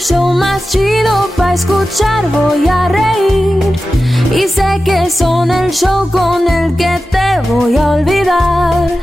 show más chido para escuchar. Voy a reír y sé que son el show con el que te voy a olvidar.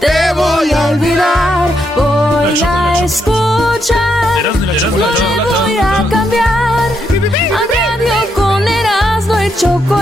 Te voy a olvidar, voy a escuchar. No me voy a cambiar. A radio con Erasmo y chocolate,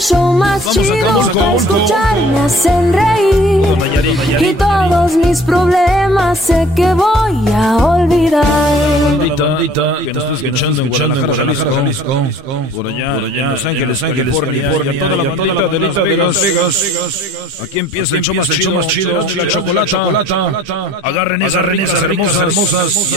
el show más chido para escuchar. Me hacen reír y todos mis problemas sé que voy a olvidar. Bandita, que nos estás escuchando en Guadalajara, Jalisco, por allá, por allá, Los Ángeles, Ángeles, California, toda la bandita de Las Vegas. Aquí empieza el show más chido, más chido, la chocolata. Agarren esas renesas hermosas, hermosas y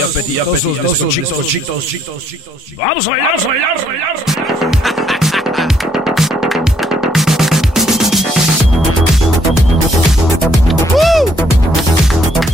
apetitosos, chitos, chitos, chitos. Vamos a bailar, a bailar, a bailar.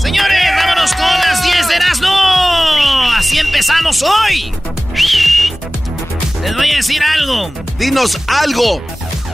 Señores, vámonos con las 10 de Erasmo. Así empezamos hoy. Les voy a decir algo. Dinos algo.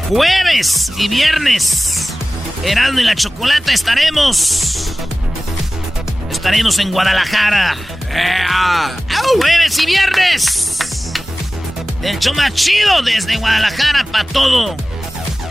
Jueves y viernes. Erasmo y la Chocolata estaremos. Estaremos en Guadalajara. Jueves y viernes. El show más chido desde Guadalajara para todo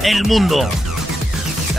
el mundo.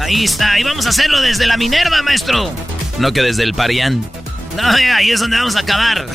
Ahí está. Ahí vamos a hacerlo desde la Minerva, maestro. No que desde el Parián. No, eh, ahí es donde vamos a acabar.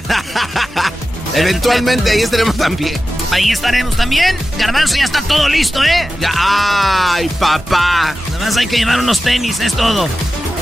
Eventualmente ahí estaremos también. Ahí estaremos también. Garbanzo ya está todo listo, ¿eh? Ya, ay, papá. Nada más hay que llevar unos tenis, es todo.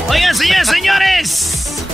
Oigan, señores, señores.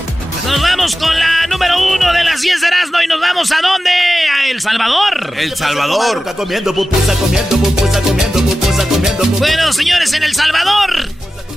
Nos vamos con la número uno de las 10 de Erasmo y nos vamos a dónde? A El Salvador. El Salvador. Comiendo pupusa, comiendo pupusa, comiendo pupusa, comiendo pupusa. Bueno, señores, en El Salvador.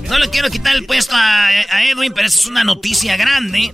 No le quiero quitar el puesto a, a Edwin, pero esa es una noticia grande.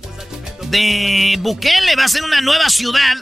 De Bukele va a ser una nueva ciudad.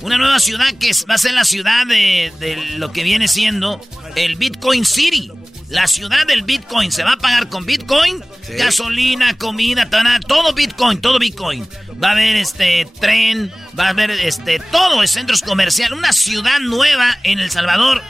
Una nueva ciudad que va a ser la ciudad de, de lo que viene siendo el Bitcoin City. La ciudad del Bitcoin. Se va a pagar con Bitcoin, gasolina, comida, todo Bitcoin, todo Bitcoin. Va a haber este tren, va a haber este todo, centros comerciales. Una ciudad nueva en El Salvador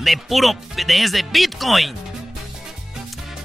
de puro, de, es de Bitcoin.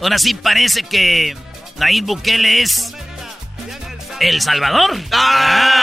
Ahora sí parece que Nayib Bukele es El Salvador. Ah,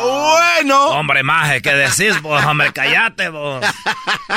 bueno. Hombre, maje, ¿qué decís vos? Hombre, callate vos.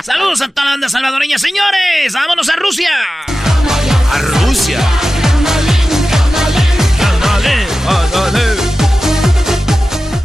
Saludos a toda la banda salvadoreña, señores. Vámonos a Rusia. A Rusia.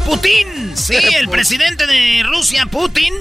Putin, sí, el presidente de Rusia, Putin,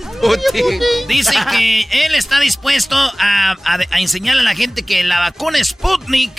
dice que él está dispuesto a, a- a enseñarle a la gente que la vacuna Sputnik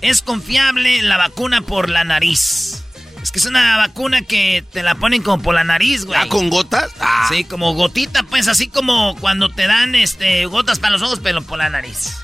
es confiable, la vacuna por la nariz. Es que es una vacuna que te la ponen como por la nariz, güey. ¿Ah, con gotas? Ah. Sí, como gotita, pues así como cuando te dan este gotas para los ojos, pero por la nariz.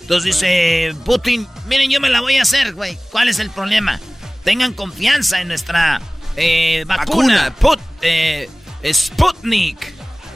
Entonces dice Putin, miren, yo me la voy a hacer, güey. ¿Cuál es el problema? Tengan confianza en nuestra eh, vacuna. Put, eh, Sputnik.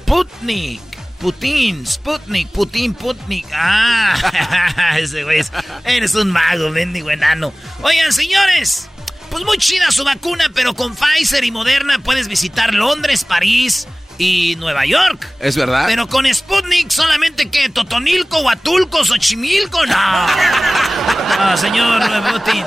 Putnik. Putin, Sputnik, Putin, Putnik. Ah, ese güey. es- Eres un mago, mendigo enano. Oigan, señores. Pues muy chida su vacuna, pero con Pfizer y Moderna puedes visitar Londres, París y Nueva York. Es verdad. Pero con Sputnik solamente que Totonilco, Huatulco, Xochimilco, no. No, señor Putin.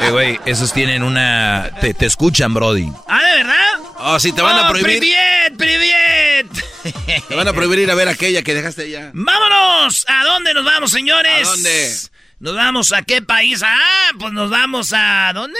Eh, güey, esos tienen una... Te, te escuchan, Brody. Ah, ¿de verdad? Oh, sí, te van a Oh, prohibir. Priviet, priviet. Te van a prohibir ir a ver aquella que dejaste allá. ¡Vámonos! ¿A dónde nos vamos, señores? ¿A dónde? ¿Nos vamos a qué país? Ah, pues nos vamos a... ¿Dónde?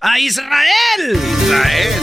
¡A Israel! Israel.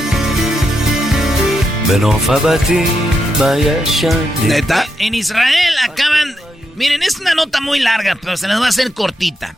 ¿Neta? En Israel acaban... Miren, es una nota muy larga, pero se las va a hacer cortita.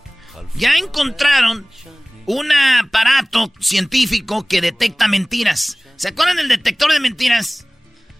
Ya encontraron un aparato científico que detecta mentiras. ¿Se acuerdan del detector de mentiras?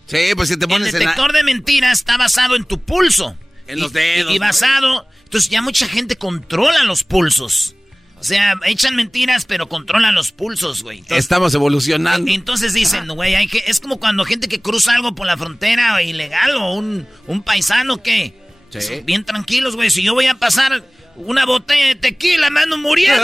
Sí, pues si te El pones en la- detector de mentiras está basado en tu pulso. En los Y- dedos, Y, basado... Entonces ya mucha gente controla los pulsos. O sea, echan mentiras, pero controlan los pulsos, güey. Entonces, Estamos evolucionando. entonces dicen, güey, hay que, es como cuando gente que cruza algo por la frontera ilegal o un, un paisano que... Sí. Bien tranquilos, güey. Si yo voy a pasar una botella de tequila, me ando muriendo.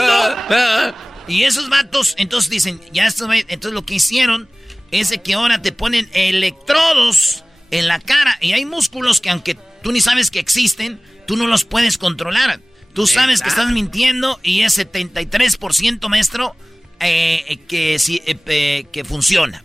Ah, Y esos vatos, entonces dicen, ya esto, entonces lo que hicieron es de que ahora te ponen electrodos en la cara y hay músculos que aunque tú ni sabes que existen, tú no los puedes controlar. Tú sabes que estás mintiendo y es 73% maestro eh, que, sí, eh, eh, que funciona.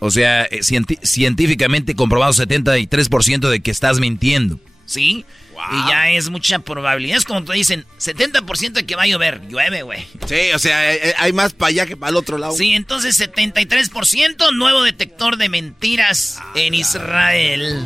O sea, eh, científicamente comprobado 73% de que estás mintiendo. ¿Sí? Y ya es mucha probabilidad. Es como te dicen, 70% de que va a llover. Llueve, güey. Sí, o sea, eh, hay más para allá que para el otro lado. Sí, entonces 73% nuevo detector de mentiras en Israel.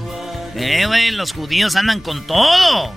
Eh, güey, los judíos andan con todo.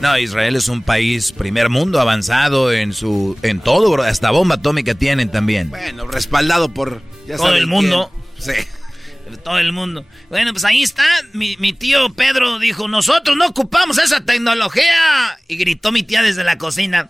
No, Israel es un país primer mundo avanzado en su en todo, bro. Hasta bomba atómica tienen también. Bueno, respaldado por... ya Todo el mundo. quién. Sí. Todo el mundo. Bueno, pues ahí está. Mi, mi tío Pedro dijo, nosotros no ocupamos esa tecnología. Y gritó mi tía desde la cocina.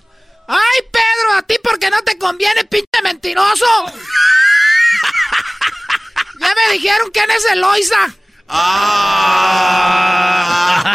¡Ay, Pedro! ¿A ti porque no te conviene, pinche mentiroso? ya me dijeron quién es Eloisa. Ah.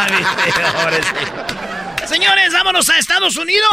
Señores, vámonos a Estados Unidos.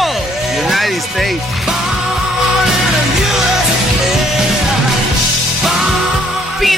United States.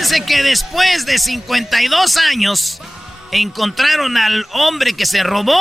Fíjense que después de 52 años encontraron al hombre que se robó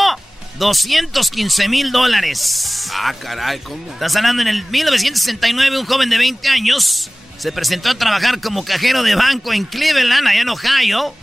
215 mil dólares. Ah, caray, ¿cómo? Estás hablando en el 1969, un joven de 20 años se presentó a trabajar como cajero de banco en Cleveland, allá en Ohio,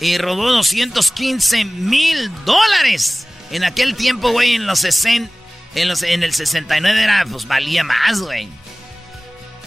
y robó 215 mil dólares. En aquel tiempo, güey, en los 60, en, los, en el 69 era, pues valía más, güey.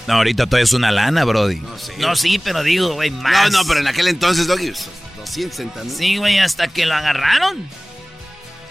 No, ahorita todo es una lana, Brody. No sé. No, sí, pero digo, güey, No, más. no, pero en aquel entonces, Doggy, pues, 260, ¿no? Sí, güey, hasta que lo agarraron.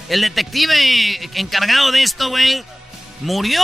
El detective encargado de esto, güey, murió.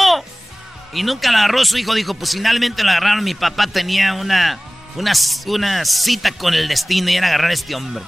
Y nunca lo agarró su hijo. Dijo, pues finalmente lo agarraron. Mi papá tenía una, una, una cita con el destino y era agarrar a este hombre.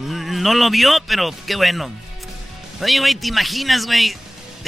No lo vio, pero qué bueno. Oye, güey, ¿te imaginas, güey?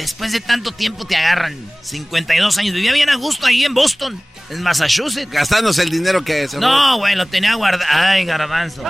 Después de tanto tiempo te agarran. 52 años. Vivía bien a gusto ahí en Boston, en Massachusetts. Gastándose el dinero que se robó. No, güey, lo tenía guardado. Ay, garbanzo.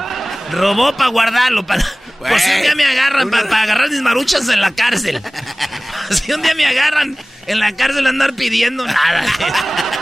Robó para guardarlo. Para... Por si un día me agarran, una- para agarrar mis maruchas en la cárcel. si un día me agarran en la cárcel a andar pidiendo nada.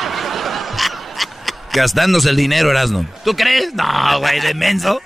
Gastándose el dinero, Erasno. ¿Tú crees? No, güey, de menso.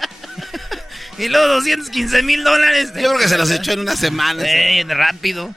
y luego 215 mil dólares. Yo creo que se los echó en una semana. Eh, rápido.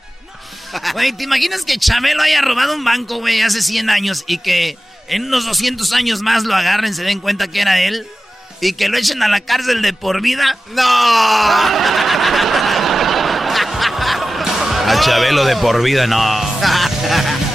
Güey, ¿te imaginas que Chabelo haya robado un banco, güey, hace 100 años y que en unos 200 años más lo agarren, se den cuenta que era él y que lo echen a la cárcel de por vida? ¡No! A Chabelo de por vida, no.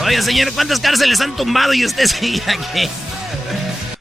Oye, señor, ¿cuántas cárceles han tumbado y usted sigue aquí?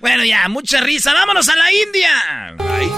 Bueno, ya, mucha risa. ¡Vámonos a la India! Es,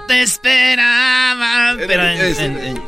no te esperaba. Pero en, en- en-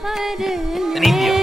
en indio.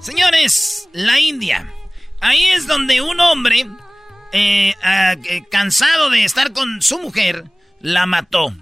Señores, la India. Ahí es donde un hombre, eh, ah, eh, cansado de estar con su mujer, la mató.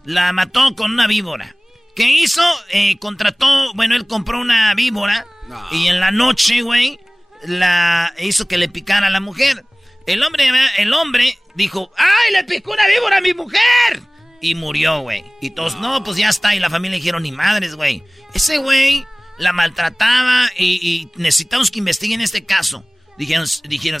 La mató con una víbora. ¿Qué hizo? Eh, contrató, bueno, él compró una víbora No. y en la noche, güey, la hizo que le picara a la mujer. El hombre, el hombre dijo, ¡ay, le picó una víbora a mi mujer! Y murió, güey. Y todos, no. pues ya está. Y la familia dijeron, ni madres, güey. Ese güey la maltrataba y, necesitamos que investiguen este caso. Dijeron, dijeron,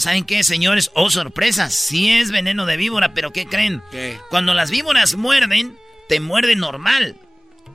¿saben qué, señores? Oh, sorpresa, sí es veneno de víbora, pero ¿qué creen? Cuando las víboras muerden, te muerden normal.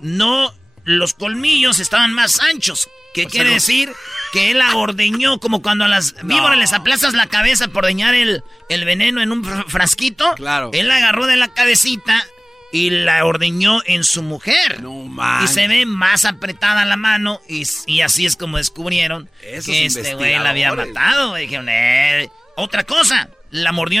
No, los colmillos estaban más anchos. ¿Qué quiere decir? Que él la ordeñó como cuando a las víboras les aplastas la cabeza por ordeñar el, el veneno en un frasquito. Claro. Él la agarró de la cabecita y la ordeñó en su mujer. No Y se ve más apretada la mano y, así es como descubrieron que este güey la había matado. Dijeron, eh. Otra cosa, la mordió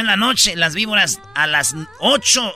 en la noche. Las víboras a las 8,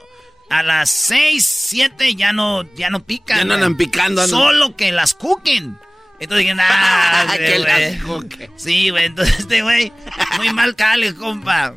a las 6, 7 ya no, ya no pican. Ya no andan picando. Solo que las cuquen. Entonces dije, ah, que las cuquen. Sí, güey, entonces este güey, muy mal cale, compa.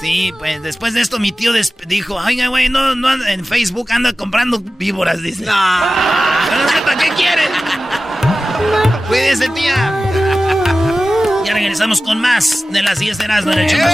Sí, pues después de esto mi tío dijo, oiga, güey, no, no, en Facebook anda comprando víboras, dice. No. no sé para qué quieren. Cuídese, tía. Ya regresamos con más de las 10 de Erasmo en el chido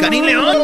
Karim León.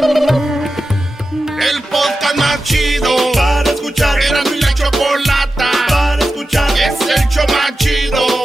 El podcast más chido para escuchar. Era mi la chocolata para escuchar. Es el show más chido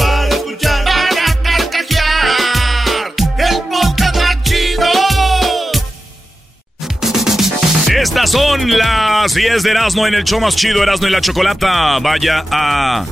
Son las 10 de Erasmo en el show más chido Erasmo y la Chocolata. Vaya a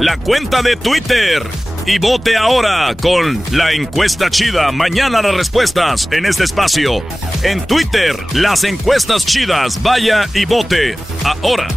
la cuenta de Twitter y vote ahora con la encuesta chida. Mañana las respuestas en este espacio. En Twitter, las encuestas chidas. Vaya y vote ahora.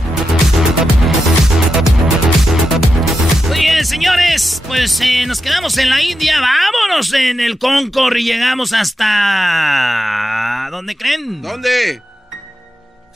Muy bien, señores, pues eh, nos quedamos en la India. Vámonos en el Concord y llegamos hasta... ¿Dónde creen? ¿Dónde?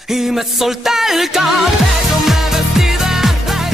Y me solté el cabello, me vestí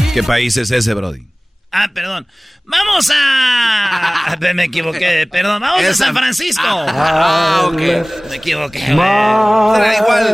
de ¿Qué país es ese, Brody? Ah, perdón. Vamos a. Me equivoqué, perdón. Vamos a San Francisco. Ah, ok. Me equivoqué. Era igual.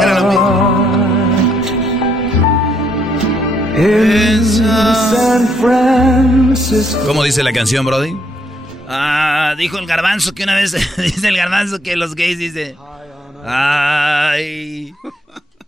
Era lo mismo. San Francisco. ¿Cómo dice la canción, Brody? Ah, dijo el garbanzo que una vez dice el garbanzo que los gays dice. I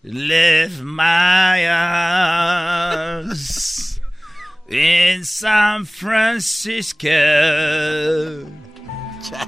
left my arms in San Francisco.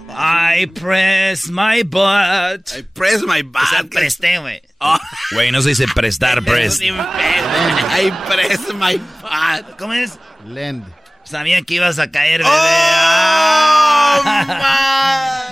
I press my butt. I press my butt. O sea, presté, güey. Oh. Güey, no se dice prestar, press. I press my butt. ¿Cómo es? Lend. Sabía que ibas a caer, bebé. Oh,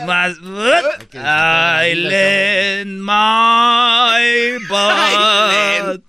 Más. I lend my butt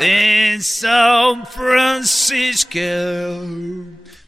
in San Francisco.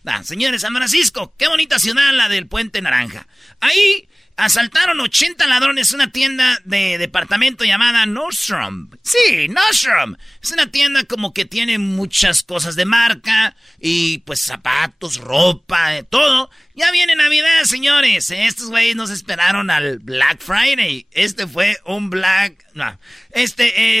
Nah, señores, San Francisco, qué bonita ciudad la del Puente Naranja. Ahí Asaltaron 80 ladrones una tienda de departamento llamada Nordstrom. Sí, Nordstrom. Es una tienda como que tiene muchas cosas de marca y pues zapatos, ropa, eh, todo. Ya viene Navidad, señores. Estos güeyes nos esperaron al Black Friday. Este fue un Black... No, este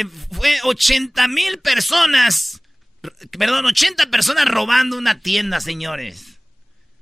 eh, fue 80 mil personas. Perdón, 80 personas robando una tienda, señores.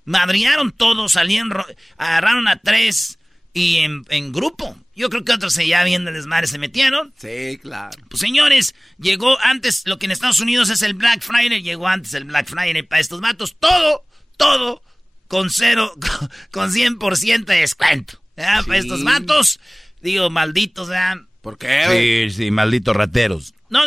Madriaron todos, salieron, agarraron a tres y en, grupo. Yo creo que otros ya viendo el desmadre se metieron. Sí, claro. Pues señores, llegó antes, lo que en Estados Unidos es el Black Friday, llegó antes el Black Friday para estos matos. Todo, todo con cero, con 100% de descuento. Para estos matos, digo, malditos, ¿verdad? ¿Por qué? Sí, sí, malditos rateros. No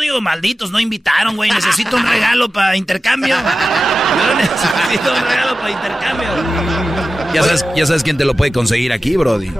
digo malditos, no invitaron, güey. Necesito un regalo para intercambio. necesito un regalo para intercambio. Ya sabes, ya sabes quién te lo puede conseguir aquí, Brody.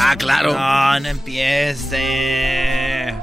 Ah, claro. No, no empiece.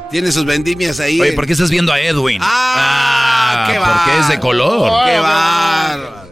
Tiene sus vendimias ahí. Oye, ¿por qué estás viendo a Edwin? Ah, qué va. Porque es de color. qué bárbaro.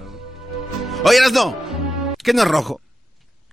Oye, no. ¿Qué no es rojo?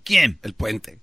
¿Quién? El puente.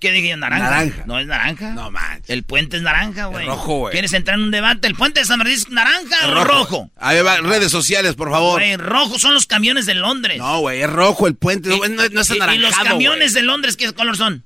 ¿Qué dije yo? ¿Naranja? Naranja. ¿No es naranja? No manches. El puente es naranja, güey. rojo, güey. ¿Quieres entrar en un debate? ¿El puente de San Francisco es naranja o rojo? A ver, redes sociales, por favor. Güey, rojo son los camiones de Londres. No, güey, es rojo el puente. no, no, es anaranjado, ¿Y los camiones de Londres qué color son?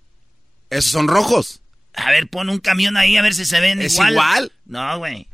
Esos son rojos. A ver, pon un camión ahí a ver si se ven ¿Es igual? No, güey.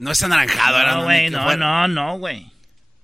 No es anaranjado. No, güey, no, no, no, güey.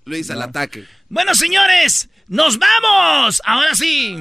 Luis, al ataque. Bueno, señores, ¡nos vamos! Ahora sí.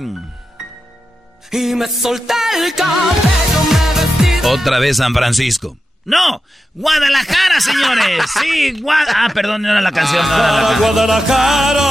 Y me solté el cabello, me vestí Otra vez San Francisco. No, Guadalajara, señores. Sí, Guadalajara. Ah, perdón, no era la canción. Ah, Guadalajara.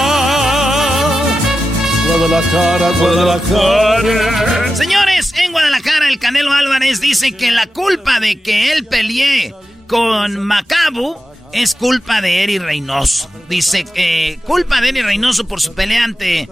Guadalajara, Guadalajara. Señores, en Guadalajara el Canelo Álvarez dice que la culpa de que él pelee con Macabu es culpa de Eri Reynoso. Dice que culpa de Eri Reynoso por su peleante.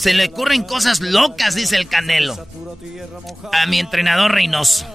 Se le ocurren cosas locas, dice el Canelo. A mi entrenador Reynoso.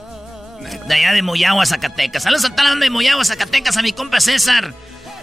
De allá de Moyagua, Zacatecas. Saludos a toda la banda de Moyagua, Zacatecas, a mi compa César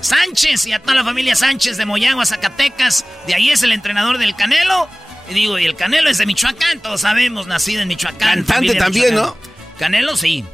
Sánchez y a toda la familia Sánchez de Moyagua, Zacatecas. De ahí es el entrenador del Canelo. Y digo, y el Canelo es de Michoacán, todos sabemos, nacido en Michoacán. Cantante también, ¿no? Canelo sí.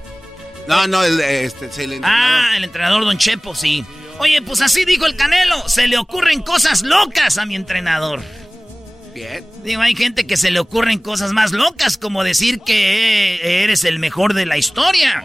No, no, el, este, el entrenador. Ah, el entrenador Don Chepo, sí. Oye, pues así dijo el Canelo. Se le ocurren cosas locas a mi entrenador. Bien. Digo, hay gente que se le ocurren cosas más locas, como decir que eres el mejor de la historia.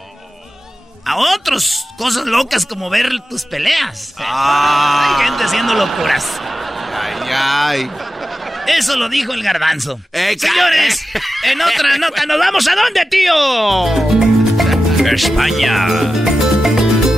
A otros, cosas locas como ver tus peleas. Ah. Hay gente haciendo locuras. Ay, ay. Eso lo dijo el garbanzo. Señores, en otra nota, ¿nos vamos a dónde, tío? España.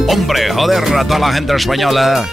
Hombre, joder a toda la gente española.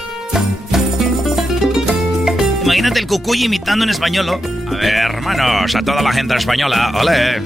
Imagínate el cucuy imitando en español, ¿no? A ver, hermanos, a toda la gente española, ole.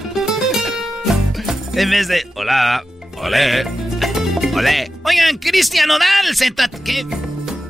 En vez de, hola, ole, ole. Oigan, Cristian Odal, se ¿qué?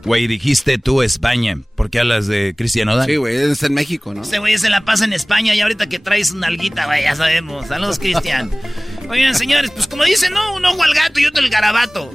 Güey, dijiste tú España. ¿Por qué hablas de Cristian Odal? Sí, güey, es en México, ¿no? Este güey se la pasa en España y ahorita que traes una alguita, güey, ya sabemos. Saludos, Cristian. Oigan, señores, pues como dicen, ¿no? Un ojo al gato y otro el garabato.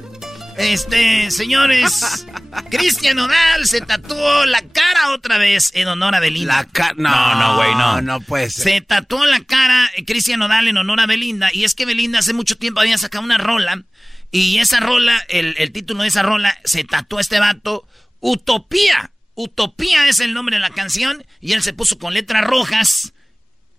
Este, señores, Cristian Odal se tatuó la cara otra vez en honor a Belinda. La cara. No, No, no, güey, no. No puede ser. Se tatuó la cara eh, Cristian Odal en honor a Belinda. Y es que Belinda hace mucho tiempo había sacado una rola. Y esa rola, el, el título de esa rola, se tatuó este vato. Utopía. Utopía es el nombre de la canción. Y él se puso con letras rojas.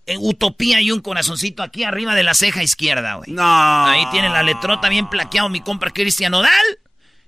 Eh, Utopía y un corazoncito aquí arriba de la ceja izquierda, güey. No. Ahí tiene la letrota bien plaqueado mi compra Cristian Odal.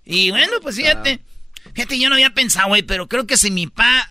Y bueno, pues fíjate. Fíjate, yo no había pensado, güey, pero creo que si mi pa.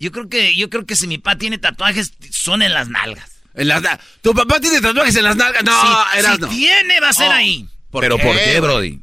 Yo creo que, yo creo que si mi pa tiene tatuajes, son en las nalgas. En las ¿Tu papá tiene tatuajes en las nalgas? No, si, eras si no. tiene, va a ser Oh. ahí. ¿Pero por qué, Brody?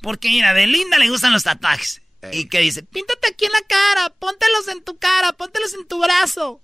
Porque mira, a Belinda le gustan los tatuajes. Y que dice, píntate aquí en la cara, póntelos en tu cara, póntelos en tu brazo.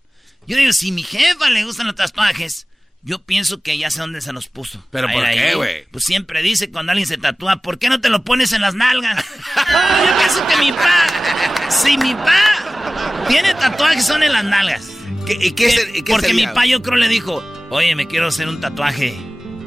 Yo digo, si mi jefa le gustan los tatuajes, yo pienso que ya sé dónde se los puso. ¿Pero Ahí, por ahí. qué, güey? Pues siempre dice cuando alguien se tatúa, ¿por qué no te lo pones en las nalgas? Yo pienso que mi pa, si mi pa tiene tatuajes son en las nalgas. ¿Qué, y qué Que- qué porque sería? mi pa yo creo le dijo, oye, me quiero hacer un tatuaje.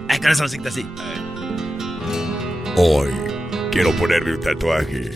Ay, con esa musicita así. Hoy quiero ponerme un tatuaje.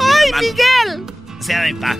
¡Ay, Miguel! O sea, mi pa.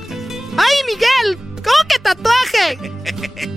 ¡Ay, Miguel! ¿Cómo que tatuaje?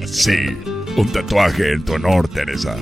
Sí, un tatuaje en tu honor, Teresa.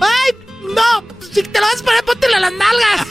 ¡Ay, no! Si te lo vas a poner, póntelo a las nalgas.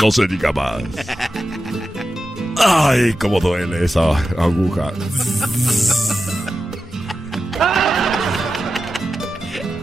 No se diga más. Ay, cómo duele esa aguja.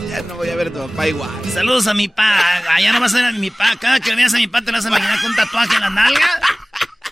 Ya no voy a ver a tu papá igual. Saludos a mi pa. Allá no vas a ver a mi pa. Cada que veas a mi pa te lo vas a imaginar con un tatuaje en la nalga.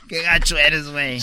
Qué gacho eres, güey.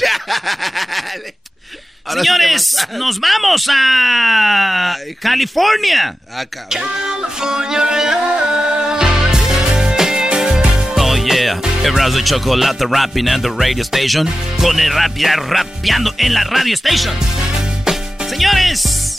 Ahora Señores, nos vamos a Ay. California. Ah, cabrón. Oh, yeah. Erasmo y Chocolate rapping at the radio station. Con el rapia rapeando en la radio station. Señores,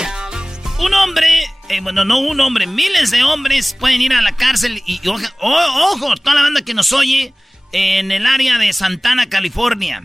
un hombre, eh, bueno, no un hombre, miles de hombres pueden ir a la cárcel y, y oja- o- ojo, toda la banda que nos oye en el área de Santana, California.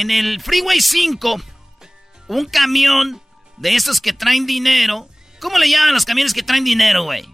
En el Freeway 5, un camión de estos que traen dinero. ¿Cómo le llaman los camiones que traen dinero, güey?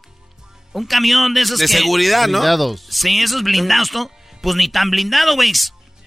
Un camión de esos De que... seguridad, ¿no? Blindados. Sí, esos blindados, ¿no? Pues ni tan blindado, güey.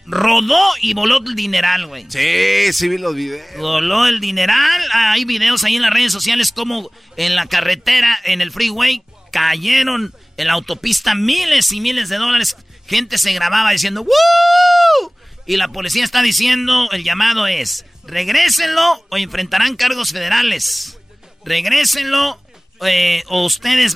Rodó y voló el dineral, güey. Sí, sí vi los videos. Voló el dineral. Hay videos ahí en las redes sociales como en la carretera, en el freeway, cayeron en la autopista miles y miles de dólares. Gente se grababa diciendo ¡Woo! Y la policía está diciendo, el llamado es, regrésenlo o enfrentarán cargos federales. Regrésenlo eh, o ustedes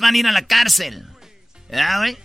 van a ir a la cárcel. ¿Ya, güey?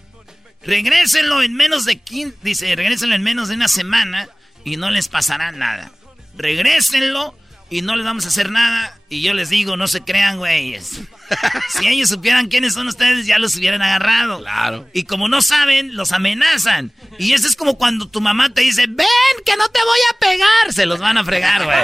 Regrésenlo en menos de 15, dice, regrésenlo en menos de una semana y no les pasará nada. Regrésenlo y no les vamos a hacer nada. Y yo les digo, no se crean, güeyes. si ellos supieran quiénes son ustedes, ya los hubieran agarrado. Claro. Y como no saben, los amenazan. Y eso es como cuando tu mamá te dice, ven, que no te voy a pegar. Se los van a fregar, güey.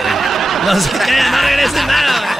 No se crean, no regresen nada,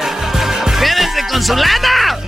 güey. Quédense con su lana.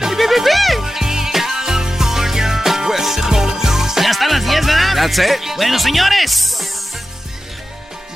Ya están las 10, ¿verdad? That's it. Bueno, señores.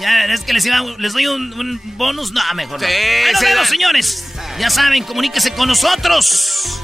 Ya, es que les, iba, les doy un, bonus. No, mejor no. Sí, bueno, sí, bueno, da- señores. Ya saben, comuníquese con nosotros.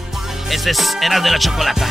Este es Eras de la Chocolata.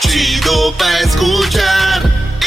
Chido pa' escuchar.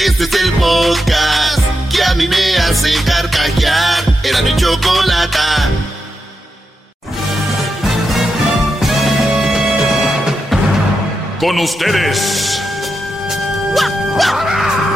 Este es el podcast que a mí me hace carcajear. Era mi chocolata. Con ustedes. El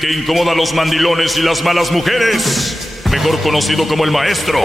que incomoda a los mandilones y las malas mujeres. Mejor conocido como el maestro.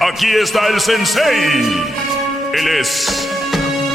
Aquí está el sensei. Él es.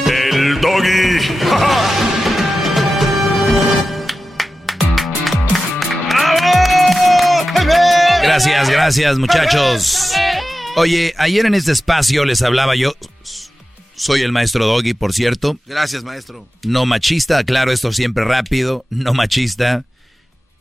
El doggy. Gracias, gracias, muchachos. Oye, ayer en este espacio les hablaba yo. Soy el maestro Doggy, por cierto. Gracias, maestro. No machista, claro, esto siempre rápido. No machista.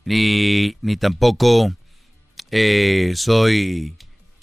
Ni, ni tampoco eh, soy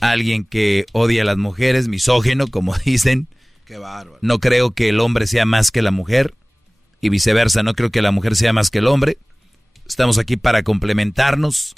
alguien que odia a las mujeres, misógeno, como dicen. Qué bárbaro. No creo que el hombre sea más que la mujer. Y viceversa, no creo que la mujer sea más que el hombre. Estamos aquí para complementarnos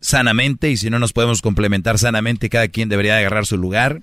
sanamente y si no nos podemos complementar sanamente, cada quien debería agarrar su lugar.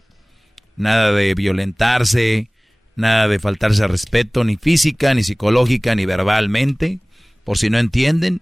Nada de violentarse, nada de faltarse al respeto, ni física, ni psicológica, ni verbalmente. Por si no entienden,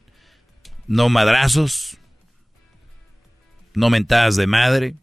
no madrazos, no mentadas de madre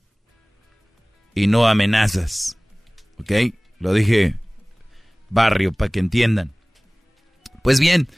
y no amenazas. ¿Ok? Lo dije barrio para que entiendan. Pues bien,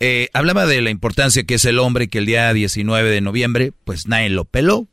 eh, hablaba de la importancia que es el hombre que el día 19 de noviembre, pues nadie lo peló,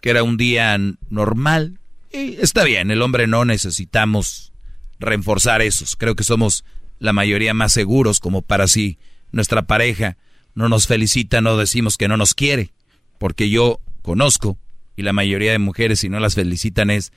que era un día normal. Y está bien, el hombre no necesitamos reforzar esos. Creo que somos la mayoría más seguros como para si nuestra pareja no nos felicita, no decimos que no nos quiere. Porque yo conozco, y la mayoría de mujeres si no las felicitan es,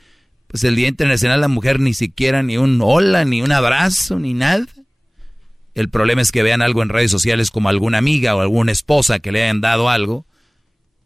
pues el Día Internacional la Mujer ni siquiera ni un hola, ni un abrazo, ni nada. El problema es que vean algo en redes sociales como alguna amiga o alguna esposa que le hayan dado algo.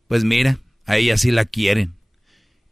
Pues mira, a ella sí la quieren.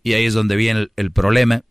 Y ahí es donde viene el, problema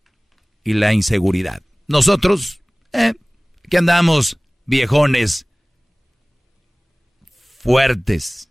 y la inseguridad. Nosotros, eh, que andamos viejones, fuertes.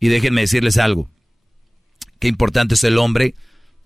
Y déjenme decirles algo. Qué importante es el hombre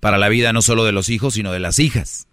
para la vida no solo de los hijos, sino de las hijas.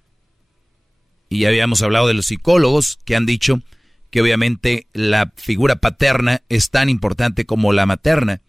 Y ya habíamos hablado de los psicólogos que han dicho que obviamente la figura paterna es tan importante como la materna,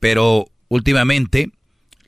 pero últimamente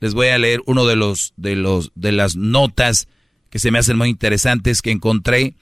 les voy a leer uno de los de los de las notas que se me hacen muy interesantes que encontré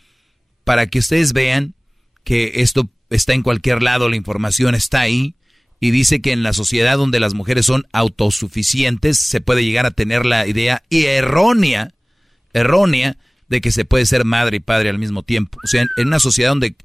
para que ustedes vean que esto está en cualquier lado, la información está ahí y dice que en la sociedad donde las mujeres son autosuficientes se puede llegar a tener la idea y errónea, errónea de que se puede ser madre y padre al mismo tiempo. O sea, en una sociedad donde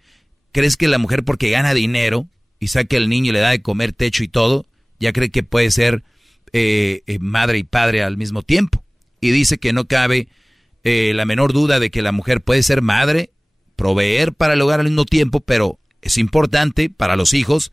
crees que la mujer porque gana dinero y saca al niño y le da de comer techo y todo, ya cree que puede ser eh, eh, madre y padre al mismo tiempo. Y dice que no cabe eh, la menor duda de que la mujer puede ser madre, proveer para el hogar al mismo tiempo, pero es importante para los hijos,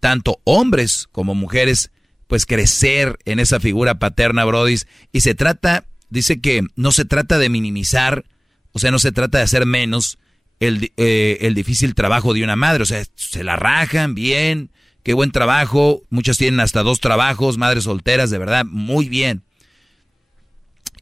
tanto hombres como mujeres, pues crecer en esa figura paterna, Brodis. Y se trata, dice que no se trata de minimizar, o sea, no se trata de hacer menos el, eh, el difícil trabajo de una madre. O sea, se la rajan bien, qué buen trabajo. Muchas tienen hasta dos trabajos, madres solteras, de verdad, muy bien.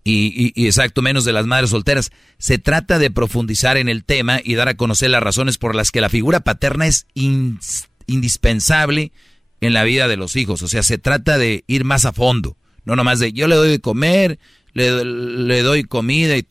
Y, exacto, menos de las madres solteras. Se trata de profundizar en el tema y dar a conocer las razones por las que la figura paterna es in, indispensable en la vida de los hijos. O sea, se trata de ir más a fondo. No nomás de yo le doy de comer, le, le doy comida y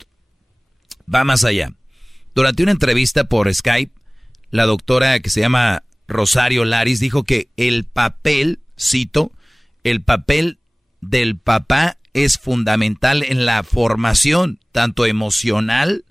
va más allá. Durante una entrevista por Skype, la doctora que se llama Rosario Laris dijo que el papel, cito, el papel del papá es fundamental en la formación, tanto emocional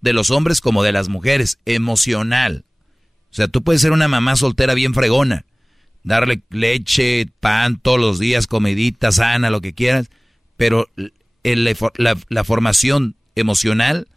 de los hombres como de las mujeres, emocional. O sea, tú puedes ser una mamá soltera bien fregona, darle leche, pan todos los días, comidita sana, lo que quieras, pero la, formación emocional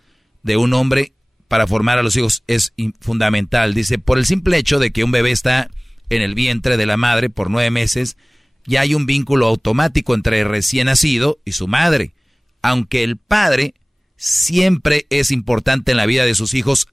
de un hombre para formar a los hijos es fundamental. Dice, por el simple hecho de que un bebé está en el vientre de la madre por nueve meses, ya hay un vínculo automático entre el recién nacido y su madre. Aunque el padre siempre es importante en la vida de sus hijos,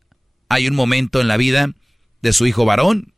hay un momento en la vida de su hijo varón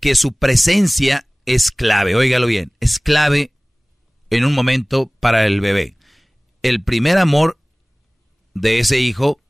que su presencia es clave, óigalo bien, es clave en un momento para el bebé. El primer amor de ese hijo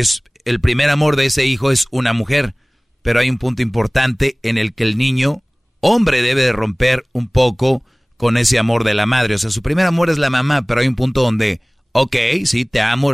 es el primer amor de ese hijo es una mujer, pero hay un punto importante en el que el niño hombre debe de romper un poco con ese amor de la madre. O sea, su primer amor es la mamá, pero hay un punto donde, ok, sí, te amo,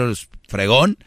fregón.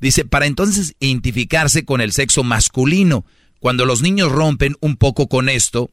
Dice, para entonces identificarse con el sexo masculino. Cuando los niños rompen un poco con esto,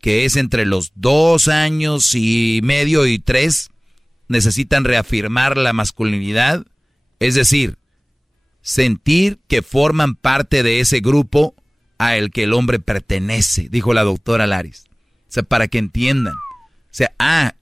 que es entre los dos años y medio y tres, necesitan reafirmar la masculinidad, es decir, sentir que forman parte de ese grupo a el que el hombre pertenece, dijo la doctora Laris. O sea, para que entiendan. O sea, ah,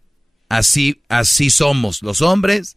así, así somos los hombres,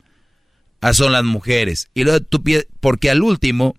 así son las mujeres. Y luego tú porque al último,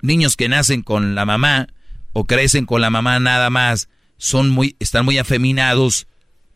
niños que nacen con la mamá o crecen con la mamá nada más, son muy, están muy afeminados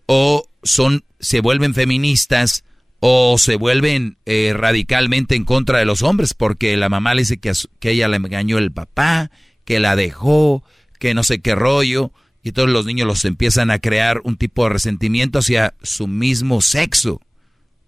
o son, se vuelven feministas o se vuelven eh, radicalmente en contra de los hombres porque la mamá le dice que, que ella le engañó el papá que la dejó, que no sé qué rollo, y todos los niños los empiezan a crear un tipo de resentimiento hacia su mismo sexo.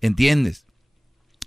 ¿Entiendes?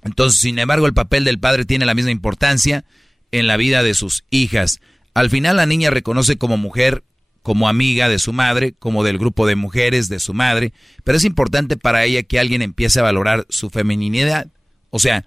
Entonces, sin embargo, el papel del padre tiene la misma importancia en la vida de sus hijas. Al final la niña reconoce como mujer, como amiga de su madre, como del grupo de mujeres de su madre, pero es importante para ella que alguien empiece a valorar su feminidad. O sea,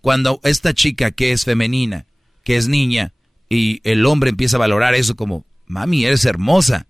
cuando esta chica que es femenina, que es niña, y el hombre empieza a valorar eso como, mami, eres hermosa,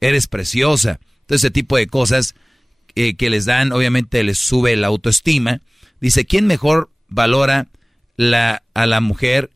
eres preciosa. Todo ese tipo de cosas eh, que les dan, obviamente les sube la autoestima. Dice, ¿quién mejor valora la, a la mujer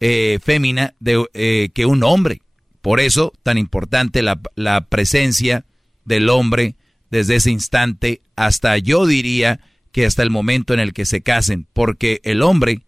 eh, fémina de, eh, que un hombre? Por eso, tan importante la, la presencia del hombre desde ese instante hasta yo diría que hasta el momento en el que se casen, porque el hombre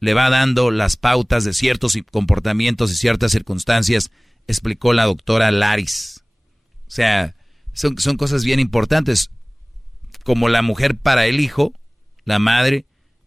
le va dando las pautas de ciertos comportamientos y ciertas circunstancias, explicó la doctora Laris. O sea, son, son cosas bien importantes, como la mujer para el hijo, la madre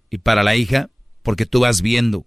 y para la hija, porque tú vas viendo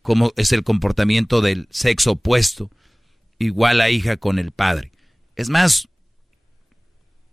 cómo es el comportamiento del sexo opuesto, igual la hija con el padre. Es más,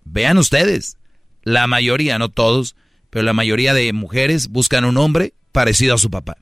vean ustedes, la mayoría, no todos, pero la mayoría de mujeres buscan un hombre parecido a su papá.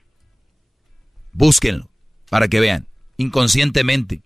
Búsquenlo para que vean, inconscientemente.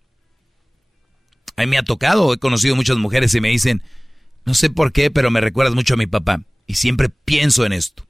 A mí me ha tocado, he conocido muchas mujeres y me dicen, no sé por qué, pero me recuerdas mucho a mi papá. Y siempre pienso en esto,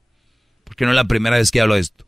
porque no es la primera vez que hablo de esto.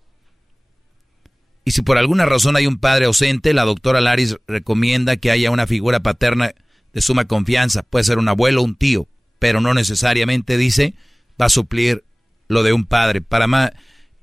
Y si por alguna razón hay un padre ausente, la doctora Laris recomienda que haya una figura paterna de suma confianza. Puede ser un abuelo o un tío, pero no necesariamente, dice, va a suplir lo de un padre. Para más,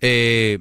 eh,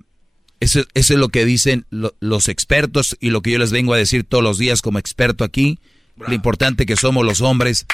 eso, es lo que dicen los expertos y lo que yo les vengo a decir todos los días como experto aquí. Lo importante que somos los hombres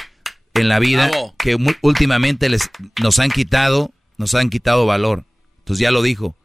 en la vida, que últimamente les, nos han quitado, nos han quitado valor. Entonces ya lo dijo.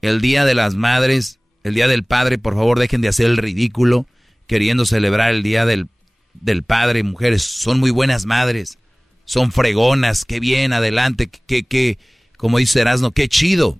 El día de las madres, el día del padre, por favor dejen de hacer el ridículo queriendo celebrar el día del, del padre. Mujeres, son muy buenas madres, son fregonas, qué bien, adelante, qué, qué, como dice Erasmo, qué chido.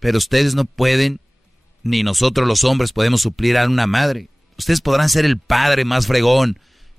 Pero ustedes no pueden, ni nosotros los hombres podemos suplir a una madre. Ustedes podrán ser el padre más fregón,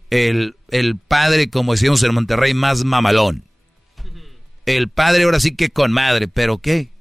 el, el padre, como decimos en Monterrey, más mamalón. El padre ahora sí que con madre, pero ¿qué?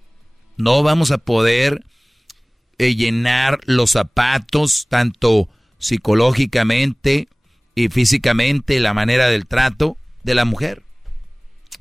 No vamos a poder eh, llenar los zapatos, tanto psicológicamente y físicamente, la manera del trato de la mujer.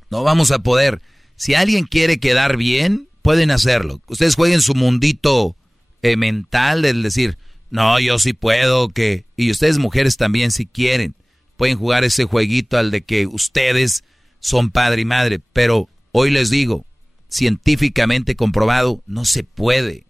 No vamos a poder. Si alguien quiere quedar bien, pueden hacerlo. Ustedes jueguen su mundito eh, mental del decir, no, yo sí puedo, que... Y ustedes mujeres también si quieren, pueden jugar ese jueguito al de que ustedes son padre y madre. Pero hoy les digo, científicamente comprobado, no se puede.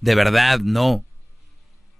De verdad, no.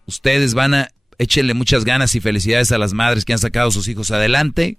Ustedes van a échenle muchas ganas y felicidades a las madres que han sacado a sus hijos adelante,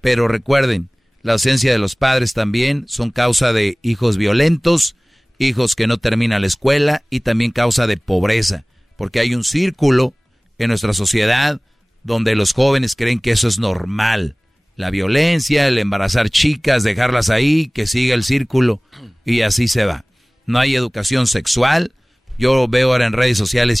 pero recuerden, la ausencia de los padres también son causa de hijos violentos, hijos que no terminan la escuela y también causa de pobreza, porque hay un círculo en nuestra sociedad donde los jóvenes creen que eso es normal. La violencia, el embarazar chicas, dejarlas ahí, que siga el círculo y así se va. No hay educación sexual, yo veo ahora en redes sociales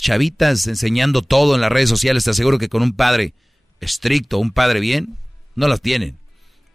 chavitas enseñando todo en las redes sociales. Te aseguro que con un padre estricto, un padre bien, no las tienen.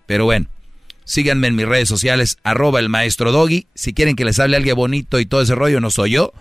Pero bueno, síganme en mis redes sociales, arroba el maestro Doggy. Si quieren que les hable alguien bonito y todo ese rollo, no soy yo.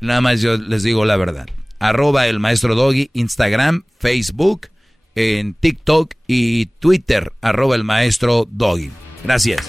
Nada más yo les digo la verdad. Arroba el maestro Doggy, Instagram, Facebook, en TikTok y Twitter, arroba el maestro Doggy. Gracias.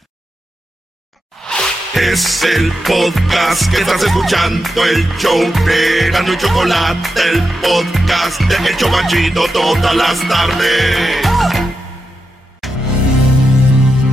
Es el podcast que estás escuchando, el show de Gano y Chocolate, el podcast de El Chocachito todas las tardes.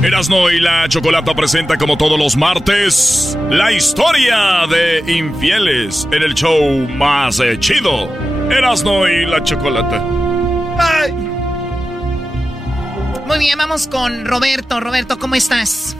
Erasno y la Chocolata presenta como todos los martes la historia de infieles en el show más eh, chido. Erasno y la Chocolata. Muy bien, vamos con Roberto. Roberto, ¿cómo estás?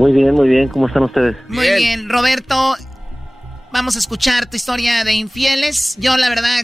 Muy bien, muy bien. ¿Cómo están ustedes? Muy bien. Roberto. Vamos a escuchar tu historia de infieles. Yo, la verdad,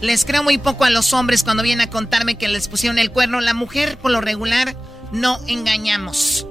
les creo muy poco a los hombres cuando vienen a contarme que les pusieron el cuerno. La mujer, por lo regular, no engañamos.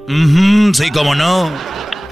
sí, cómo no.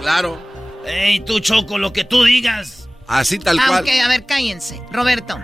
Claro. Ey, tú, Choco, lo que tú digas. Así tal cual. Aunque, a ver, cállense. Roberto,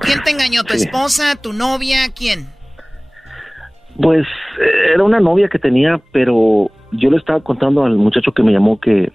¿quién te engañó? ¿Tu Sí. esposa, tu novia? ¿Quién? Pues eh, era una novia que tenía, pero yo le estaba contando al muchacho que me llamó que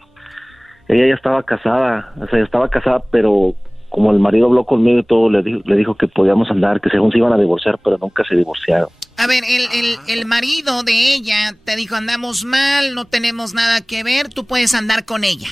ella ya estaba casada, o sea, ya estaba casada, pero como el marido habló conmigo y todo, le dijo, le dijo que podíamos andar, que según se iban a divorciar, pero nunca se divorciaron. A ver, el, el, el marido de ella te dijo, andamos mal, no tenemos nada que ver, tú puedes andar con ella.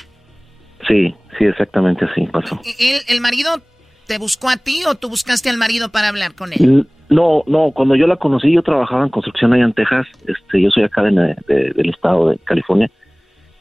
Sí, sí, exactamente así pasó. ¿El, el marido te buscó a ti o tú buscaste al marido para hablar con él? No, no, cuando yo la conocí, yo trabajaba en construcción allá en Texas, este, yo soy acá de, de- del estado de California,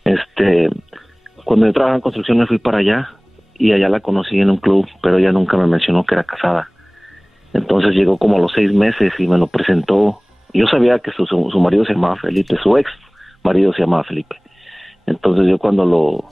este, cuando yo trabajaba en construcción me fui para allá y allá la conocí en un club, pero ella nunca me mencionó que era casada. Entonces llegó como a los seis meses y me lo presentó. Yo sabía que su, su, marido se llamaba Felipe, su ex marido se llamaba Felipe. Entonces yo cuando lo,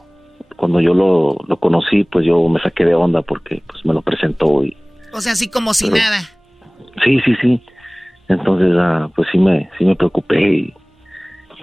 cuando yo lo, lo conocí, pues yo me saqué de onda porque pues me lo presentó y O sea, así como si nada. Sí, sí, sí. Entonces, ah, pues sí me, sí me preocupé y,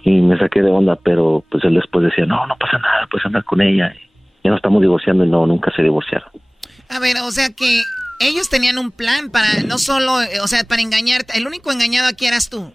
y me saqué de onda, pero pues él después decía, no, no pasa nada, pues andar con ella. Y ya nos estamos divorciando y no, nunca se divorciaron. A ver, o sea que ellos tenían un plan para no solo, eh, o sea, para engañarte. El único engañado aquí eras tú.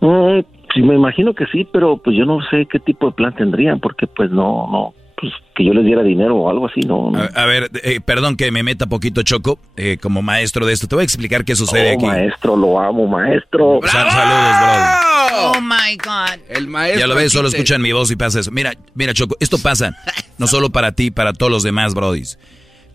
Mm, sí, me imagino que sí, pero pues yo no sé qué tipo de plan tendrían, porque pues no, no, pues que yo les diera dinero o algo así, no. no. A, a ver, eh, perdón que me meta poquito Choco, eh, como maestro de esto. Te voy a explicar qué sucede Oh, aquí. maestro, lo amo, maestro. Sal- saludos, bro. Oh my God. El maestro. Ya lo ves, solo escuchan mi voz y pasa eso. Mira, mira, Choco, esto pasa no solo para ti, para todos los demás, brodis.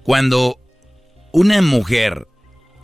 Cuando una mujer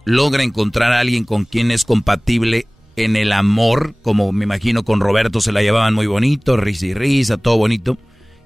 logra encontrar a alguien con quien es compatible en el amor, como me imagino con Roberto se la llevaban muy bonito, risa y risa, todo bonito.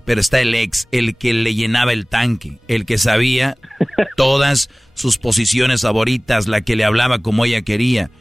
Pero está el ex, el que le llenaba el tanque, el que sabía todas sus posiciones favoritas, la que le hablaba como ella quería.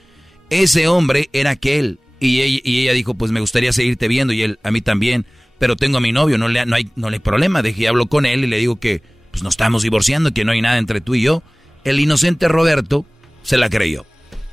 Ese hombre era aquel. Y ella, y ella dijo, pues me gustaría seguirte viendo, y él, a mí también. Pero tengo a mi novio, no, le, no, hay, no le hay problema. Dejé, hablo con él y le digo que pues nos estamos divorciando, que no hay nada entre tú y yo. El inocente Roberto se la creyó.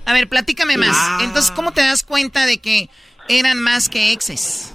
A ver, platícame más. Entonces, ¿cómo te das cuenta de que eran más que exes?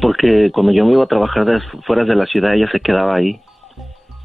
Porque cuando yo me iba a trabajar de, fuera de la ciudad, ella se quedaba ahí.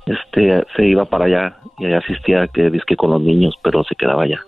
Este, se iba para allá y allá asistía que disque con los niños, pero se quedaba allá.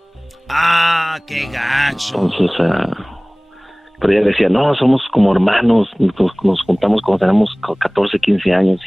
Ah, qué gacho. Entonces, ah, pero ella decía, no, somos como hermanos, nos, nos juntamos cuando tenemos 14, 15 años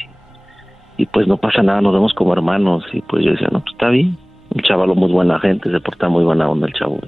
y, y, pues no pasa nada, nos vemos como hermanos. Y pues yo decía, no, pues está bien. Un chavalo muy buena gente, se portaba muy buena onda el chavo.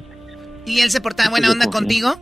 ¿Y él se portaba buena onda contigo?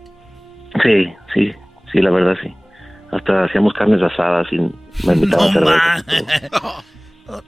Sí, sí, sí, la verdad sí. Hasta hacíamos carnes asadas y me invitaba a cerveza.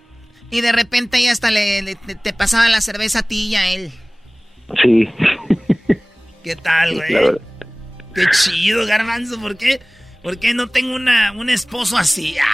y de repente ella hasta le, le, te pasaba la cerveza a ti y a él. Sí. ¿Qué tal, güey? Qué chido, garbanzo, ¿por qué? ¿Por qué no tengo una, un esposo así?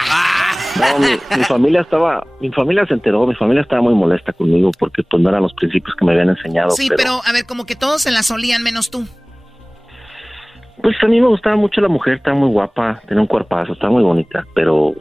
No, mi, mi, familia estaba, mi familia se enteró, mi familia estaba muy molesta conmigo porque pues no eran los principios que me habían enseñado. Sí, pero, pero a ver, como que todos se la solían menos tú. Pues a mí me gustaba mucho la mujer, estaba muy guapa, tenía un cuerpazo, estaba muy bonita, pero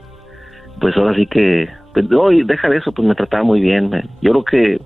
pues ahora sí que, pues, no, deja de eso, pues me trataba muy bien. Man. Yo creo que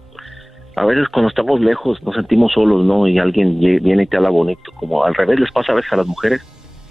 a veces cuando estamos lejos nos sentimos solos, ¿no? Y alguien viene y te habla bonito, como al revés les pasa a veces a las mujeres,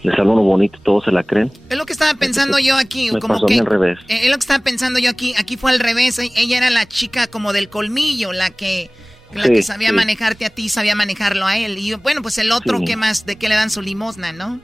les habla uno bonito, todos se la creen. Es lo que estaba pensando Entonces, yo aquí, me como pasó que al revés. eh, es lo que estaba pensando yo aquí, aquí fue al revés, e- ella era la chica como del colmillo, la que la Sí, que sabía sí. manejarte a ti, sabía manejarlo a él. Y bueno, pues el otro, Sí. ¿qué más? ¿De qué le dan su limosna, no?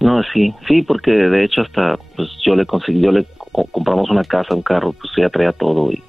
No, sí, sí, porque de hecho hasta pues yo le conseguí, yo le co- compramos una casa, un carro, pues ella traía todo y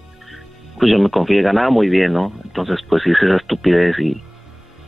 pues yo me confié, ganaba muy bien, ¿no? Entonces pues hice esa estupidez y,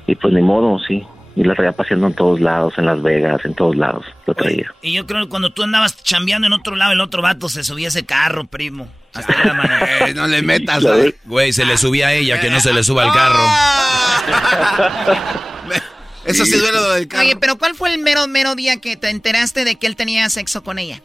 y pues ni modo, sí. Y la traía paseando en todos lados, en Las Vegas, en todos lados, lo traía. Y yo creo que cuando tú andabas chambeando en otro lado, el otro vato se subía ese carro, primo. Hasta era manejar. no le metas. Güey, se le subía a ella, que no se le suba al carro. Eso sí duele lo del carro. Oye, pero ¿cuál fue el mero, mero día que te enteraste de que él tenía sexo con ella?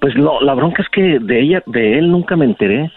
Pues no, la bronca es que de ella, de él nunca me enteré.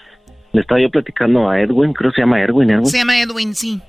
Le estaba yo platicando a Edwin, creo que se llama Edwin, Edwin. Se llama Edwin, sí.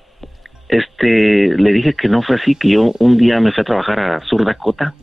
Este, le dije que no fue así, que yo un día me fui a trabajar a Sur Dakota.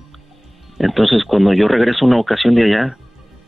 Entonces, cuando yo regreso una ocasión de allá,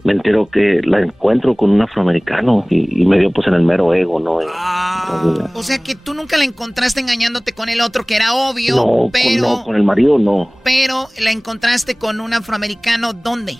me entero que la encuentro con un afroamericano y, y me dio pues en el mero ego, ¿no? Entonces, O sea que tú nunca la encontraste engañándote con el otro, que era obvio, no, con, pero, no, con el marido no. pero la encontraste con un afroamericano, ¿dónde?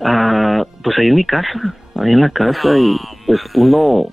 Ah, pues ahí en mi casa, ahí en la casa y pues uno,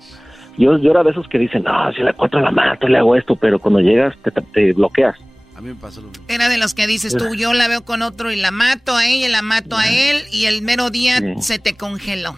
yo, yo era de esos que dicen, no, si la encuentro la mato, le hago esto, pero cuando llegas te, te bloqueas. A mí me pasó lo mismo. Era de los que dices tú, yo la veo con otro y la mato a ella, la mato a él, y el mero día Sí. se te congeló.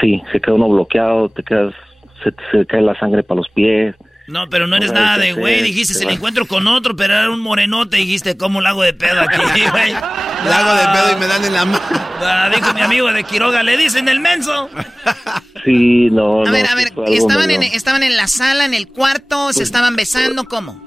Sí, se queda uno bloqueado, te quedas, se, se cae la sangre para los pies. No, pero no eres No, nada de güey, dijiste, te se le encuentro con otro, pero era un morenote, dijiste, ¿cómo la hago de pedo aquí, güey? Hago de pedo y me dan en la mano. Ah, dijo mi amigo de Quiroga, le dicen el menso. Sí, no, A no, ver, a ver, ¿estaban en, ¿estaban en la sala, en el cuarto, se estaban besando, cómo?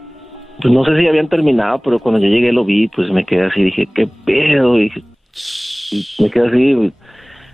Pues no sé si habían terminado, pero cuando yo llegué lo vi, pues me quedé así, dije, ¿qué pedo? Y me quedé así,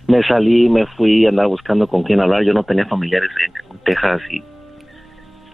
me salí, me fui, andaba buscando con quién hablar. Yo no tenía familiares en, en Texas y,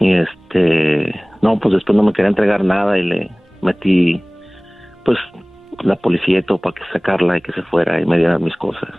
y este, no, pues después no me quería entregar nada y le metí, pues, la policía y todo para que sacarla y que se fuera y me diera mis cosas.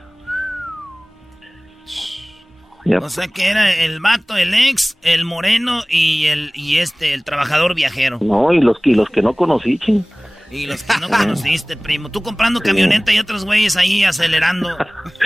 Ya, O sea que era el vato, el ex, el moreno y el y este, el trabajador viajero. no, y los, y los que no conocí, ching. Y los que no conociste, primo. Tú comprando camioneta y otros güeyes ahí acelerando.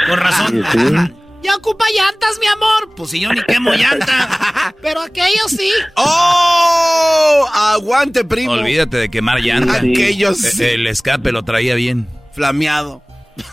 Con razón. Sí, sí. Ya ocupa llantas, mi amor. Pues si yo ni quemo llanta. Pero aquellos sí. ¡Oh! Aguante, primo. Olvídate de quemar llanta. Aquellos sí. El escape lo traía bien. Flameado.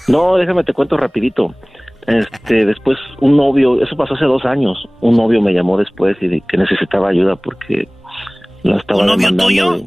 No, déjame te cuento rapidito. Este, después un novio, eso pasó hace dos años, un novio me llamó después y de que necesitaba ayuda porque la estaba ¿Un novio tuyo?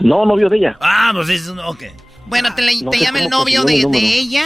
No, novio de ella. Ah, pues es un- ok. Bueno, te, le- No te sé llama el novio de, ella.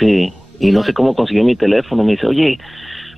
Sí, y no sé cómo consiguió mi teléfono. Me dice, oye,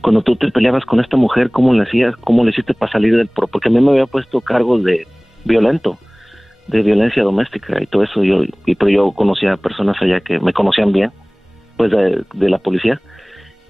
cuando tú te peleabas con esta mujer, ¿cómo le hacías? ¿Cómo le hiciste para salir del pro? Porque a mí me había puesto cargos de violento, de violencia doméstica y todo eso. Yo, y, pero yo conocía personas allá que me conocían bien, pues de, la policía,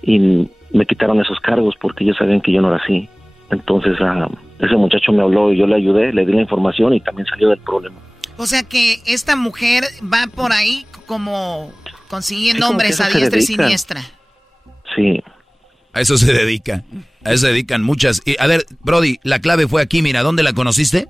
y me quitaron esos cargos porque ellos sabían que yo no era así. Entonces ah, ese muchacho me habló y yo le ayudé, le di la información y también salió del problema. O sea que esta mujer va por ahí como consiguiendo hombres a diestra y siniestra. Sí. A eso se dedica. A eso se dedican muchas. Y, a ver, Brody, la clave fue aquí, mira, ¿dónde la conociste?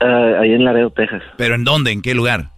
Ah, ahí en Laredo, Texas. ¿Pero en dónde? ¿En qué lugar?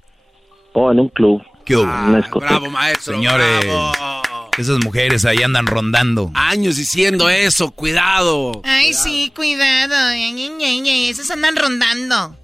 Oh, en un club. ¿Qué hubo? Ah, bravo, maestro. Señores, bravo. esas mujeres ahí andan rondando. Años diciendo eso, cuidado. Ay, sí, cuidado. Ñe, Ñe, Ñe, Ñe. Esos andan rondando.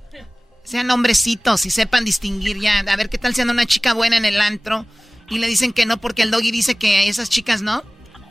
Sean hombrecitos y sepan distinguir ya. A ver qué tal siendo una chica buena en el antro y le dicen que no porque el doggy dice que a esas chicas no.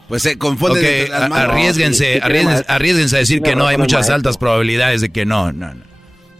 Pues se confunden Ok, entre las a- manos. arriesguense, sí, arriesguense, tiene arriesguense a decir que no, hay muchas maestro. altas probabilidades de que no, no, no.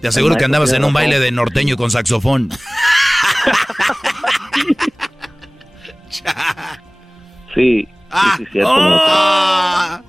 Te aseguro que andabas en un baile de norteño con saxofón. Sí, Ah. sí, sí, cierto.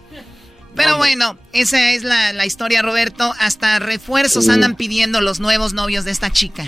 Pero bueno, esa es la, la historia, Roberto. Hasta refuerzos Sí. andan pidiendo los nuevos novios de esta chica.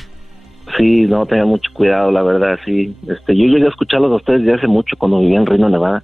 Sí, no, tengan mucho cuidado, la verdad, sí. Este, yo llegué a escucharlos a ustedes ya hace mucho cuando vivía en Reno, Nevada.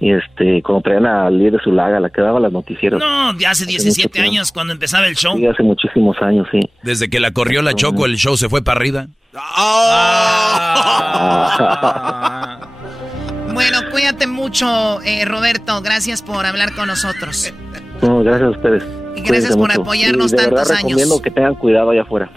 Y este, cuando traían a líder de Zulaga, la que daba las noticieros. No, ya hace Hace 17 mucho tiempo. años cuando empezaba el show. Sí, hace muchísimos años, sí. Desde que la corrió la Choco, el show se fue para arriba. Ah. Bueno, cuídate mucho, eh, Roberto. Gracias por hablar con nosotros. No, gracias a ustedes. Y gracias Cuídense por mucho. apoyarnos Y de verdad tantos recomiendo años. que tengan cuidado allá afuera.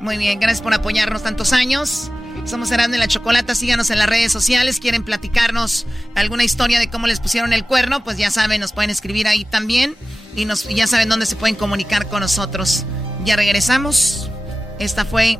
Muy bien, gracias por apoyarnos tantos años. Somos Erasmo y la Chocolata, síganos en las redes sociales. ¿Quieren platicarnos alguna historia de cómo les pusieron el cuerno? Pues ya saben, nos pueden escribir ahí también. Y nos, y ya saben dónde se pueden comunicar con nosotros. Ya regresamos. Esta fue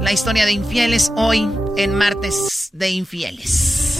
la historia de infieles hoy en Martes de Infieles.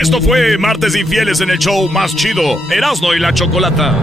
Esto fue Martes Infieles en el show más chido, Erasmo y la Chocolata.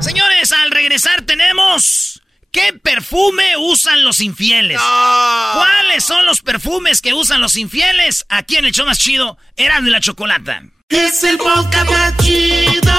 Señores, al regresar tenemos... ¿Qué perfume usan los infieles? ¿Cuáles son los perfumes que usan los infieles? Aquí en el show más chido, Erasmo y la Chocolata. Es el podcast más chido.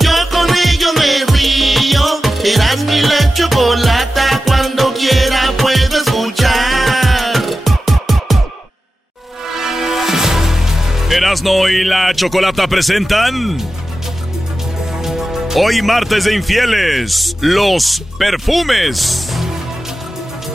Yo con ello me río. Eras mi la chocolata. Cuando quiera Erasmo y la Chocolata presentan. Hoy martes de infieles, los perfumes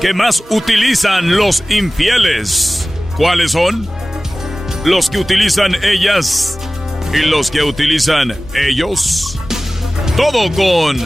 que más utilizan los infieles. ¿Cuáles son? Los que utilizan ellas y los que utilizan ellos. Todo con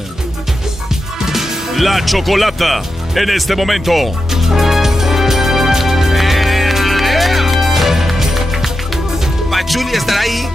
la Chocolata en este momento. Pachuli estará ahí.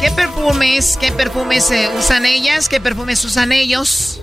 ¿Qué perfumes, qué perfumes eh, usan ellas? ¿Qué perfumes usan ellos?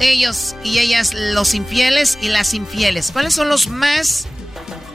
Ellos y ellas, los infieles y las infieles. ¿Cuáles son los más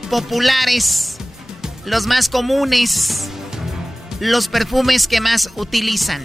populares, los más comunes, los perfumes que más utilizan?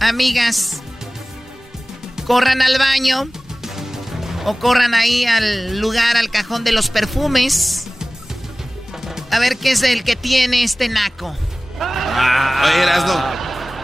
Amigas, corran al baño o corran ahí al lugar, al cajón de los perfumes. A ver qué es el que tiene este naco. Oye, Erasno.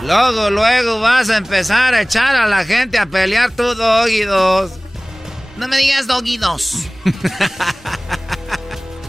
Luego, luego vas a empezar a echar a la gente a pelear tú, Doggy Dos. No me digas Doggy 2.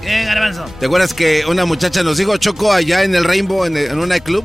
¿Qué, Garbanzo? ¿Te acuerdas que una muchacha nos dijo, Choco, allá en el Rainbow, en, el- en un nightclub?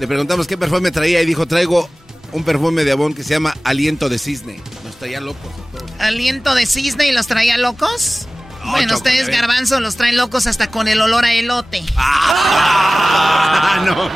Le preguntamos qué perfume traía y dijo, traigo un perfume de Avon que se llama Aliento de Cisne. Nos traía locos. a todos. ¿Aliento de cisne y los traía locos? No, bueno, ustedes. Garbanzo, los traen locos hasta con el olor a elote. Ah, no.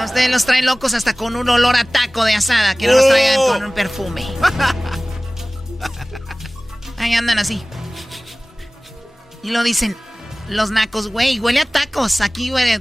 A ustedes los traen locos hasta con un olor a taco de asada, que no los Oh. traigan con un perfume. Ahí andan así. Y lo dicen, los nacos, güey, huele a tacos. Aquí huele.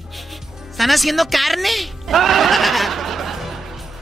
¿Están haciendo carne?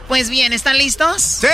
Pues bien, ¿están listos? ¡Sí!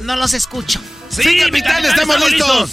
No los escucho. Sí, capitán, estamos listos.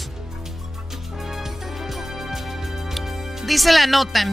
Dice la nota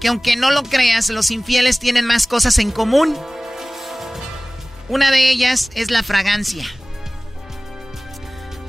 que aunque no lo creas, los infieles tienen más cosas en común. Una de ellas es la fragancia.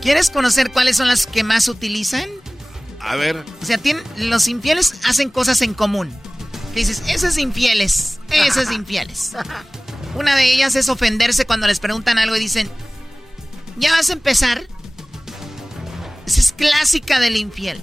¿Quieres conocer cuáles son las que más utilizan? A ver. O sea, tienen, los infieles hacen cosas en común. Que dices, esos infieles, esos infieles. Una de ellas es ofenderse cuando les preguntan algo y dicen, ¿ya vas a empezar? Esa es clásica del infiel.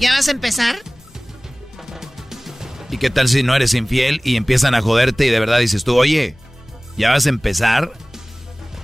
¿Ya vas a empezar? ¿Y qué tal si no eres infiel y empiezan a joderte y de verdad dices tú, oye, ¿ya vas a empezar?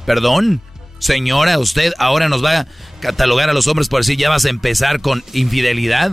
Perdón, señora, usted ahora nos va a catalogar a los hombres por decir, ¿ya vas a empezar con infidelidad?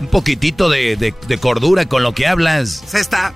Un poquitito de, de cordura con lo que hablas. Se está.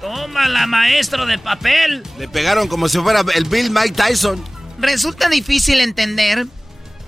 Tómala, maestro de papel. Le pegaron como si fuera el Bill Mike Tyson. Resulta difícil entender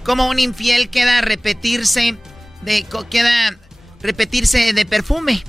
cómo un infiel queda a repetirse de queda repetirse de perfume.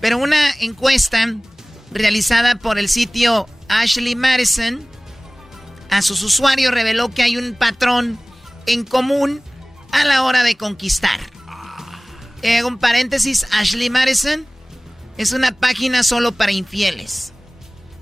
Pero una encuesta realizada por el sitio Ashley Madison a sus usuarios reveló que hay un patrón en común a la hora de conquistar. En un paréntesis, Ashley Madison es una página solo para infieles.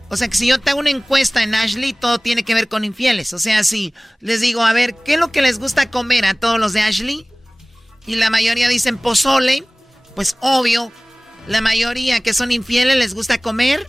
O sea que si yo te hago una encuesta en Ashley, todo tiene que ver con infieles. O sea, si les digo, a ver, ¿qué es lo que les gusta comer a todos los de Ashley? Y la mayoría dicen pozole, pues obvio, la mayoría que son infieles les gusta comer.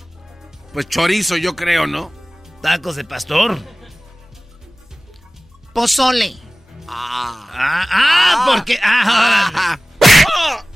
Pues chorizo, yo creo, ¿no? Tacos de pastor. Pozole. Ah, ah, ah porque. Ah,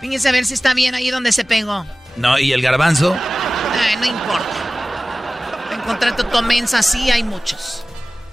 Fíjense a ver si está bien ahí donde se pegó. No, ¿y el garbanzo? Ay, no importa. En contrato tomensa sí hay muchos.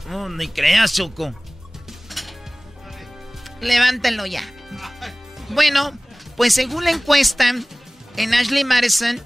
No, ni creas, Choco. Levántenlo ya. Bueno, pues según la encuesta en Ashley Madison,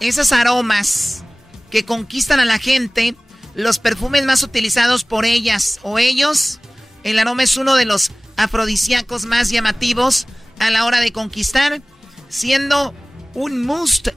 esos aromas que conquistan a la gente, los perfumes más utilizados por ellas o ellos, el aroma es uno de los afrodisíacos más llamativos a la hora de conquistar, siendo un must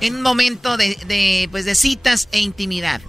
en un momento de, pues de citas e intimidad.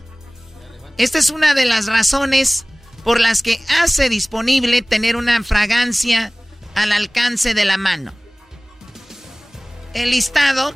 Esta es una de las razones por las que hace disponible tener una fragancia al alcance de la mano. El listado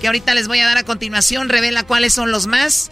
que ahorita les voy a dar a continuación revela cuáles son los más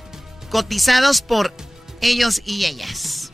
cotizados por ellos y ellas.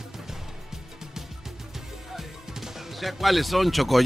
No sé cuáles son, Choco,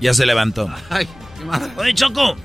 ya. Se levantó. Ay, qué madre. Oye, Choco.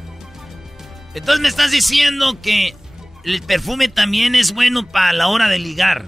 Entonces me estás diciendo que el perfume también es bueno para la hora de ligar.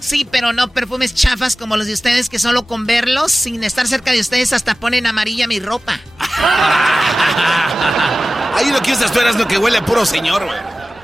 Sí, pero no perfumes chafas como los de ustedes que solo con verlos, sin estar cerca de ustedes, hasta ponen amarilla mi ropa. Ahí lo que usas tú eras lo que huele a puro señor, güey.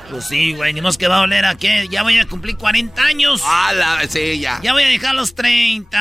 Pues sí, güey, ni más que va a oler a qué. Ya voy a cumplir 40 años. Ah, la, sí, ya. Ya voy a dejar los 30.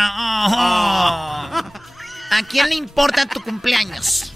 ¿A quién le importa tu cumpleaños?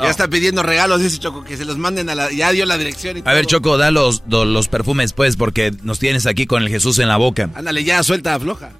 Ya está pidiendo regalos, dice Choco, que se los manden a la... Ya dio la dirección y A ver, Choco, da los, los perfumes, pues, porque nos tienes aquí con el Jesús en la boca. Ándale, ya, suelta, afloja.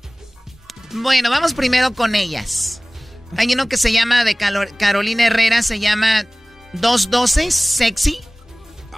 Bueno, vamos primero con ellas. Hay uno que se llama, de Carolina Herrera, se llama 212 Sexy,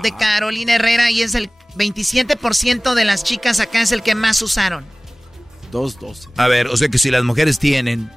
de ah. Carolina Herrera, y es el 27% de las chicas acá es el que más usaron. 212. A ver, o sea que si las mujeres tienen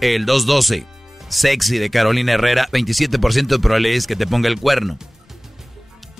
el 212 sexy de Carolina Herrera, 27% de probabilidades que te ponga el cuerno.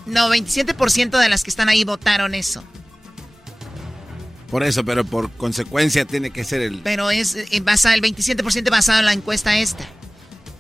No, 27% de las que están ahí votaron eso. Por eso, pero por consecuencia tiene que ser el... Pero es eh, basado, el 27% basado en la encuesta esta.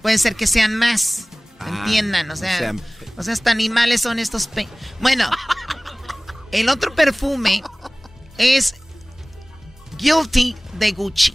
Puede ser que sean más. Ah, entiendan, o sea, o sea, hasta animales son estos... bueno, el otro perfume es Guilty de Gucci.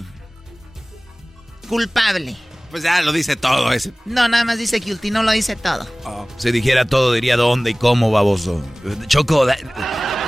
Culpable. Pues ya lo dice todo ese. No, nada más dice guilty, no lo dice todo. Oh. Si dijera todo, diría dónde y cómo, baboso. Choco,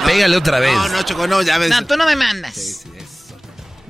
pégale otra vez. No, no, Choco, no, ya ves. No, tú no me mandas. Sí, sí, eso.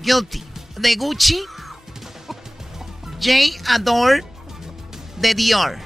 Guilty. De Gucci. J. Adore. De Dior.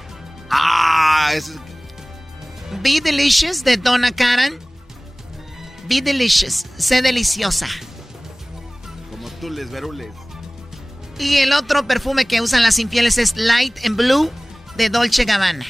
Ah, eso es... Be Delicious de Donna Karan. Be Delicious. Sé deliciosa. Como tú les verules. Y el otro perfume que usan las infieles es Light and Blue de Dolce Gabbana.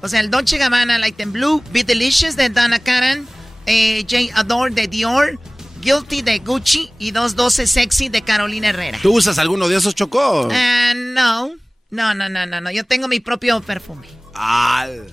O sea, el Dolce Gabbana Light and Blue, Be Delicious de Donna Karan, eh, J. Adore de Dior, Guilty de Gucci y 212 Sexy de Carolina Herrera. ¿Tú usas alguno de esos, Chocó? Ah, no. No, no, no, no, no. Yo tengo mi propio perfume. Al.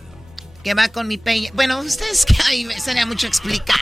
Que va con mi peña. Bueno, ustedes que ahí me sería mucho explicar.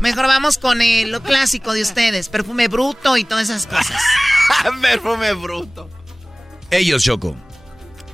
Mejor vamos con eh, lo clásico de ustedes, perfume bruto y todas esas cosas. perfume bruto. Ellos, Choco.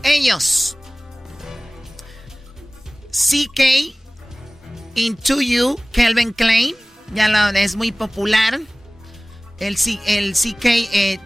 Ellos. CK Into You, Calvin Klein. Ya lo, es muy popular. El, el CK eh,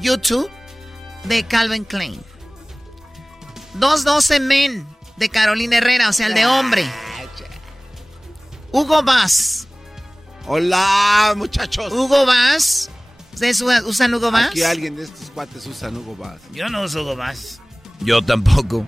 YouTube de Calvin Klein. 212 Men de Carolina Herrera, o sea, el de hombre. Hugo Bass. Hola, muchachos. Hugo Bass. ¿Ustedes usan Hugo Bass? Aquí alguien de estos cuates usan Hugo Bass. Yo no uso Hugo Bass. Yo tampoco.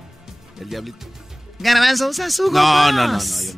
El diablito. Garbanzo, ¿usas Hugo no, Bass? No, no, no, yo no sé.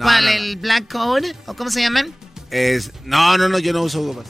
¿Cuál? ¿El Black Code? ¿O cómo se llaman? Es, no, no, no, yo no uso Hugo Bass.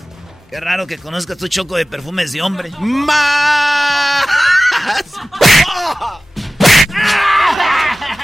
Qué raro que conozcas tu choco de perfumes de hombre. ¡Más!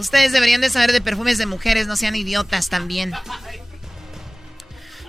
Ustedes deberían de saber de perfumes de mujeres, no sean idiotas también.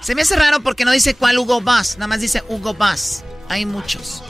Se me hace raro porque no dice cuál Hugo Boss, nada más dice Hugo Boss. Hay muchos.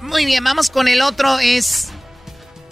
Muy bien, vamos con el otro, es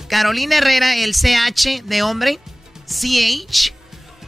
Carolina Herrera, el CH de hombre, CH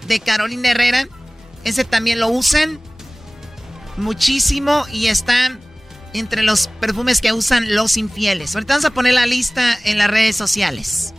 de Carolina Herrera. Ese también lo usan muchísimo y está entre los perfumes que usan los infieles. Ahorita vamos a poner la lista en las redes sociales.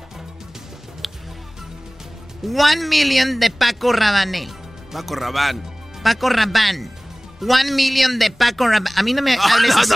One Million de Paco Rabanel. Paco Rabán. Paco Rabán. One Million de Paco Rabán. A mí no me hables así.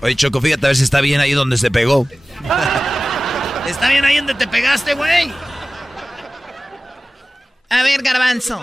Oye, Choco, fíjate a ver si está bien ahí donde se pegó. ¿Está bien ahí donde te pegaste, güey? A ver, Garbanzo.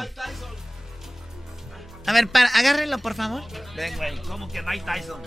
A ver, para, agárrenlo, por favor. Ven, güey, ¿cómo que Mike Tyson?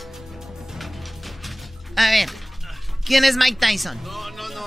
A ver, ¿quién es Mike Tyson? No, no, no.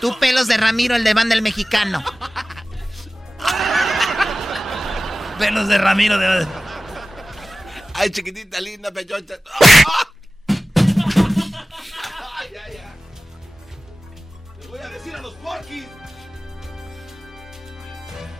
Tú pelos de Ramiro, el de banda el mexicano. pelos de Ramiro de... Ay, chiquitita, linda, pechocha. ay, ay, ay. Le voy a decir a los porquis.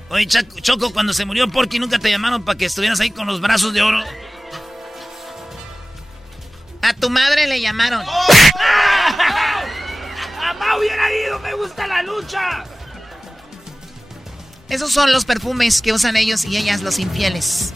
Oye, Choco, cuando se murió Porky, ¿nunca te llamaron para que estuvieras ahí con los brazos de oro? A tu madre le llamaron. ¡Oh! ¡Mamá hubiera ido! ¡Me gusta la lucha! Esos son los perfumes que usan ellos y ellas, los infieles.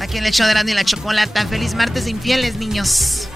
Aquí en el show de y la Chocolata. Feliz martes de infieles, niños.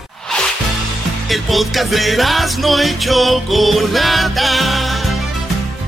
El podcast de no y Chocolata.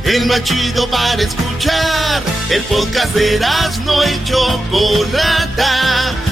El más chido para escuchar. El podcast de no y Chocolata.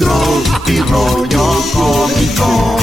Tropi rollo cómico.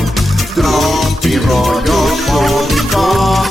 Tropi rollo cómico.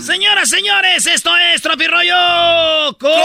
Señoras, señores, esto es Tropi rollo cómico.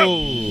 sombrero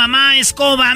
mamá Escoba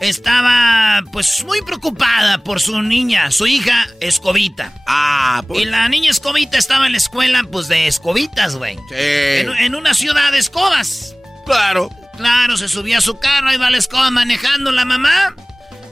estaba pues muy preocupada por su niña, su hija Escobita. Ah, Y la niña Escobita estaba en la escuela pues de escobitas, güey. Sí. En, en una ciudad de escobas. Claro. Claro, se subía a su carro, ahí va la escoba manejando la mamá.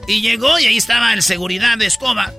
Y llegó y ahí estaba el seguridad de escoba.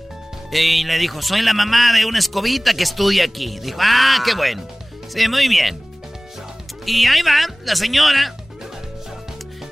Y le dijo, soy la mamá de una escobita que estudia aquí. Dijo, ah, qué bueno. Sí, muy bien. Y ahí va la señora.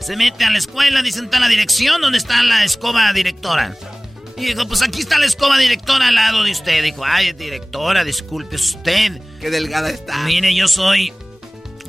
Se mete a la escuela, dicen está la dirección, ¿dónde está la escoba directora? Y dijo, pues aquí está la escoba directora al lado de usted. Dijo, ay, directora, disculpe usted. Qué delgada está. Mire, yo soy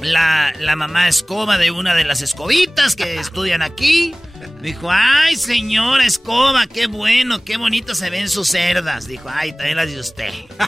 la, la mamá escoba de una de las escobitas que estudian aquí. Dijo, ay, señora escoba, qué bueno, qué bonito se ven sus cerdas. Dijo, ay, también las de usted.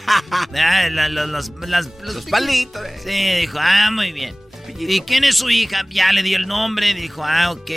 Ah, la- los, los palitos. eh. Sí, dijo, ah, muy bien. ¿Y quién es su hija? Ya le dio el nombre. Dijo, ah, ok.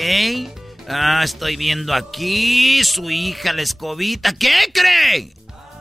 Ah, estoy viendo aquí su hija, la escobita. ¿Qué cree?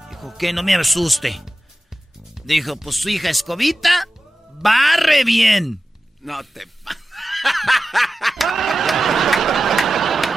Dijo, que no me asuste. Dijo, pues su hija escobita barre bien. No te.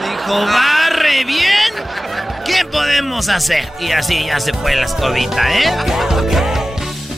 Dijo, barre bien. ¿Qué podemos hacer? Y así ya se fue la escobita, ¿eh?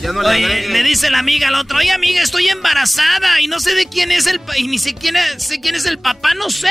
Ya no le Oye, agregues. le dice la amiga al otro, oye amiga, estoy embarazada y no sé de quién es el y ni sé quién es, sé quién es el papá, no sé.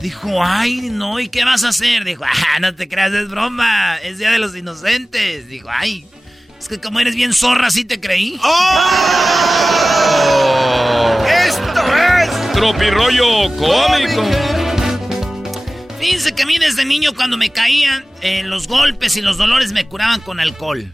Dijo, ay, no, ¿y qué vas a hacer? Dijo, ah, no te creas, es broma, es Día de los Inocentes. Dijo, ay, es que como eres bien zorra, sí te creí. ¡Esto es! Tropirollo cómico. Fíjense que a mí desde niño cuando me caían, eh, los golpes y los dolores me curaban con alcohol.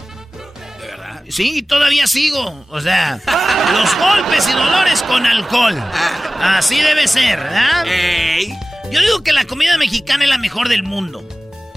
Sí, todavía sigo. O sea, los golpes y dolores con alcohol. Así debe ser, ¿verdad? Yo digo que la comida mexicana es la mejor del mundo.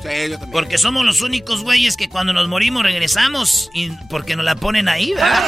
Sí, yo también. Porque somos los únicos güeyes que cuando nos morimos regresamos y porque nos la ponen ahí, ¿verdad?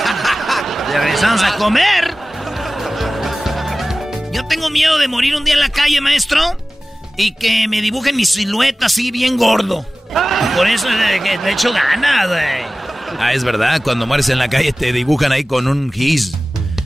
regresamos a comer. Yo tengo miedo de morir un día en la calle, maestro, y que me dibujen mi silueta así bien gordo. Por eso le, le echo ganas, güey. Ah, es verdad, cuando mueres en la calle te dibujan ahí con un gis.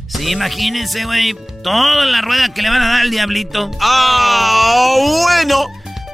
Sí, imagínense, güey, toda la rueda que le van a dar al diablito. ¡Ah, bueno!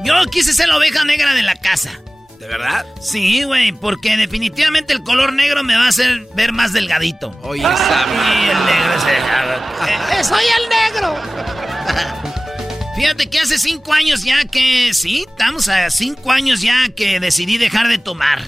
Yo quise ser la oveja negra de la casa. ¿De verdad? Sí, güey, porque definitivamente el color negro me va a hacer ver más delgadito. Oye, esa Y el negro es el... ¡Soy el negro! Fíjate que hace cinco años ya que... Sí, estamos a cinco años ya que decidí dejar de tomar.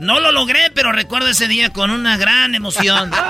No lo logré, pero recuerdo ese día con una gran emoción.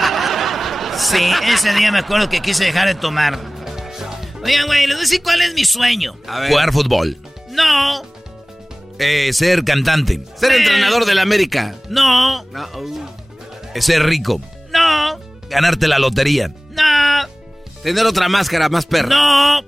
Sí, ese día me acuerdo que quise dejar de tomar. Oigan, güey, les voy a decir cuál es mi sueño. Jugar fútbol. No, Eh, ser cantante. Ser entrenador del América. no, No, uh. Eh, Ser rico. no, Ganarte la lotería. no. Tener otra máscara más perra. No.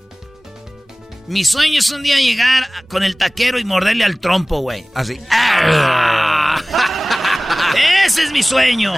Mi sueño es un día llegar con el taquero y morderle al trompo, güey. Así. Ese es mi sueño.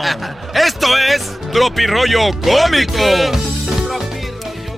Esto es Tropirollo cómico.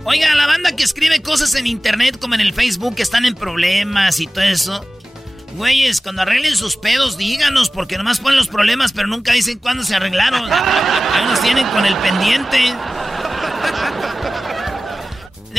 Oiga, la banda que escribe cosas en internet como en el Facebook que están en problemas y todo eso. Güeyes, cuando arreglen sus pedos, díganos, porque nomás ponen los problemas, pero nunca dicen cuándo se arreglaron. Ahí nos tienen con el pendiente.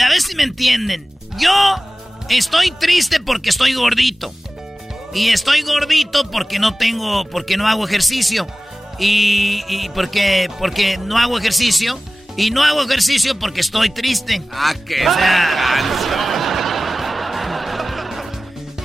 A ver si me entienden. Yo estoy triste porque estoy gordito. Y estoy gordito porque no tengo, porque no hago ejercicio. Y, y porque, porque no hago ejercicio. Y no hago ejercicio porque estoy triste. Ah, qué O sea,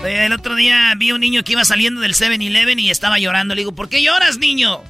Oye, el otro día vi un niño que iba saliendo del 7-Eleven y estaba llorando. Le digo, ¿por qué lloras, niño?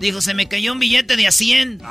Dijo, se me cayó un billete de a 100.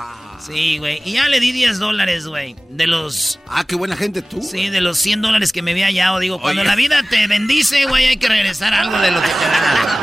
Sí, güey. Y ya le di 10 dólares, güey. De los... Ah, qué buena gente tú. Sí, de los 100 dólares que me había hallado. Digo, cuando la vida te bendice, güey, hay que regresar algo de lo que te da.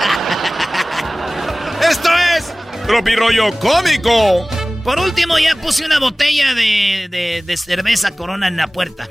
Esto es Tropirollo cómico. Por último, ya puse una botella de, de- de cerveza Corona en la puerta.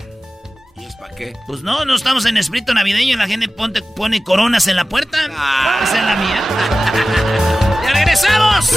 ¿Y es para qué? Pues no, no estamos en espíritu navideño y la gente ponte- pone coronas en la puerta. Ah. Esa es la mía. ¡Ya regresamos!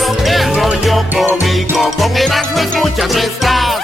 rollo cómico, con Erasmo escuchas no estás.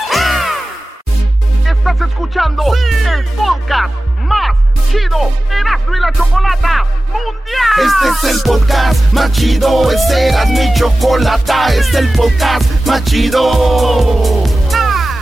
Estás escuchando el podcast más chido Erasmo y la Chocolata Mundial. Este es el podcast más chido, este era mi chocolata, este es el podcast más chido.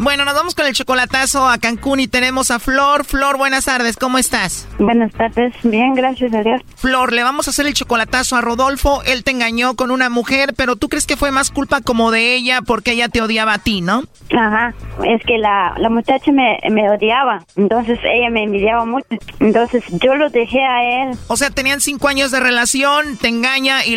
Bueno, nos vamos con el chocolatazo a Cancún y tenemos a Flor. Flor, buenas tardes, ¿cómo estás? Buenas tardes, bien, gracias a Dios. Flor, le vamos a hacer el chocolatazo a Rodolfo. Él te engañó con una mujer, pero tú crees que fue más culpa como de ella porque ella te odiaba a ti, ¿no? Ajá, es que la, la muchacha me, me odiaba, entonces ella me envidiaba mucho, entonces yo lo dejé a él. O sea, tenían cinco años de relación, te engaña y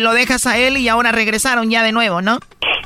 lo dejas a él y ahora regresaron ya de nuevo, ¿no?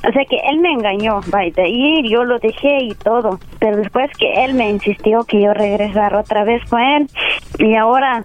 O sea que él me engañó, vaya, ahí yo lo dejé y todo, pero después que él me insistió que yo regresara otra vez con él y ahora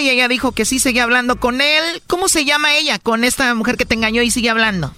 y ella dijo que sí seguía hablando con él. ¿Cómo se llama ella con esta mujer que te engañó y sigue hablando?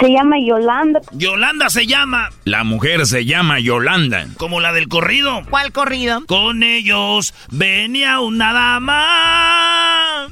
Se llama Yolanda. Yolanda se llama. La mujer se llama Yolanda. Como la del corrido. ¿Cuál corrido? Con ellos venía una dama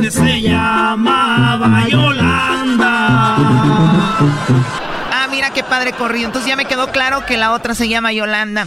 que se llamaba Yolanda. Ah, mira qué padre corrido. Entonces ya me quedó claro que la otra se llama Yolanda.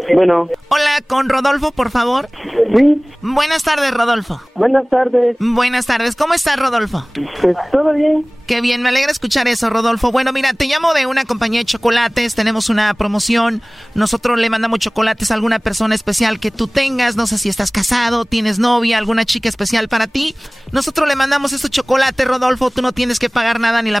Bueno. Hola, con Rodolfo, por favor. Sí. Buenas tardes, Rodolfo. Buenas tardes. Buenas tardes. ¿Cómo estás, Rodolfo? Pues todo bien. Qué bien, me alegra escuchar eso, Rodolfo. Bueno, mira, te llamo de una compañía de chocolates, tenemos una promoción, nosotros le mandamos chocolates a alguna persona especial que tú tengas, no sé si estás casado, tienes novia, alguna chica especial para ti. Nosotros le mandamos estos chocolates, Rodolfo, tú no tienes que pagar nada ni la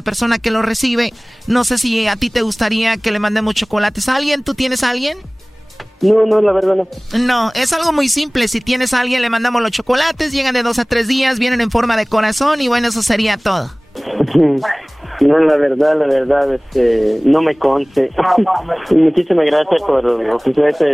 persona que lo recibe. No sé si a ti te gustaría que le mandemos chocolates a alguien, ¿tú tienes a alguien? No, no, la verdad no. No, es algo muy simple. Si tienes a alguien, le mandamos los chocolates, llegan de dos a tres días, vienen en forma de corazón y bueno, eso sería todo. No, la verdad, la verdad, este, no me conste. Muchísimas gracias por ofrecer esta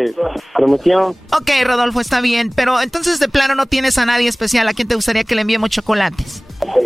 promoción. Ok, Rodolfo, está bien, pero entonces de plano no tienes a nadie especial. ¿A quién te gustaría que le enviemos chocolates?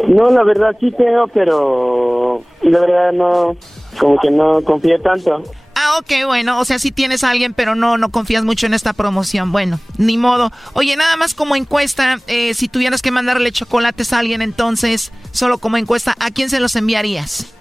No, la verdad sí tengo, pero la verdad no, como que no confío tanto. Ah, ok, bueno, o sea, sí tienes a alguien, pero no, no confías mucho en esta promoción. Bueno, ni modo. Oye, nada más como encuesta, eh, si tuvieras que mandarle chocolates a alguien, entonces, solo como encuesta, ¿a quién se los enviarías?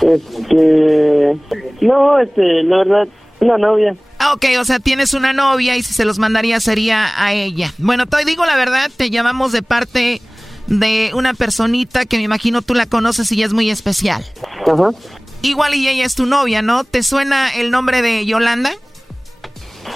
Este, no, este, la verdad, una novia. Ah, ok, o sea, tienes una novia y si se los mandaría sería a ella. Bueno, te digo la verdad, te llamamos de parte de una personita que me imagino tú la conoces y es muy especial. Ajá. Igual y ella es tu novia, ¿no? ¿Te suena el nombre de Yolanda?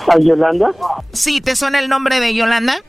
¿A Yolanda? Sí, ¿te suena el nombre de Yolanda?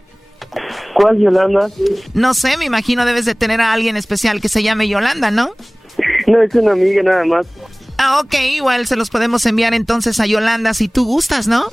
¿Cuál Yolanda? No sé, me imagino debes de tener a alguien especial que se llame Yolanda, ¿no? No, es una amiga nada más. Ah, ok, igual se los podemos enviar entonces a Yolanda si tú gustas, ¿no?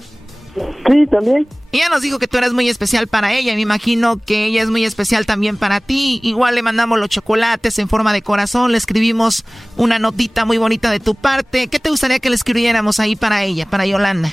Sí, también. Ella nos dijo que tú eres muy especial para ella. Me imagino que ella es muy especial también para ti. Igual le mandamos los chocolates en forma de corazón. Le escribimos una notita muy bonita de tu parte. ¿Qué te gustaría que le escribiéramos ahí para ella, para Yolanda?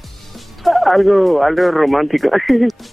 Algo, algo romántico.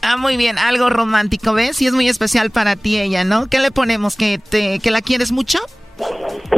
Ah, muy bien, algo romántico, ¿ves? Y es muy especial para ti ella, ¿no? ¿Qué le ponemos? ¿Que, te, que la quieres mucho?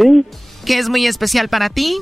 Sí. Que es muy especial para ti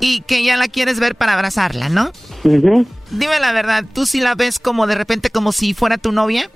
Y que ya la quieres ver para abrazarla, ¿no? Dime la verdad, ¿tú sí la ves como de repente como si fuera tu novia?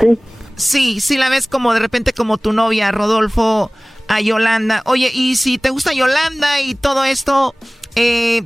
Sí. Sí, sí la ves como de repente como tu novia, Rodolfo, a Yolanda. Oye, y si te gusta Yolanda y todo esto, eh,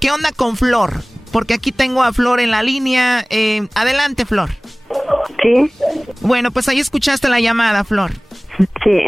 ¿qué onda con Flor? Porque aquí tengo a Flor en la línea. Eh, adelante, Flor. Sí. Bueno, pues ahí escuchaste la llamada, Flor. Sí.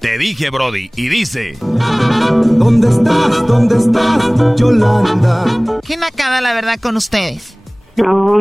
Te dije, Brody, y dice... ¿Dónde estás? ¿Dónde estás, Yolanda? ¿Qué nacada, la verdad, con ustedes? No.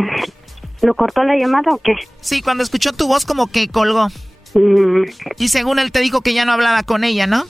¿Lo cortó la llamada o qué? Sí, cuando escuchó tu voz como que colgó. Mm. Y según él te dijo que ya no hablaba con ella, ¿no?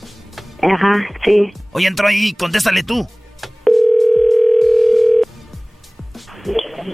Ajá, sí. Oye, entró ahí, contéstale tú.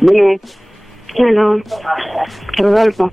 Bueno, Hello. Rodolfo.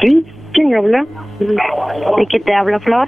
¿sí? ¿Quién habla? ¿De qué te habla, Flor?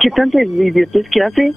¿Qué tanta idiotez que hace?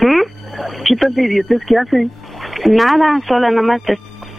¿Mm? ¿Qué tanta idiotez que hace? Nada, solo nomás te,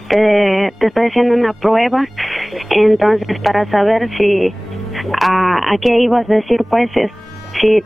te, te estoy haciendo una prueba. Entonces, para saber si... A, a qué ibas a decir, pues, es, si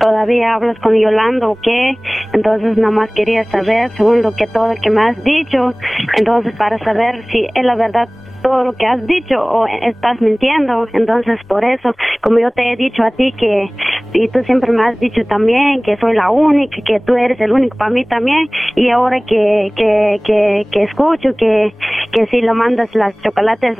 todavía hablas con Yolanda o qué. Entonces, nomás quería saber, según lo que todo lo que me has dicho. Entonces, para saber si es la verdad todo lo que has dicho o estás mintiendo. Entonces, por eso, como yo te he dicho a ti que, y tú siempre me has dicho también que soy la única, que tú eres el único para mí también, y ahora que, que, que, que escucho que, que si lo mandas las chocolates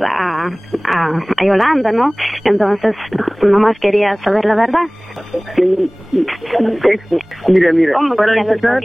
a, a, a Yolanda, ¿no? Entonces, nomás quería saber la verdad. Sí, es- mira, mira, ¿Cómo para empezar,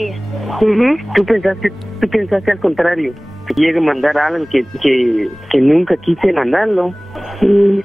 tú pensaste, tú pensaste al contrario, llegue a mandar a algo que, que, que nunca quise mandarlo. Mm,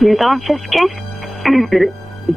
Entonces, ¿qué?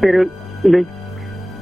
Pero,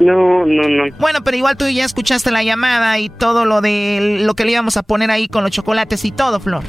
no, no, no. Bueno, pero igual tú ya escuchaste la llamada y todo lo de lo que le íbamos a poner ahí con los chocolates y todo, Flor.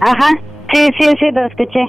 Ajá, sí, sí, sí, lo escuché.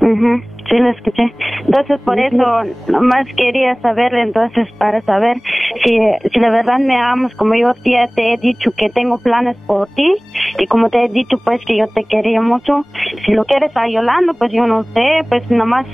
Ujú, Sí, lo escuché. Entonces, por eso, nomás quería saber, entonces, para saber si, si de verdad me amas, como yo ya te he dicho que tengo planes por ti, y como te he dicho, pues, que yo te quería mucho. Si lo quieres a Yolanda, pues yo no sé, pues nomás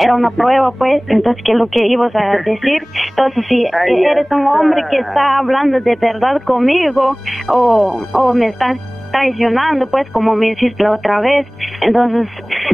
era una prueba, pues, entonces, ¿qué es lo que ibas a decir? Entonces, si eres un hombre que está hablando de verdad conmigo, o, o me estás traicionando, pues, como me hiciste la otra vez. Entonces,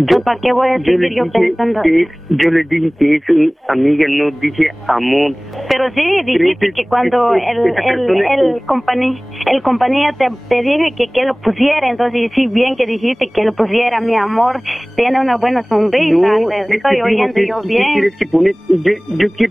pues, ¿para qué voy a Yo seguir yo pensando? que yo le dije que es un amiga, no dije amor. Pero sí, dijiste que cuando el, el, el, es- compañía, el compañía te, te dije que, que lo pusiera, entonces sí, bien que dijiste que lo pusiera, mi amor, tiene una buena sonrisa, No, estoy oyendo yo ¿qué bien. que poner? Yo, yo.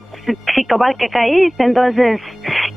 Sí, cabal que caíste, entonces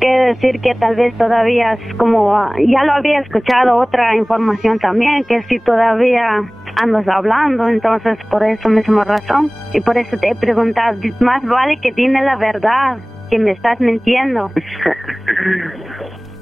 quiere decir que tal vez todavía es como, ah, ya lo había escuchado otra información también, que si todavía andas hablando, entonces por eso misma razón, y por eso te he preguntado, más vale que dime la verdad, que me estás mintiendo.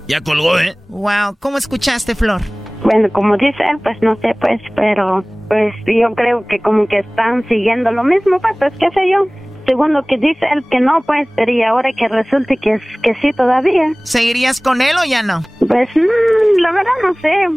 Ya colgó, ¿eh? Wow, ¿cómo escuchaste, Flor? Bueno, como dice él, pues no sé, pues, pero pues yo creo que como que están siguiendo lo mismo, pues, pues qué sé yo. Según lo que dice él que no, pues, pero y ahora que resulte que, es- que sí todavía. ¿Seguirías con él o ya no? Pues mm, la verdad no sé.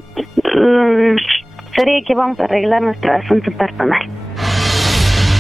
Mm, sería que vamos a arreglar nuestro asunto personal.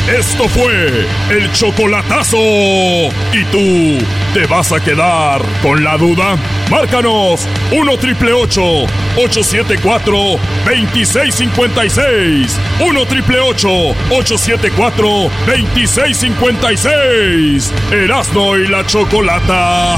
Esto fue el chocolatazo. ¿Y tú te vas a quedar con la duda? Márcanos 1 triple 874 2656. 1 triple 874 2656. Erasno y la chocolata.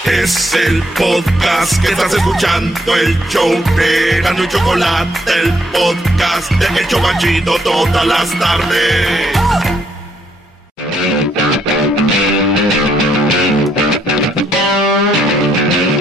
Es el podcast que estás escuchando, el show de y Chocolate, el podcast de El Chobachito todas las tardes.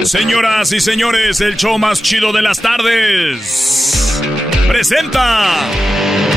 Señoras y señores, el show más chido de las tardes. Presenta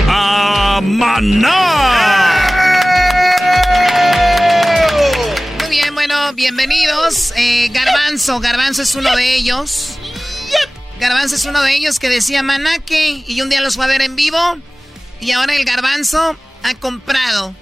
a Maná. Bienvenidos. Eh, Garbanzo, Garbanzo es uno de ellos. Garbanzo es uno de ellos que decía Manaque y un día los fue a ver en vivo. Y ahora el Garbanzo ha comprado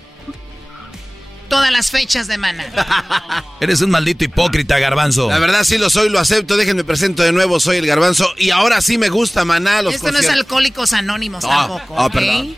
todas las fechas de Maná. Eres un maldito hipócrita, garbanzo. La verdad sí lo soy, lo acepto. Déjenme presento de nuevo, soy el garbanzo. Y ahora sí me gusta Maná, los Esto no es. Alcohólicos Anónimos Ah, tampoco. ah.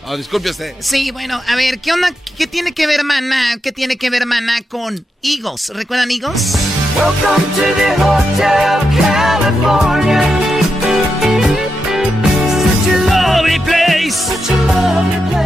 Ah, disculpe usted. Sí, bueno, a ver, ¿qué onda? ¿Qué tiene que ver Maná? ¿Qué tiene que ver Maná con Eagles? ¿Recuerdan Eagles? Welcome to the Hotel California.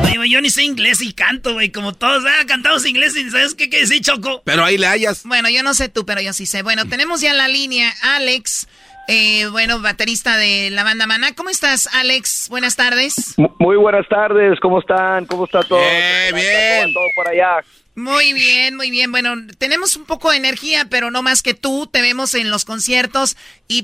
Oye, yo ni sé inglés y canto, güey, como todos. Ah, cantamos inglés y ¿sabes qué quiere decir, Choco? Pero ahí le hayas. Bueno, yo no sé tú, pero yo sí sé. Bueno, tenemos ya en la línea Alex, eh, bueno, baterista de la banda Maná. ¿Cómo estás, Alex? Buenas tardes. Muy buenas tardes, ¿cómo están? ¿Cómo está todo? Bien, bien. Todo por allá. Muy bien, muy bien. Bueno, tenemos un poco de energía, pero no más que tú. Te vemos en los conciertos y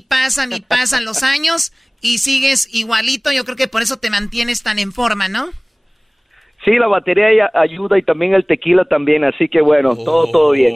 pasan y pasan los años y sigues igualito. Yo creo que por eso te mantienes tan en forma, ¿no? Sí, la batería ayuda y también el tequila también, así que bueno, todo, todo bien.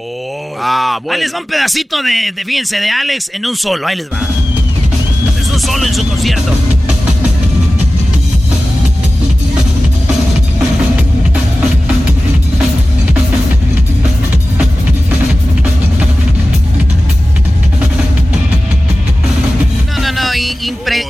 Ah, bueno. Ahí les va un pedacito de, de, fíjense, de Alex en un solo, ahí les va. Es un solo en su concierto.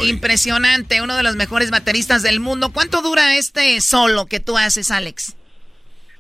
Impresionante, uno de los mejores bateristas del mundo. ¿Cuánto dura este solo que tú haces, Alex?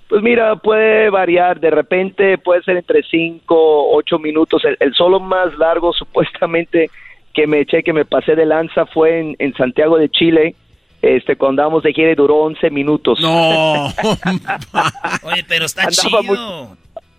Pues mira, puede variar, de repente puede ser entre 5, 8 minutos. El, solo más largo supuestamente que me eché, que me pasé de lanza fue en, Santiago de Chile. Este, cuando andamos de gira duró 11 minutos. No. oye, pero está chido. Muy,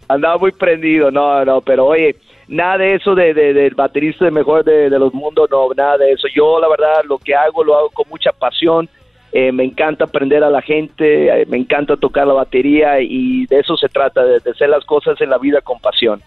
andaba muy prendido, no, no, pero oye, nada de eso de, del baterista de mejor de, los mundos, no, nada de eso. Yo la verdad lo que hago lo hago con mucha pasión. Eh, me encanta aprender a la gente, eh, me encanta tocar la batería y de eso se trata, de, hacer las cosas en la vida con pasión.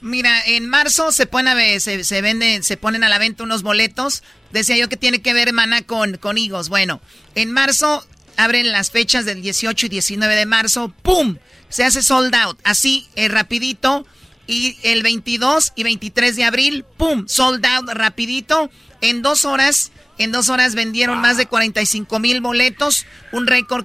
Mira, en marzo se pone a, se, se venden, se ponen a la venta unos boletos. Decía yo que tiene que ver Mana con, con higos. Bueno, en marzo abren las fechas del 18 y 19 de marzo. ¡Pum! Se hace sold out. Así, eh, rapidito. Y el 22 y 23 de abril, ¡pum! Sold out rapidito. En dos horas, en dos horas vendieron más de 45 mil boletos. Un récord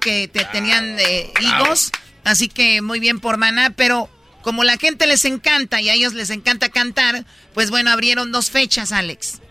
que te tenían de higos. Así que muy bien por Maná, pero como la gente les encanta y a ellos les encanta cantar, pues bueno, abrieron dos fechas, Alex.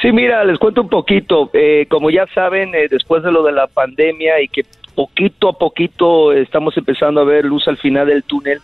Sí, mira, les cuento un poquito. Eh, como ya saben, eh, después de lo de la pandemia y que poquito a poquito estamos empezando a ver luz al final del túnel,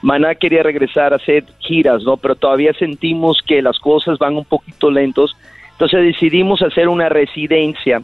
Maná quería regresar a hacer giras, ¿no? Pero todavía sentimos que las cosas van un poquito lentos. Entonces decidimos hacer una residencia.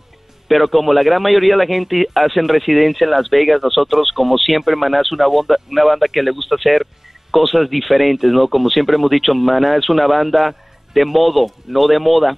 Pero como la gran mayoría de la gente hacen residencia en Las Vegas, nosotros, como siempre, Maná es una banda, una banda que le gusta hacer cosas diferentes, ¿no? Como siempre hemos dicho, Maná es una banda de modo, no de moda.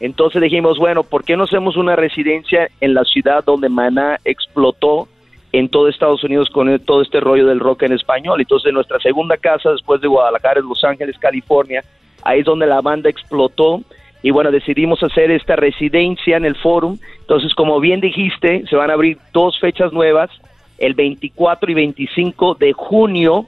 Entonces dijimos, bueno, ¿por qué no hacemos una residencia en la ciudad donde Maná explotó en todo Estados Unidos con todo este rollo del rock en español. Entonces, nuestra segunda casa después de Guadalajara es Los Ángeles, California. Ahí es donde la banda explotó y bueno, decidimos hacer esta residencia en el Forum. Entonces, como bien dijiste, se van a abrir dos fechas nuevas, el 24 y 25 de junio.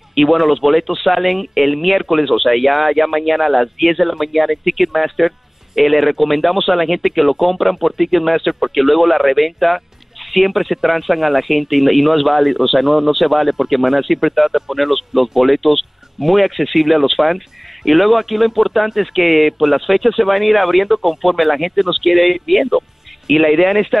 Y bueno, los boletos salen el miércoles, o sea, ya, ya mañana a las 10 de la mañana en Ticketmaster. Eh, le recomendamos a la gente que lo compran por Ticketmaster porque luego la reventa siempre se transan a la gente y, no es válido, o sea, no, no se vale porque Maná siempre trata de poner los, los boletos muy accesibles a los fans. Y luego aquí lo importante es que pues las fechas se van a ir abriendo conforme la gente nos quiere ir viendo. Y la idea en esta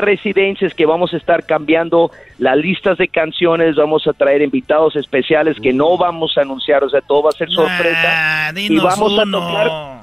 residencia es que vamos a estar cambiando las listas de canciones, vamos a traer invitados especiales que no vamos a anunciar, o sea, todo va a ser sorpresa. y vamos a tocar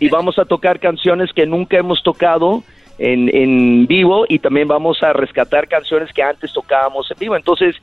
y vamos a tocar canciones que nunca hemos tocado en, en vivo y también vamos a rescatar canciones que antes tocábamos en vivo. Entonces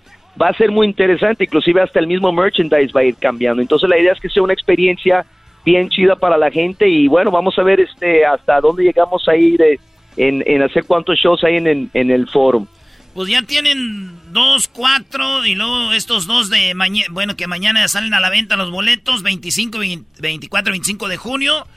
va a ser muy interesante, inclusive hasta el mismo merchandise va a ir cambiando. Entonces la idea es que sea una experiencia bien chida para la gente y bueno, vamos a ver este hasta dónde llegamos a ir eh, en, en, hacer cuántos shows hay en, en, el foro. Pues ya tienen dos, cuatro y luego estos dos de mañana, bueno, que mañana salen a la venta los boletos, 25, 24, 25 de junio.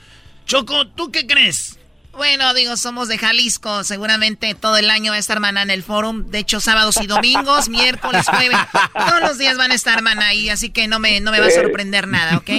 Choco, ¿tú qué crees? Bueno, digo, somos de Jalisco. Seguramente todo el año va a estar Maná en el forum. De hecho, sábados y domingos, miércoles, jueves. Todos los días van a estar Maná ahí, así que no me, no me va a sorprender nada, ¿ok?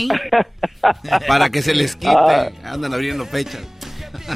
Para que se les quite. Andan abriendo fechas.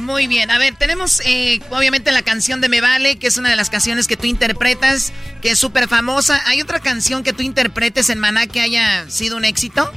Muy bien, a ver, tenemos eh, obviamente la canción de Me Vale, que es una de las canciones que tú interpretas, que es súper famosa. ¿Hay otra canción que tú interpretes en Maná que haya sido un éxito?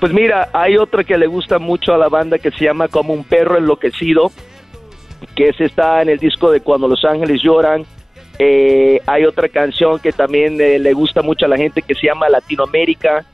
Pues mira, hay otra que le gusta mucho a la banda que se llama Como un perro enloquecido, que ese está en el disco de Cuando los ángeles lloran. Eh, hay otra canción que también eh, le gusta mucho a la gente que se llama Latinoamérica,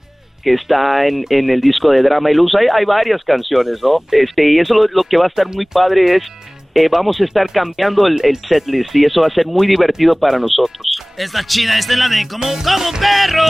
que está en, en el disco de Drama y Luz. Hay, hay varias canciones, ¿no? Este, y eso lo, lo, que va a estar muy padre es eh, vamos a estar cambiando el, el setlist y eso va a ser muy divertido para nosotros. Esta chida, esta es la de como, como perro.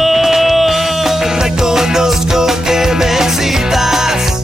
Reconozco que me excitas.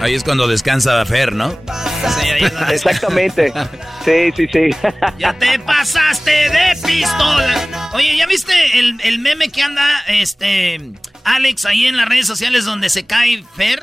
Ahí es cuando descansa Fer, ¿no? Sí, ahí está. Exactamente. Sí, sí, sí. Ya te pasaste de pistola. Oye, ¿ya viste el, el meme que anda este Alex ahí en las redes sociales donde se cae Fer?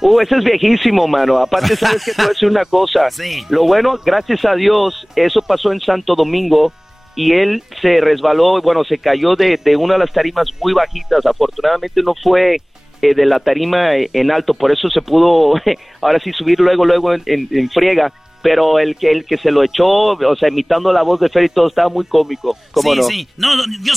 Uh, ese es viejísimo, mano. Aparte, sabes que te voy a decir una cosa. Sí. Lo bueno, gracias a Dios, eso pasó en Santo Domingo y él se resbaló, bueno, se cayó de, de una de las tarimas muy bajitas. Afortunadamente no fue eh, de la tarima eh, en alto, por eso se pudo ahora sí subir luego, luego en, en- en friega. Pero el que, el que se lo echó, o sea, imitando la voz de Fer y todo, estaba muy cómico. ¿Cómo sí, no? sí. No, no, yo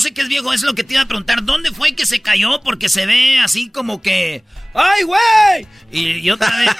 sé que es viejo, es lo que te iba a preguntar. ¿Dónde fue que se cayó? Porque se ve así como que. ¡Ay, güey! Y, y otra vez,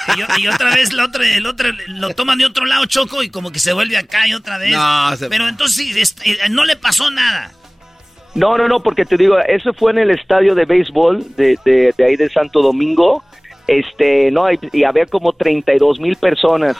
y, otra vez el otro, el otro lo toman de otro lado, Choco, y como que se vuelve acá y otra vez. No, se- Pero entonces este, eh, no le pasó nada. No, no, no, porque te digo, eso fue en el estadio de béisbol de, de, de ahí de Santo Domingo. Este, no, y, y había como 32 mil personas.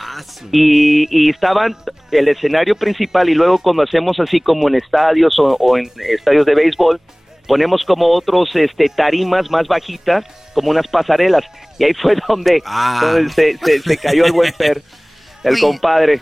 Y, y estaban el escenario principal y luego cuando hacemos así como en estadios o, o en estadios de béisbol, ponemos como otros este, tarimas más bajitas, como unas pasarelas. Y ahí fue donde, donde se, se, se cayó el buen Per, el Oye. compadre.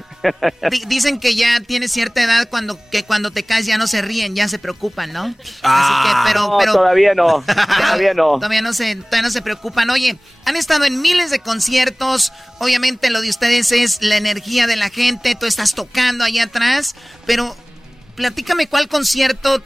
Di- dicen que ya tienes cierta edad cuando que cuando te caes ya no se ríen, ya se preocupan, ¿no? Así que, pero, No, pero todavía no, todavía no. todavía no se, todavía no se preocupan. Oye, han estado en miles de conciertos. Obviamente lo de ustedes es la energía de la gente. Tú estás tocando ahí atrás, pero platícame cuál concierto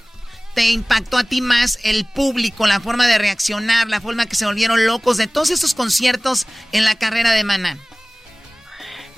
te impactó a ti más el público, la forma de reaccionar, la forma que se volvieron locos de todos estos conciertos en la carrera de Maná.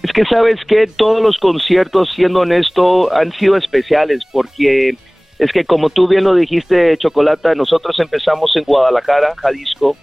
Es que sabes que todos los conciertos, siendo honesto, han sido especiales porque es que como tú bien lo dijiste, Chocolata, nosotros empezamos en Guadalajara, Jalisco,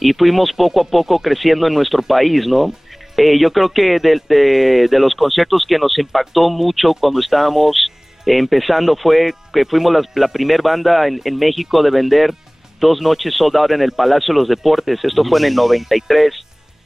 y fuimos poco a poco creciendo en nuestro país, ¿no? Eh, yo creo que de, de- de los conciertos que nos impactó mucho cuando estábamos empezando fue que fuimos la, la primer banda en, en México de vender dos noches sold out en el Palacio de los Deportes. Esto fue en el 93.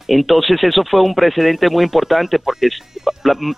Entonces eso fue un precedente muy importante porque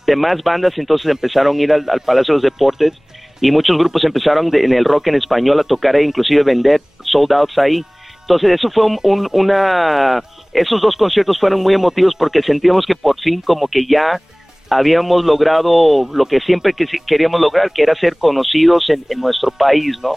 demás bandas entonces empezaron a ir al, al Palacio de los Deportes y muchos grupos empezaron de- en el rock en español a tocar e inclusive vender sold outs ahí. Entonces eso fue un- un- una... Esos dos conciertos fueron muy emotivos porque sentíamos que por fin como que ya habíamos logrado lo que siempre que queríamos lograr, que era ser conocidos en nuestro país, ¿no?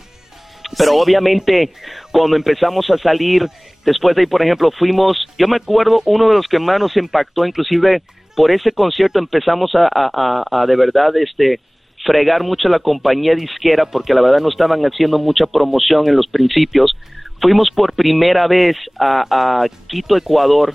Pero obviamente cuando empezamos a salir, después de ahí, por ejemplo, fuimos, yo me acuerdo, uno de los que más nos impactó, inclusive por ese concierto empezamos a, a- a- a de verdad este fregar mucho a la compañía disquera porque la verdad no estaban haciendo mucha promoción en los principios. Fuimos por primera vez a, a Quito, Ecuador,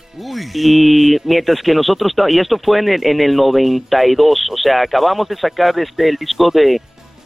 y mientras que nosotros, y esto fue en el, en el 92, o sea, acabamos de sacar este el disco de,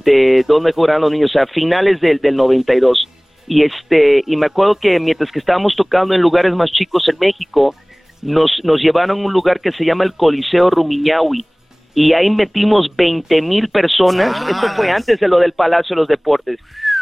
de Donde jugarán los niños, o sea, finales del, del 92. Y este y me acuerdo que mientras que estábamos tocando en lugares más chicos en México, nos, nos llevaron a un lugar que se llama el Coliseo Rumiñahui. Y ahí metimos 20 mil personas. Esto fue antes de lo del Palacio de los Deportes.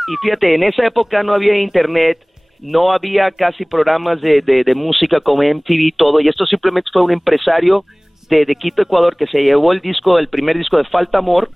Y fíjate, en esa época no había internet, no había casi programas de, de- de música como MTV y todo. Y esto simplemente fue un empresario de, de Quito, Ecuador, que se llevó el disco, el primer disco de Falta Amor,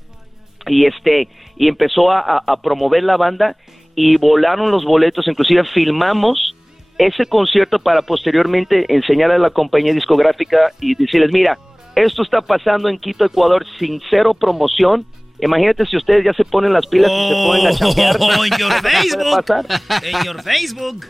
y este y empezó a, a- promover la banda y volaron los boletos, inclusive filmamos ese concierto para posteriormente enseñar a la compañía discográfica y decirles, mira, esto está pasando en Quito, Ecuador, sin cero promoción. Imagínate si ustedes ya se ponen las pilas y se ponen a chambear. Oh, en your ¿Qué puede Facebook. pasar? En your Facebook.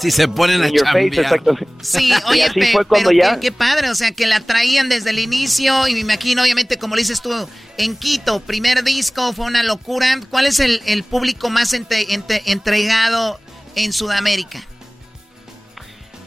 Si se ponen a chambear. Sí, oye, así pe- fue cuando pero ya- qué, qué padre, o sea, que la traían desde el inicio y me imagino, obviamente, como le dices tú, en Quito, primer disco, fue una locura. ¿Cuál es el, el público más entre- entregado en Sudamérica?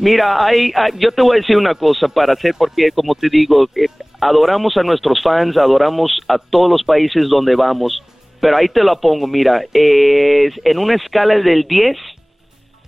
Mira, hay, yo te voy a decir una cosa para hacer, porque como te digo, eh, adoramos a nuestros fans, adoramos a todos los países donde vamos, pero ahí te lo pongo, mira, en una escala del 10,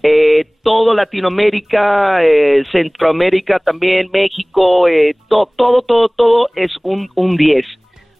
eh, todo Latinoamérica, eh, Centroamérica también, México, eh, to- todo, todo, todo es un, un 10.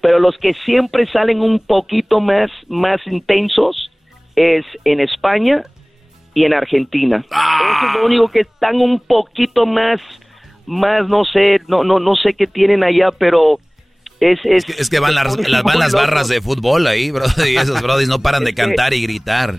Pero los que siempre salen un poquito más, más intensos es en España y en Argentina. Eso es lo único que están un poquito más, más, no sé, no, no, no sé qué tienen allá, pero es... Es, es que van las, las, van las barras de fútbol ahí, bro, y esos brodis no paran de cantar y gritar.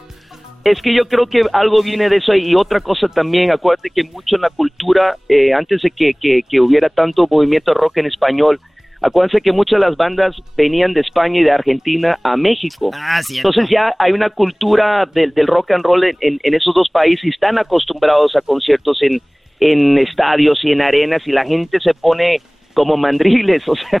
Es que yo creo que algo viene de eso y otra cosa también, acuérdate que mucho en la cultura, eh, antes de que, que, que, hubiera tanto movimiento rock en español, acuérdense que muchas de las bandas venían de España y de Argentina a México. Ah, Entonces ya hay una cultura del, del rock and roll en, en, esos dos países y están acostumbrados a conciertos en, en estadios y en arenas y la gente se pone como mandriles, o sea,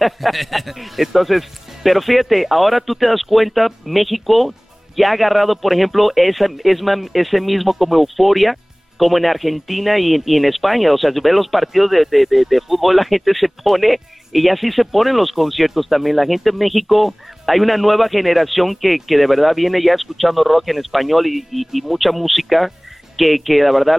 entonces, pero fíjate, ahora tú te das cuenta, México ya ha agarrado, por ejemplo, esa, ese mismo como euforia como en Argentina y, en España. O sea, si ves los partidos de, de, fútbol, la gente se pone y así se ponen los conciertos también. La gente en México, hay una nueva generación que, que de verdad viene ya escuchando rock en español y, y mucha música que, que la verdad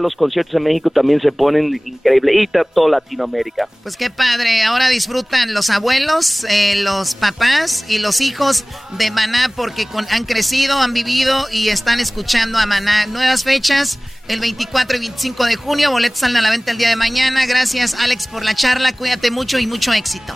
los conciertos en México también se ponen increíbles y toda Latinoamérica. Pues qué padre, ahora disfrutan los abuelos, eh, los papás y los hijos de Maná porque han crecido, han vivido y están escuchando a Maná. Nuevas fechas, el 24 y 25 de junio, boletos salen a la venta el día de mañana. Gracias Alex por la charla, cuídate mucho y mucho éxito.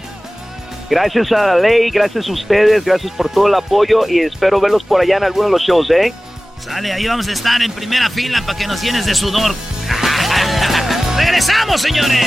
Gracias a la ley, gracias a ustedes, gracias por todo el apoyo y espero verlos por allá en algunos de los shows, ¿eh? Sale, ahí vamos a estar en primera fila para que nos llenes de sudor. ¡Regresamos, señores!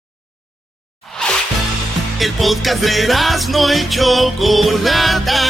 El podcast de no y Chocolata.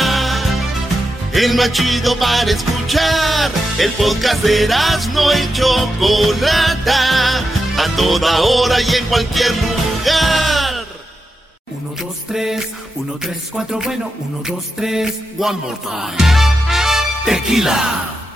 El más chido para escuchar. El podcast de no y Chocolata. A toda hora y en cualquier lugar. 1, 2, 3, 1, 3, 4, bueno, 1, 2, 3. One more time. Tequila.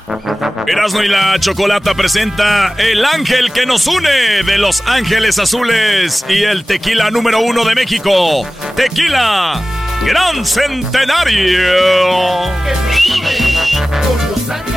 Erasmo y la Chocolata presenta El Ángel que nos une de Los Ángeles Azules y el tequila número uno de México. Tequila Gran Centenario.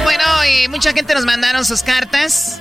Bueno, y mucha gente nos mandaron sus cartas.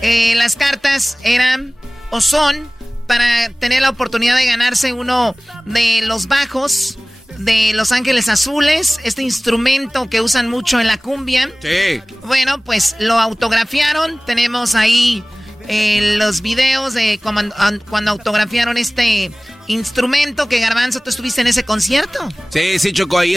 Eh, las cartas eran o son para tener la oportunidad de ganarse uno de los bajos de Los Ángeles Azules, este instrumento que usan mucho en la cumbia. Sí. Bueno, pues lo autografiaron. Tenemos ahí eh, los videos de cuando, cuando, autografiaron este instrumento que Garbanzo, tú estuviste en ese concierto. Sí, sí, Choco, ahí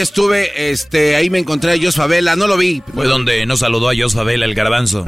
estuve, este, ahí me encontré a Jos Favela, no lo vi. Fue donde nos saludó a Jos Favela el Garbanzo.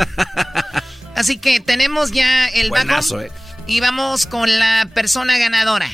Así que tenemos ya el Buenazo, eh. y vamos con la persona ganadora.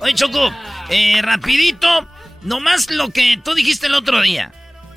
Oye, Choco, eh, rapidito, Nomás lo que tú dijiste el otro día.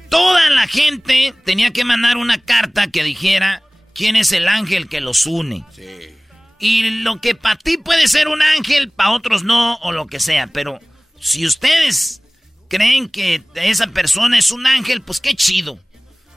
Toda la gente tenía que mandar una carta que dijera quién es el ángel que los une. Sí. Y lo que para ti puede ser un ángel, para otros no, o lo que sea. Pero si ustedes creen que esa persona es un ángel, pues qué chido.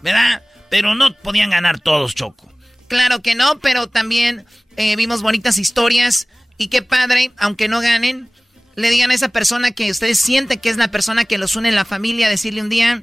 ¿Verdad? Pero no podían ganar todos, Choco. Claro que no, pero también eh, vimos bonitas historias. Y qué padre, aunque no ganen, le digan a esa persona que ustedes sienten que es la persona que los une en la familia, decirle un día,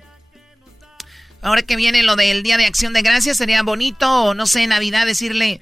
ahora que viene lo del Día de Acción de Gracias, sería bonito, o no sé, Navidad, decirle,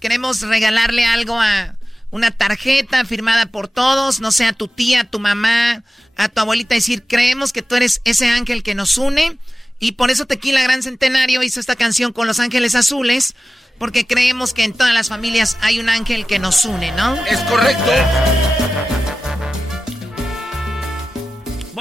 queremos regalarle algo a una tarjeta firmada por todos, no sé, a tu tía, a tu mamá, a tu abuelita, decir, creemos que tú eres ese ángel que nos une. Y por eso Tequila Gran Centenario hizo esta canción con los ángeles azules, porque creemos que en todas las familias hay un ángel que nos une, ¿no? Es correcto.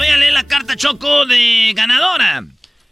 Voy a leer la carta Choco de ganadora.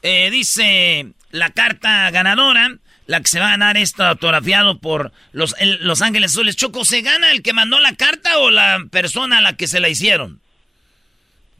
Eh, dice la carta ganadora, la que se va a ganar esto autografiado por los, los Ángeles Azules. Choco, ¿se gana el que mandó la carta o la persona a la que se la hicieron?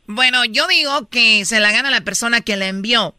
Bueno, yo digo que se la gana la persona que la envió.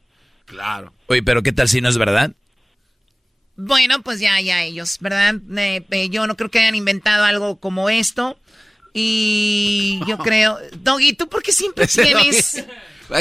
Claro. Oye, pero ¿qué tal si no es verdad? Bueno, pues ya, ya ellos, ¿verdad? Eh, eh, yo no creo que hayan inventado algo como esto. Y yo creo, Doggy, ¿tú por qué siempre tienes...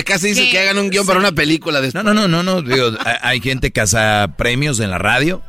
Casi dice que, hagan un guion para una película. No, no, no, no, no. Digo, hay gente que hace premios en la radio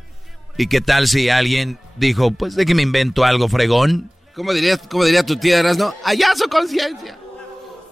¿Y qué tal si alguien dijo, pues de que me invento algo fregón? ¿Cómo diría, cómo diría tu tía Erasno? Allá su conciencia.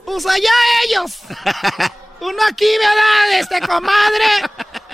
Pues allá ellos. Uno aquí, ¿verdad? Este comadre.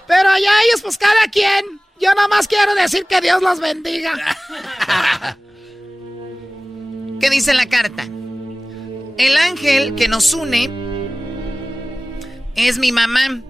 Pero allá ellos, pues cada quien. Yo nada más quiero decir que Dios los bendiga. ¿Qué dice la carta? El ángel que nos une es mi mamá,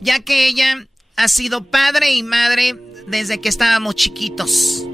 ya que ella ha sido padre y madre desde que estábamos chiquitos.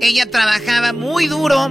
Ella trabajaba muy duro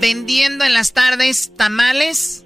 vendiendo en las tardes tamales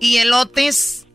y elotes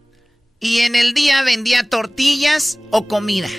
y en el día vendía tortillas o comida.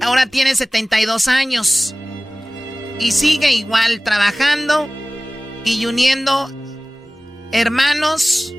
Ahora tiene 72 años y sigue igual trabajando y uniendo hermanos,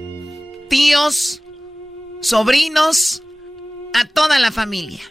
tíos, sobrinos, a toda la familia.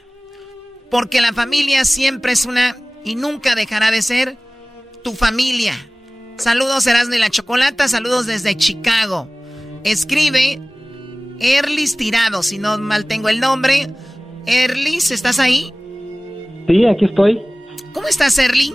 Porque la familia siempre es una y nunca dejará de ser tu familia. Saludos Erasmo y la Chocolata, saludos desde Chicago. Escribe Erlis Tirado, si no mal tengo el nombre. Erlis, ¿estás ahí? Sí, aquí estoy. ¿Cómo estás, Erly?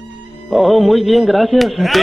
Oh, muy bien, gracias. ¡Erly!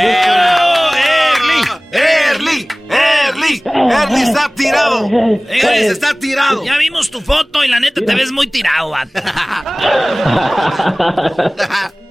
¡Erly! ¡Erly! ¡Erly está tirado! ¡Erly está tirado! Ya vimos tu foto y la neta te ves muy tirado,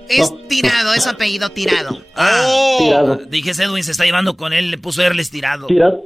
Es tirado, es apellido tirado. Ah, tirado. Dije, Edwin se está llevando con él, le puso Erles tirado. Tirado,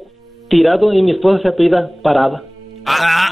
tirado y mi esposa se apellida Parada. Ah,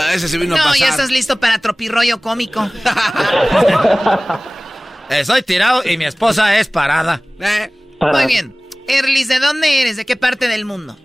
ah, ese se vino no, a pasar. ya estás listo para tropirroyo cómico. Eh, soy tirado y mi esposa es parada. Eh. Muy bien. Erlis, ¿de dónde eres? ¿De qué parte del mundo?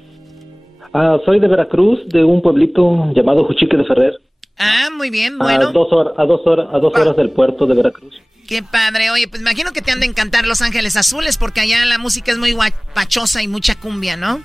Ah, soy de Veracruz, de un pueblito llamado Juchique de Ferrer. Ah, muy bien, bueno. A dos, horas, a dos, horas, a dos horas del puerto de Veracruz. Qué padre. Oye, pues imagino que te han de encantar Los Ángeles Azules porque allá la música es muy guapachosa y mucha cumbia, ¿no?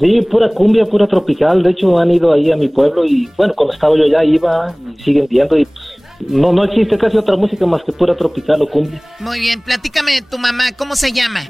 Sí, pura cumbia, pura tropical. De hecho, han ido ahí a mi pueblo y, bueno, cuando estaba yo allá iba y siguen viendo y pues, no, no existe casi otra música más que pura tropical o cumbia. Muy bien, platícame de tu mamá, ¿cómo se llama?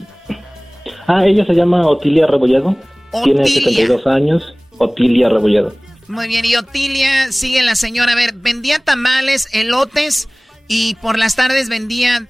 Ah, ella se llama Otilia Rebolledo. Tiene 72 años. Otilia Rebolledo. Muy bien, y Otilia, sigue la señora. A ver, vendía tamales, elotes y por las tardes vendía,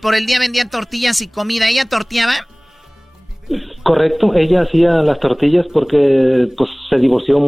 por el día vendía tortillas y comida. ¿Ella torteaba? Correcto, ella hacía las tortillas porque pues se divorció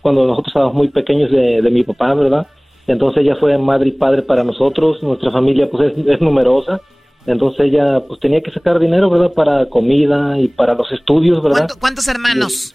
cuando nosotros estábamos muy pequeños de, de mi papá, ¿verdad? Entonces ella fue madre y padre para nosotros, nuestra familia pues es, numerosa, entonces ella pues tenía que sacar dinero, ¿verdad? Para comida y para los estudios, ¿verdad? ¿Cuántos hermanos?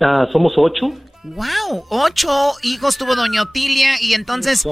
Ah, somos ocho. ¡Wow! Ocho hijos tuvo Doña Otilia y entonces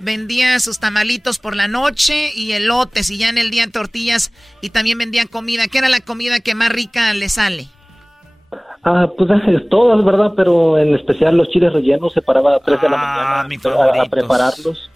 vendía sus tamalitos por la noche y elotes y ya en el día tortillas y también vendía comida. ¿Qué era la comida que más rica le sale? Ah, pues todas, ¿verdad? Pero en especial los chiles rellenos se paraba a 3 de la ah, mañana a, prepararlos.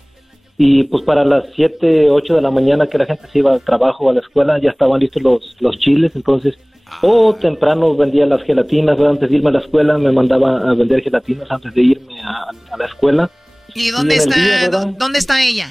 Y pues para las 7, 8 de la mañana que la gente se iba al trabajo o a la escuela ya estaban listos los, los chiles, entonces o temprano vendía las gelatinas, antes de irme a la escuela me mandaba a vender gelatinas antes de irme a, la escuela. ¿Y dónde está dónde está ella?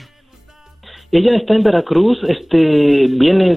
Ella está en Veracruz, este viene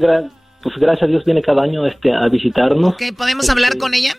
pues gracias a Dios viene cada año este a visitarnos. ¿podemos hablar este, con ella?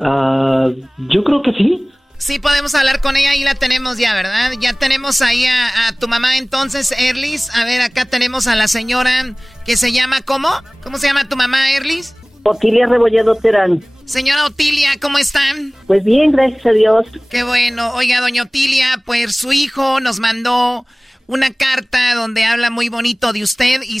Ah, yo creo que sí. Sí, podemos hablar con ella, y la tenemos ya, ¿verdad? Ya tenemos ahí a, tu mamá entonces, Erlis. A ver, acá tenemos a la señora que se llama, ¿cómo? ¿Cómo se llama tu mamá, Erlis? Otilia Rebolledo Terán. Señora Otilia, ¿cómo están? Pues bien, gracias a Dios. Qué bueno. Oiga, doña Otilia, pues su hijo nos mandó una carta donde habla muy bonito de usted y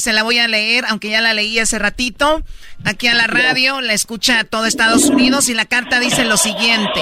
se la voy a leer, aunque ya la leí hace ratito, aquí a la radio, la escucha todo Estados Unidos y la carta dice lo siguiente.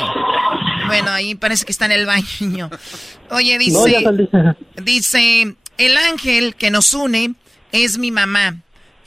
Bueno, ahí parece que está en el baño. Oye, dice, dice, el ángel que nos une es mi mamá,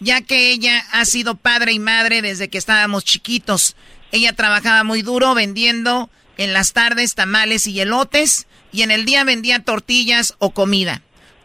ya que ella ha sido padre y madre desde que estábamos chiquitos. Ella trabajaba muy duro vendiendo en las tardes tamales y elotes y en el día vendía tortillas o comida.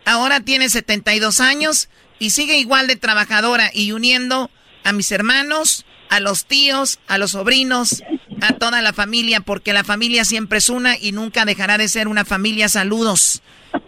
Ahora tiene 72 años y sigue igual de trabajadora y uniendo a mis hermanos, a los tíos, a los sobrinos, a toda la familia, porque la familia siempre es una y nunca dejará de ser una familia. Saludos.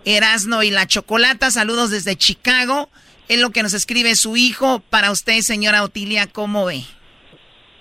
Erasno y la Chocolata, saludos desde Chicago. Es lo que nos escribe su hijo. Para usted, señora Otilia, ¿cómo ve?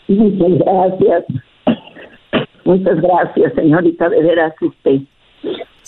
Muchas gracias. Muchas gracias, señorita. De veras, usted.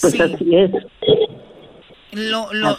Pues así es. Lo, lo,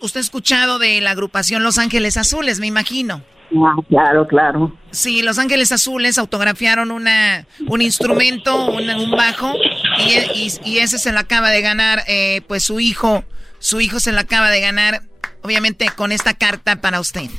usted ha escuchado de la agrupación Los Ángeles Azules, me imagino. Ah, claro, claro. Sí, Los Ángeles Azules autografiaron una, un instrumento, un, bajo, y, y, ese se lo acaba de ganar, eh, pues su hijo, su hijo se lo acaba de ganar, obviamente con esta carta para usted.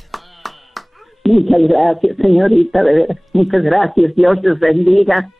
Muchas gracias, señorita, Muchas gracias. Dios les bendiga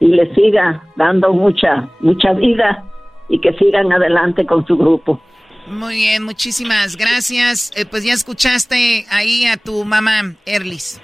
y les siga dando mucha, mucha vida y que sigan adelante con su grupo. Muy bien, muchísimas gracias. Eh, pues ya escuchaste ahí a tu mamá, Erlis.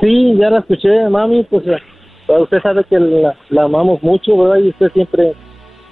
Sí, ya la escuché, mami. Pues eh, usted sabe que la, amamos mucho, ¿verdad? Y usted siempre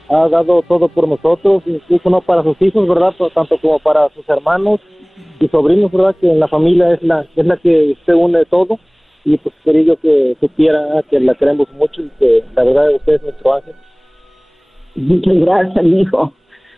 ha dado todo por nosotros, incluso no para sus hijos, ¿verdad? tanto como para sus hermanos y sobrinos, ¿verdad? Que en la familia es la, es la que usted une todo. Y pues quería yo que supiera que la queremos mucho y que la verdad usted es nuestro ángel. Muchas gracias, hijo.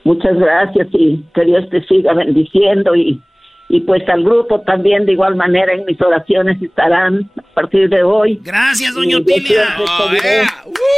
Muchas gracias y que Dios te siga bendiciendo y, y pues al grupo también de igual manera en mis oraciones estarán a partir de hoy. Gracias, doña Otilia.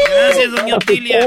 Gracias, doña Otilia.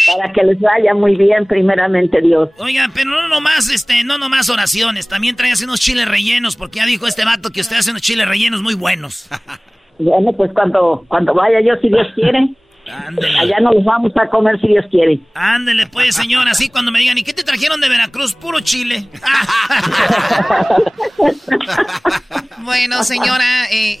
Para que les vaya muy bien, primeramente Dios. Oiga, pero no nomás, este, no nomás oraciones, también trae unos chiles rellenos, porque ya dijo este vato que usted hace unos chiles rellenos muy buenos. bueno, pues cuando, cuando vaya yo, si Dios quiere. Allá nos los vamos a comer si Dios quiere. Ándele pues, señora, así cuando me digan, ¿y qué te trajeron de Veracruz? Puro chile. bueno, señora, eh,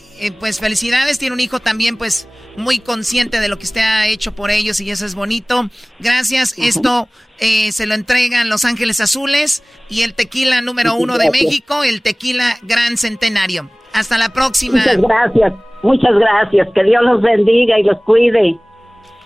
eh, pues felicidades. Tiene un hijo también, pues, muy consciente de lo que usted ha hecho por ellos y eso es bonito. Gracias. Esto eh, se lo entregan Los Ángeles Azules y el tequila número uno de México, el tequila Gran Centenario. Hasta la próxima. Muchas gracias. Muchas gracias. Que Dios los bendiga y los cuide.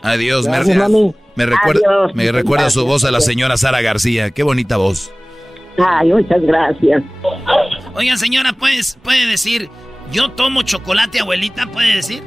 Adiós, me, recuerda, me recuerda su voz a la señora Sara García. Qué bonita voz. Ay, muchas gracias. Oigan, señora, ¿puedes, puede decir, yo tomo chocolate, abuelita? ¿Puede decir?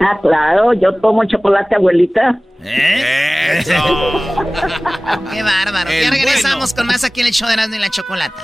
Ah, claro, yo tomo chocolate, abuelita. ¿Eh? Eso. Qué bárbaro. ya regresamos con más aquí en el show de Erasmo y la Chocolata.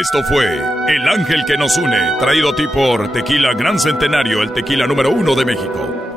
Esto fue El Ángel que nos une, traído a ti por Tequila Gran Centenario, el tequila número uno de México.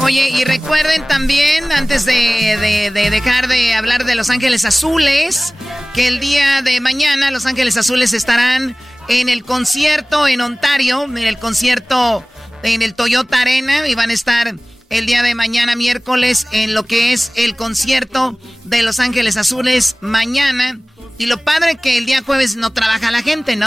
Oye, y recuerden también, antes de, dejar de hablar de Los Ángeles Azules, que el día de mañana Los Ángeles Azules estarán en el concierto en Ontario, en el concierto en el Toyota Arena, y van a estar el día de mañana, miércoles, en lo que es el concierto de Los Ángeles Azules mañana. Y lo padre que el día jueves no trabaja la gente, ¿no?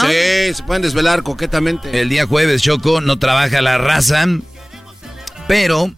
Sí, se pueden desvelar coquetamente. El día jueves, Choco, no trabaja la raza. Pero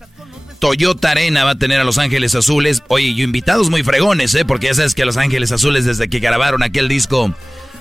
Toyota Arena va a tener a Los Ángeles Azules. Oye, y invitados muy fregones, ¿eh? Porque ya sabes que Los Ángeles Azules, desde que grabaron aquel disco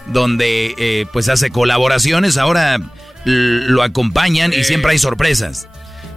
donde eh, pues hace colaboraciones, ahora lo acompañan y siempre hay sorpresas.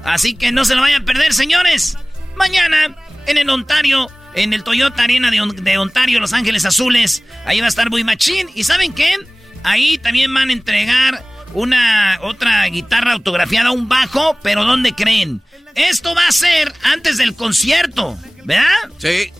Así que no se lo vayan a perder, señores. Mañana en el Ontario, en el Toyota Arena de, de Ontario, Los Ángeles Azules, ahí va a estar Boy Machine. ¿Y saben qué? Ahí también van a entregar una otra guitarra autografiada, un bajo, pero ¿dónde creen? Esto va a ser antes del concierto, ¿verdad? Sí.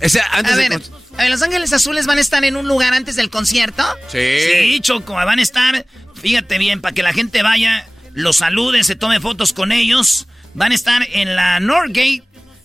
Ese, antes a, ver, Los Ángeles Azules van a estar en un lugar antes del concierto. Sí. Sí, Choco, van a estar, fíjate bien, para que la gente vaya, los salude, se tome fotos con ellos. Van a estar en la Northgate,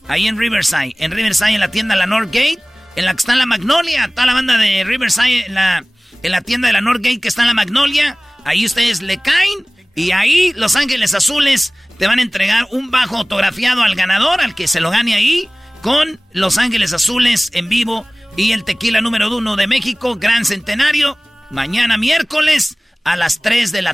ahí en Riverside. En Riverside, en la tienda La Northgate, en la que está la Magnolia, toda la banda de Riverside, en la, en la tienda de la Northgate que está en la Magnolia. Ahí ustedes le caen y ahí Los Ángeles Azules te van a entregar un bajo autografiado al ganador, al que se lo gane ahí, con Los Ángeles Azules en vivo y el tequila número uno de México, Gran Centenario, mañana miércoles a las 3 de la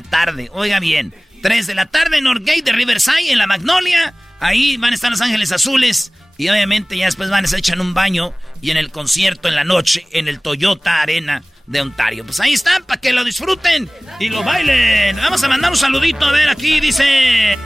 tarde. Oiga bien, 3 de la tarde en Norgate de Riverside, en la Magnolia. Ahí van a estar Los Ángeles Azules. Y obviamente ya después van a echan un baño y en el concierto en la noche en el Toyota Arena de Ontario. Pues ahí están, para que lo disfruten y lo bailen. Vamos a mandar un saludito, a ver, aquí dice...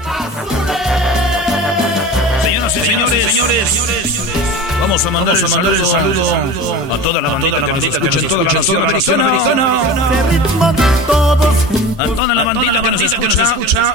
Señoras y señores, señores, señores. Vamos a mandar, Vamos a mandar el saludo, a toda la bandita, que nos escucha en toda la nación americana. A toda la bandita que nos escucha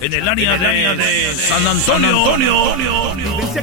en el área de San Antonio.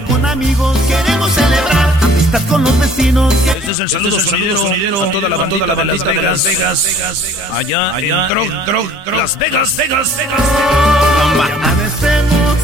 Con amigos queremos celebrar amistad con los vecinos. Este es el saludo sonidero a toda la bandita de Las Vegas, Vegas, allá en Las Vegas, Vegas, Vegas. Amanecemos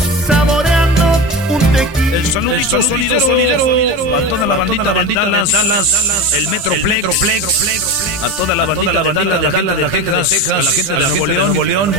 tequila saludito solidero, solidero. A toda la bandita, bandita, Dallas, Dallas, el Metroplex, Plex, a toda la bandita, la bandita de Dallas, de Texas, a la gente de Nuevo León,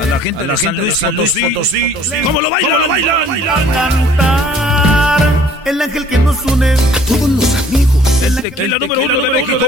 a la gente de San Luis Potosí. ¿Cómo lo bailan? ¿Cómo lo bailan? cantar. El ángel que nos une. Todos los amigos. El ángel número uno de México,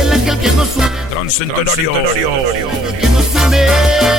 El ángel que nos une. Transcentenario. Que nos une.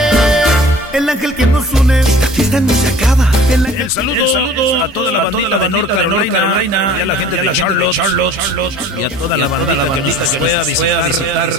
El ángel que nos une. Esta fiesta no se acaba. El, ángel El saludo, a toda la bandita de North Carolina, y a la gente de Charlotte, Charlotte, y a toda la bandita que nos a visitar,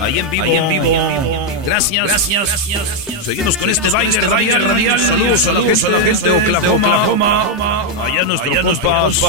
ahí en vivo, ahí en vivo. Gracias, gracias. Seguimos con este baile radial, radial. Saludos a la gente, a la gente de Oklahoma, allá nuestro compas,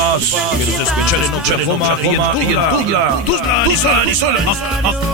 que nos escuchan en Oklahoma y en Tuzla, Tuzla, Tuzla,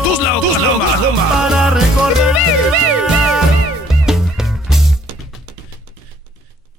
Tuzla, Tuzla, Oklahoma. Para recordar.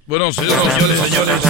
Bueno, señores, señores, señores,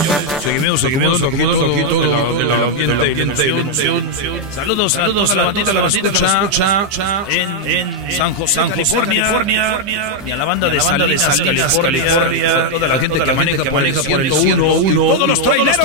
seguimos, seguimos, seguimos, poquito de la, de la ambiente, ambiente, Saludos, saludos a la bandita, la bandita en, en San José, San California, y a la banda de Salinas, California, toda la gente que maneja por el 101, todos los traileros,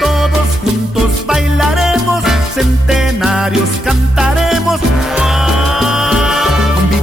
Todos juntos bailaremos, centenarios cantaremos.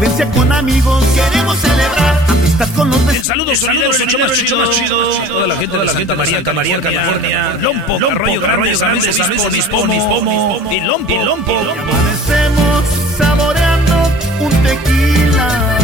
Convivencia con amigos, queremos celebrar amistad con los vecinos. Saludos, saludos, el más chido, más chido. Toda la gente de la Santa María, María, California, Lompo, Arroyo Grande, San Luis, San Luis, Obispo, Pomo, y Lompo, Lompo. Amanecemos saboreando un tequila.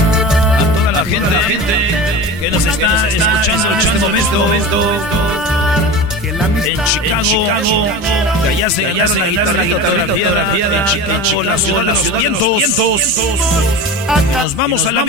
A toda la gente, la gente que nos está escuchando en este momento. En Chicago, que allá se hallaron la guitarra, la guitarra, la en Chicago, la ciudad, la de los vientos. Nos vamos a la.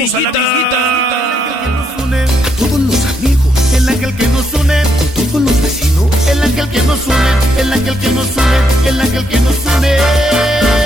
Todos los amigos. El ángel que nos une con todos los vecinos. El ángel que nos une, el ángel que nos une, el ángel que nos une.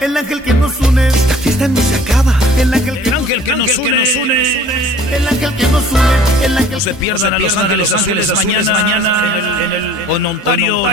El ángel que nos une. Esta fiesta no se acaba. El ángel que, El ángel que nos une, nos une. El ángel que nos une. El ángel No se pierdan a Los Ángeles Azules mañana, mañana en el en Ontario,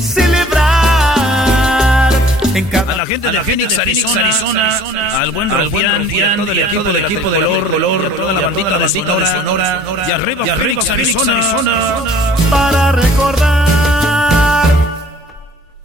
celebrar. En cada A la gente de Phoenix, Arizona, Arizona, al buen Rufián, todo el equipo del equipo de color, color, toda la bandita de Sonora, Sonora, y arriba, Phoenix, Arizona, para recordar.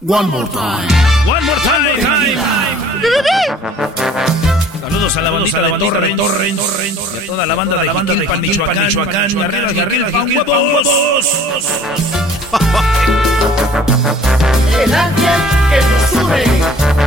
One more time. One more time. Saludos a la bandita de Torrens, Torrens, y a toda la banda de la banda de Michoacán, Michoacán, arriba, arriba, huevos. El ángel que nos une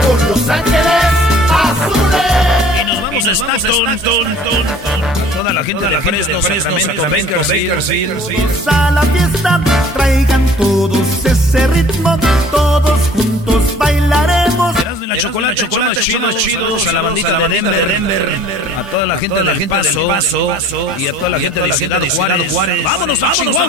con los ángeles azules. Y nos vamos a Stockton, ton, ton, a toda la gente de Fresno, Sacramento, Bakersfield, a la fiesta, traigan todos ese ritmo, todos juntos bailaremos. la chocolate, chocolate, chidos, chidos, a la bandita de Denver, Denver, a toda la gente del Paso, Paso, y a toda la gente de Ciudad Juárez, Juárez. Vámonos, vámonos, a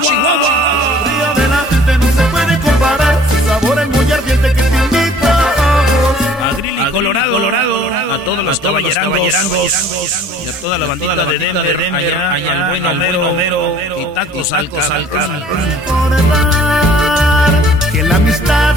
Chihuahua. Frío de la gente no se puede comparar, su sabor es muy ardiente que te invita a Grilly, Colorado, Colorado, a todos los caballerangos, y a toda la bandita de Denver, Denver, allá al buen Homero, Homero, y tacos al al recordar que la amistad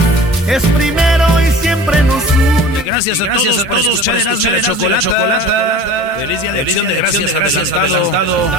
es primero y siempre nos une. Gracias a todos por escuchar Erasmo la Chocolata. Feliz día de acción de gracias, gracias, adelantado.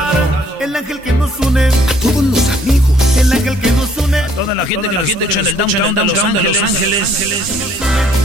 El ángel que nos une, todos los amigos. El ángel que nos une, Toda la gente que la gente echa en el downtown de Los Ángeles.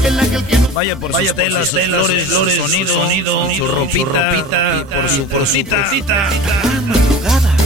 el ángel que nos Vaya por sus telas, flores, flores, sonido, sonido, su ropita, por su porcita.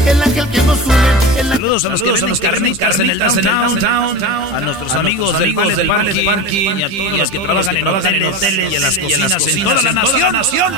El ángel que nos une, el ángel Saludos a los que venden carnitas en el downtown, a nuestros amigos del Vales del Parking, y a todos los que trabajan en hoteles y en las cocinas en toda la nación.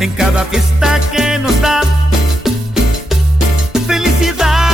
en cada fiesta que nos da felicidad.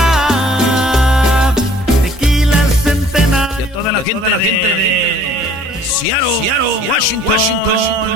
Centenario. Y a toda la gente de Seattle, Washington,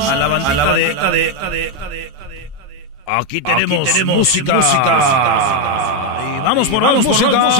a la bandita de... Aquí tenemos, música. Y vamos por vamos música.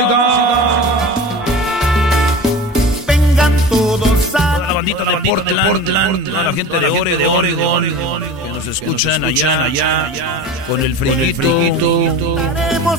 Vengan todos a Toda la bandita de Portland, toda la gente de Oregon, de Oregon, que nos escuchan allá, allá, con el friguito. Haremos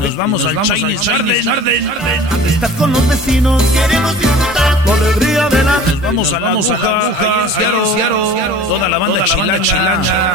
Nos vamos al Chinese Garden. Estás con los vecinos, queremos disfrutar la alegría de la... Nos vamos a la aguja, toda la banda chilanga.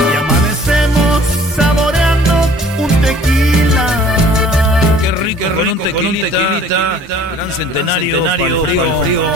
Y amanecemos saboreando un tequila. Qué rico, con un tequilita, gran centenario, frío, frío.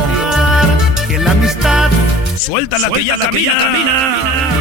Que la amistad Suelta la que ya camina.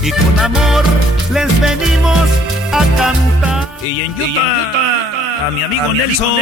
Y con amor les venimos a cantar. Y en Utah, a mi amigo Nelson.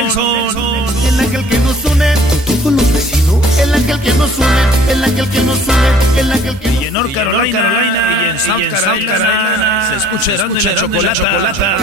El ángel que nos une con todos los vecinos. El ángel que nos une, el ángel que nos une, el ángel que Y en North Carolina, y en South Carolina, se escucha Erasmo y la chocolata.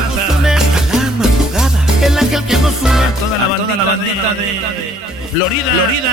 El ángel que nos une. Toda la bandita de Florida, Florida,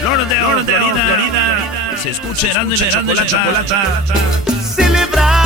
Florida, Florida, se escucha Erasmo y la chocolata. Celebrar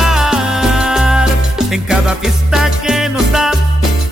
en cada fiesta que nos da.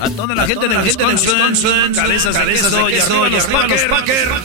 A toda la gente de Wisconsin, cabezas de queso y arriba los Packers.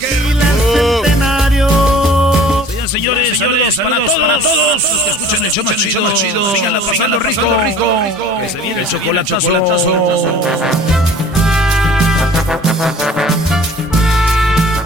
Y el centenario. Señores, señores, saludos para todos los que escuchan el show más chido. Síganla pasando rico, rico. Que se viene el chocolatazo.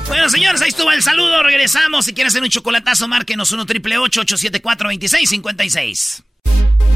Bueno, señores, ahí estuvo el saludo. Regresamos. Si quieres hacer un chocolatazo, márquenos 1 triple 874 2656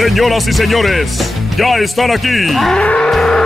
Señoras y señores, ya están aquí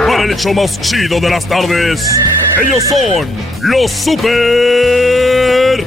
para el hecho más chido de las tardes. Ellos son los super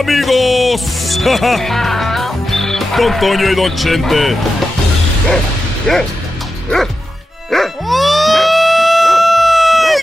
amigos. Don Toño y Don Chente. ¡Ay,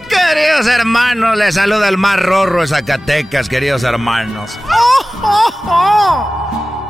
queridos hermanos! Les saluda el más rorro de Zacatecas, queridos hermanos.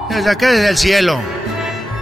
Desde acá, desde el cielo.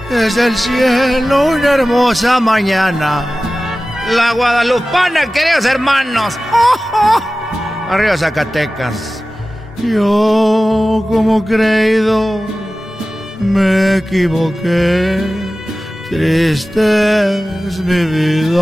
Desde el cielo, una hermosa mañana. La Guadalupana, queridos hermanos. Arriba Zacatecas. Yo, como creído, me equivoqué. Triste es mi vida.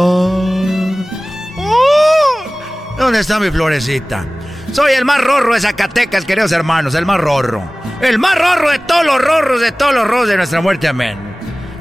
¡Oh! ¿Dónde está mi florecita? Soy el más rorro de Zacatecas, queridos hermanos, el más rorro. El más rorro de todos los rorros, de todos los rorros de nuestra muerte, amén.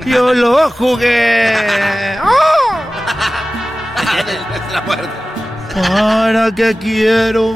Yo lo jugué. ¡Oh! ¿Para qué quiero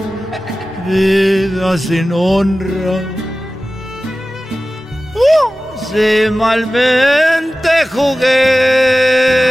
vida sin honra? ¡Oh! Si malmente jugué.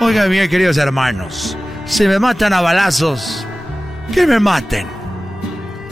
Oigan bien, queridos hermanos, si me matan a balazos, que me maten.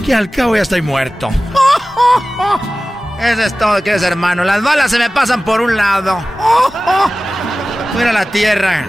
Que al cabo ya estoy muerto. Eso es todo, queridos hermanos. Las balas se me pasan por un lado. Voy a la tierra.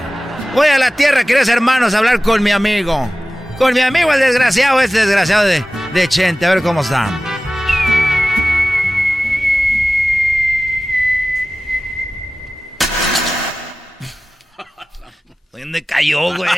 Voy a la tierra, queridos hermanos, a hablar con mi amigo. Con mi amigo el desgraciado, este desgraciado de, de Chente. A ver cómo está. ¿Dónde cayó, güey?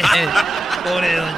Pobre don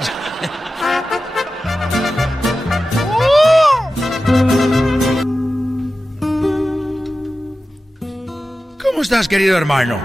¿Cómo estás, querido hermano?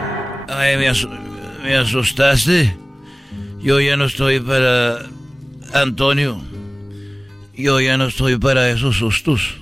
Ay, me, asu- me asustaste. Yo ya no estoy para Antonio. Yo ya no estoy para esos sustos.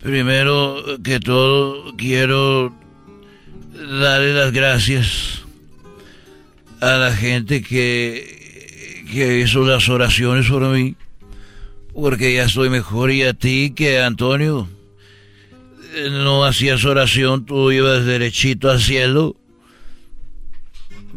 Primero que todo, quiero darle las gracias a la gente que, hizo las oraciones por mí. Porque ya estoy mejor y a ti que Antonio. No hacías oración, tú ibas derechito al cielo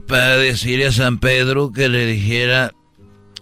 para decirle a San Pedro que le dijera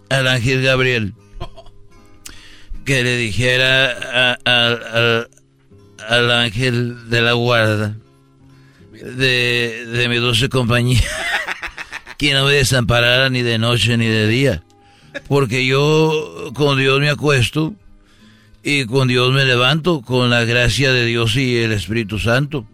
al ángel Gabriel que le dijera al ángel de la guarda de, de mi dulce compañía que no me desamparara ni de noche ni de día. Porque yo con Dios me acuesto y con Dios me levanto, con la gracia de Dios y el Espíritu Santo.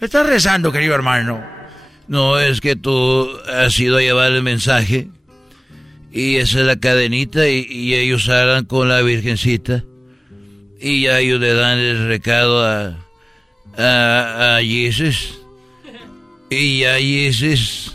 ¿Estás rezando, querido hermano? No, es que tú has ido a llevar el mensaje y esa es la cadenita y, ellos hablan con la Virgencita y ya ellos le dan el recado a, a, a Jesus y ya Jesus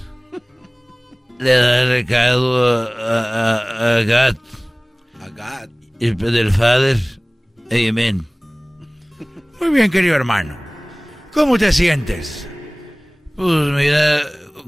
le da el recado a, a, a God. A God. Y del Father. Amén. Muy bien, querido hermano. ¿Cómo te sientes? Pues mira,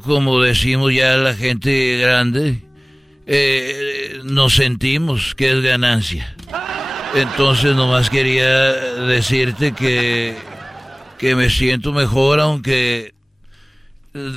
como decimos ya la gente grande, eh, nos sentimos que es ganancia. Entonces nomás quería decirte que, que me siento mejor, aunque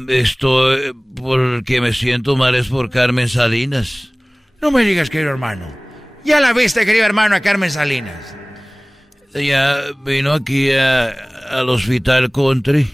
estoy porque me siento mal es por Carmen Salinas. No me digas, querido hermano. Ya la viste, querido hermano, a Carmen Salinas. Ella vino aquí al hospital country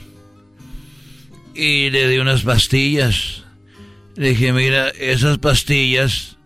y le di unas pastillas. Le dije, mira, esas pastillas,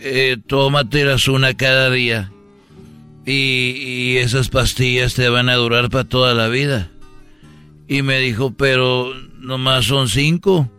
eh, tómatelas una cada día. Y, y esas pastillas te van a durar para toda la vida. Y me dijo, pero nomás son cinco.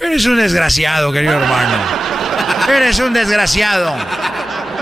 Eres un desgraciado, querido hermano. Eres un desgraciado.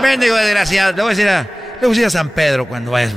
Bendigo desgraciado. Le voy a decir a, le voy a, decir a San Pedro cuando vayas.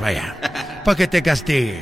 Para que te castigue.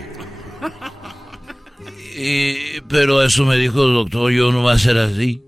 Y, pero eso me dijo el doctor, yo no va a ser así.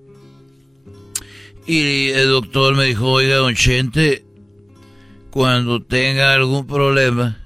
Y el doctor me dijo, oiga, don Chente, cuando tenga algún problema,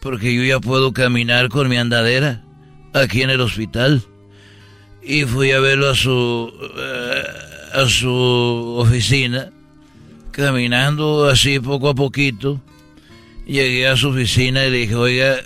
porque yo ya puedo caminar con mi andadera aquí en el hospital. Y fui a verlo a su, eh, a su oficina, caminando así poco a poquito. Llegué a su oficina y le dije, oiga,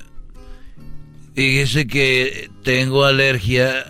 fíjese que tengo alergia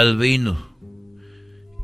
al vino.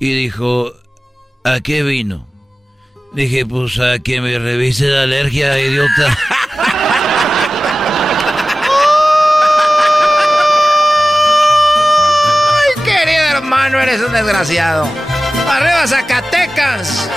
Y dijo, ¿a qué vino? Dije, pues a que me revise la alergia, idiota. no eres un desgraciado. Arriba Zacatecas.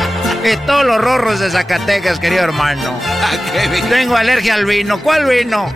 Y todos los rorros de Zacatecas, querido hermano. Tengo alergia al vino. ¿Cuál vino?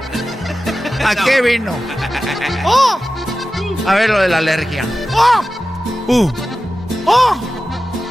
¿A qué vino? ¡Oh! A ver lo de la alergia. ¡Oh! ¡Uh! ¡Oh!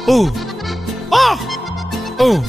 ¡Uh! ¡Oh! ¡Uh!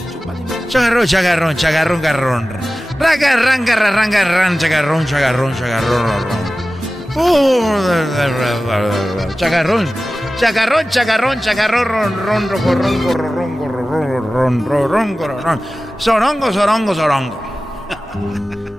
Chagarrón, chagarrón, chagarrón, garrón. Ranga, ranga, ranga, ranga, chagarrón, chagarrón, chagarrón, chacarrón, chacarrón, chacarrón, chacarrón, ron, ron, ron, ron, ron, ron, sorongo, sorongo, sorongo.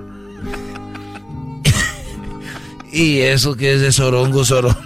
¿Y eso que es de sorongo, sorongo?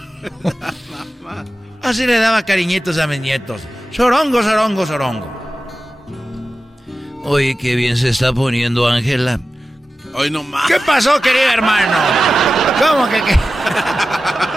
Así le daba cariñitos a mis nietos. Sorongo, sorongo, sorongo. Oye, qué bien se está poniendo Ángela. Hoy no más. ¿Qué pasó, querido hermano? ¿Cómo que qué?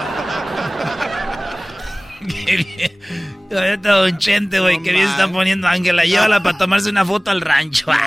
qué bien. Ahorita Don Chente, güey, qué bien se poniendo Ángela. Llévala para tomarse una foto al rancho.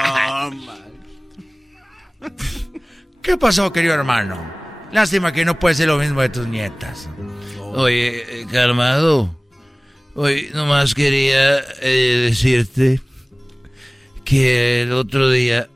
¿Qué pasó, querido hermano? Lástima que no puede ser lo mismo de tus nietas. Oye, eh, calmado. Oye, nomás quería eh, decirte que el otro día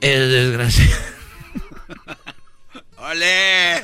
el desgraciado. ¡Ole!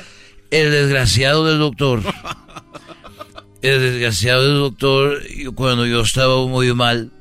El desgraciado del doctor. El desgraciado doctor, cuando yo estaba muy mal,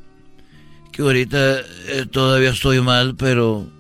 que ahorita eh, todavía estoy mal, pero.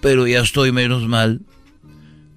Pero ya estoy menos mal.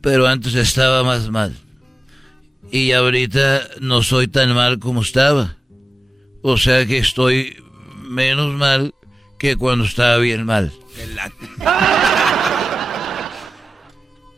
Pero antes estaba más mal. Y ahorita no soy tan mal como estaba. O sea que estoy menos mal que cuando estaba bien mal.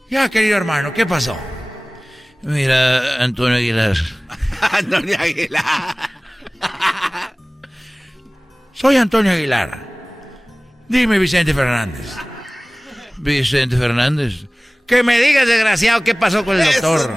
Ya, querido hermano, ¿qué pasó? Mira, Antonio Aguilar. Antonio Aguilar. Soy Antonio Aguilar. Dime, Vicente Fernández. Vicente Fernández. Que me digas, desgraciado, qué pasó con el doctor.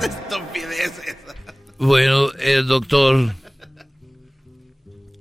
Bueno, el doctor.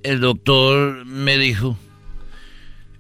El doctor me dijo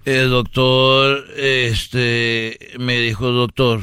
El doctor, este, me dijo, doctor,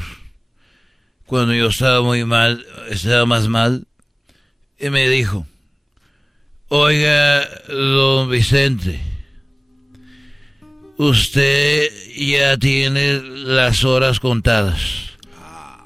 cuando yo estaba muy mal, estaba más mal, y me dijo, oiga, don Vicente, usted ya tiene las horas contadas.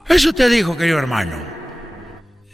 Eso te dijo, querido hermano.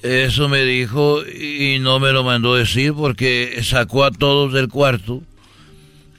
Eso me dijo y no me lo mandó decir porque sacó a todos del cuarto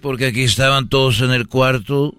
porque aquí estaban todos en el cuarto.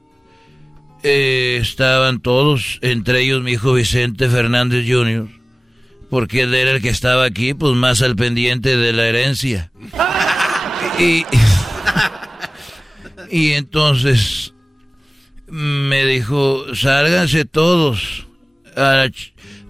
Eh, estaban todos, entre ellos mi hijo Vicente Fernández Jr., porque él era el que estaba aquí, pues más al pendiente de la herencia. Y, y entonces me dijo, sálganse todos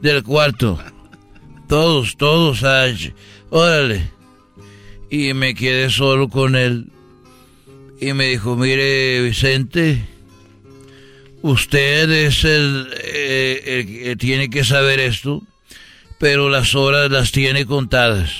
del cuarto. Todos, todos, órale. Y me quedé solo con él y me dijo, mire Vicente, usted es el, eh, que tiene que saber esto, pero las horas las tiene contadas.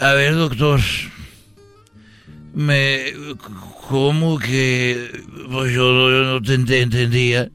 A ver, doctor, me, ¿cómo que pues yo, no te entendía?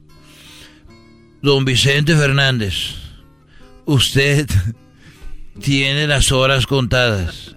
Don Vicente Fernández, usted tiene las horas contadas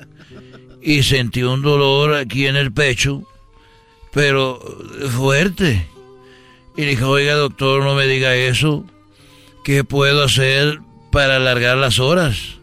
y sentí un dolor aquí en el pecho, pero fuerte. Y dije, oiga doctor, no me diga eso. ¿Qué puedo hacer para alargar las horas?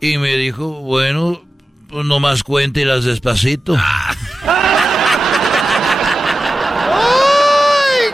Y me dijo, bueno, pues nomás cuéntelas despacito. ¡Ay,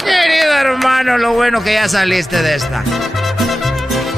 querido hermano! Lo bueno que ya saliste de esta.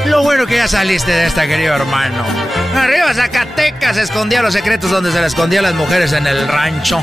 Lo bueno que ya saliste de esta, querido hermano. Arriba Zacatecas escondía los secretos donde se le escondían las mujeres en el rancho.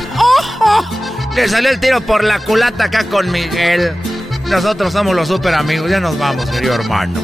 Le salió el tiro por la culata acá con Miguel. Nosotros somos los super amigos. Ya nos vamos, querido hermano.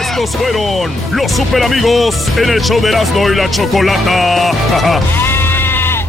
Estos fueron los super amigos en el show de Erasmo y la Chocolata.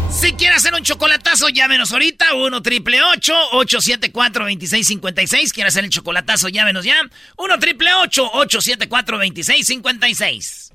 Si quiere hacer un chocolatazo, llámenos ahorita. 1 triple 874 2656. Quiere hacer el chocolatazo, llámenos ya. 1 triple 874 2656.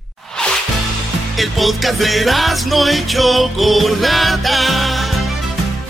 El podcast de no y Chocolata.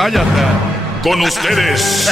Cállate. Con ustedes.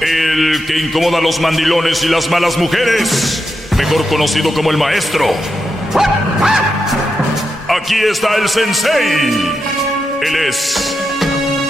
El que incomoda a los mandilones y las malas mujeres. Mejor conocido como el maestro. Aquí está el sensei. Él es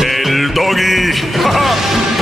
el doggy.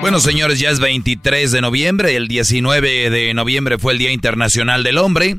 Bueno, señores, ya es 23 de noviembre. El 19 de noviembre fue el Día Internacional del Hombre.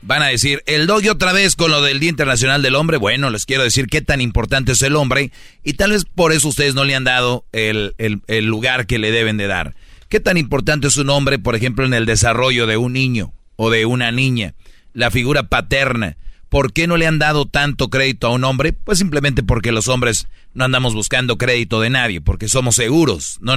Van a decir, el doggy otra vez con lo del Día Internacional del Hombre. Bueno, les quiero decir qué tan importante es el hombre y tal vez por eso ustedes no le han dado el, el lugar que le deben de dar. ¿Qué tan importante es un hombre, por ejemplo, en el desarrollo de un niño o de una niña? La figura paterna. ¿Por qué no le han dado tanto crédito a un hombre? Pues simplemente porque los hombres no andamos buscando crédito de nadie, porque somos seguros, no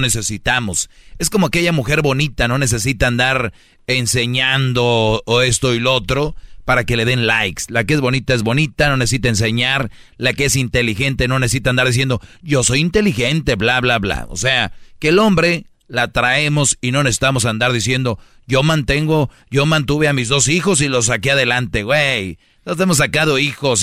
necesitamos. Es como aquella mujer bonita, no necesita andar enseñando o esto y lo otro para que le den likes. La que es bonita es bonita, no necesita enseñar. La que es inteligente no necesita andar diciendo yo soy inteligente, bla, bla, bla. O sea, que el hombre la traemos y no necesitamos andar diciendo yo mantengo, yo mantuve a mis dos hijos y los saqué adelante, güey. Nos hemos sacado hijos,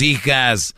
hijas,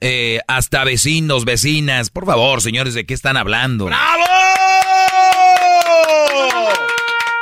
eh, hasta vecinos, vecinas. Por favor, señores, ¿de qué están hablando? ¡Bravo!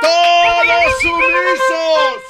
¡Todos sumisos!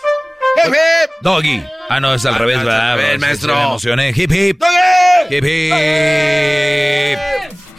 ¡Hip, hip! Doggy. Ah, no, es al revés, ¿verdad? A ver, maestro. Me emocioné. Hip, hip. ¡Doggy! Hip, hip.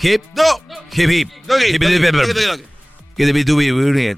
Hip. No. Hip, hip. Doggy. Hip, hip, hip, hip.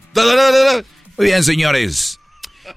Muy bien, señores.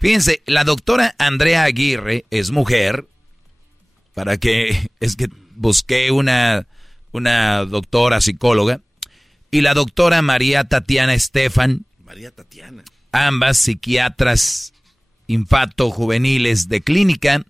Fíjense, la doctora Andrea Aguirre es mujer, para que, es que busqué una, una doctora psicóloga, y la doctora María Tatiana Estefan. María Tatiana. Ambas psiquiatras infato juveniles de clínica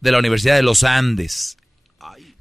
de la Universidad de los Andes.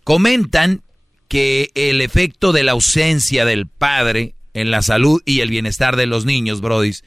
Comentan que el efecto de la ausencia del padre en la salud y el bienestar de los niños, brodis,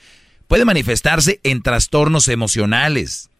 puede manifestarse en trastornos emocionales.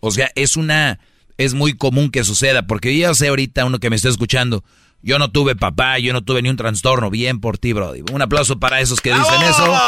O sea, es una es muy común que suceda, porque yo sé ahorita uno que me está escuchando, yo no tuve papá, yo no tuve ni un trastorno, bien por ti, Brody. Un aplauso para esos que dicen eso.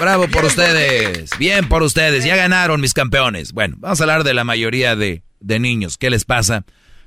Bravo por ustedes, bien por ustedes, ya ganaron mis campeones. Bueno, vamos a hablar de la mayoría de, de niños, ¿qué les pasa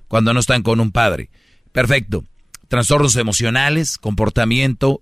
cuando no están con un padre? Perfecto. Trastornos emocionales, comportamiento,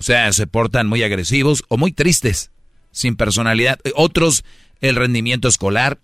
o sea, se portan muy agresivos o muy tristes, sin personalidad. Otros, el rendimiento escolar,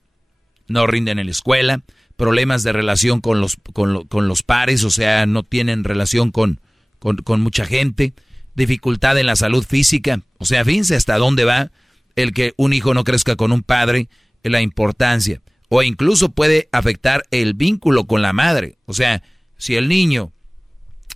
no rinden en la escuela, problemas de relación con los, con, los pares, o sea, no tienen relación con, con, mucha gente, dificultad en la salud física, o sea, fíjense hasta dónde va el que un hijo no crezca con un padre, la importancia, o incluso puede afectar el vínculo con la madre, o sea, si el niño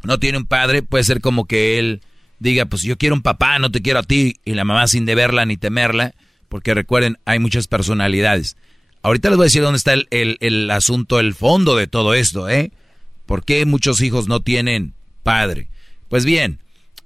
no tiene un padre, puede ser como que él diga, pues yo quiero un papá, no te quiero a ti, y la mamá sin deberla ni temerla, porque recuerden, hay muchas personalidades. Ahorita les voy a decir dónde está el, asunto, el fondo de todo esto, ¿eh? ¿Por qué muchos hijos no tienen padre? Pues bien,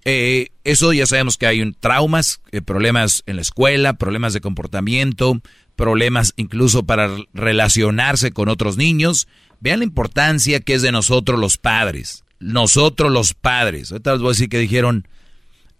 eh, eso ya sabemos que hay traumas, eh, problemas en la escuela, problemas de comportamiento, problemas incluso para relacionarse con otros niños. Vean la importancia que es de nosotros los padres. Nosotros los padres. Ahorita les voy a decir que dijeron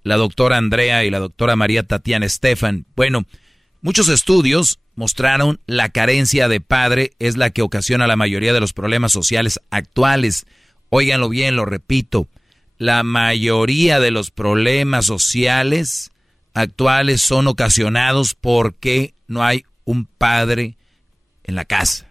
la doctora Andrea y la doctora María Tatiana Estefan. Bueno, muchos estudios mostraron la carencia de padre es la que ocasiona la mayoría de los problemas sociales actuales. Óiganlo bien, lo repito. La mayoría de los problemas sociales actuales son ocasionados porque no hay un padre en la casa.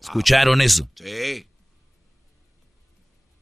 ¿Escucharon eso? Sí.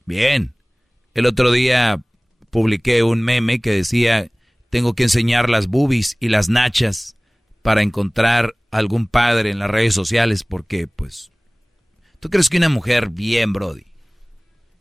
Bien. El otro día publiqué un meme que decía, tengo que enseñar las boobies y las nachas para encontrar algún padre en las redes sociales porque, pues, ¿tú crees que una mujer bien, Brody,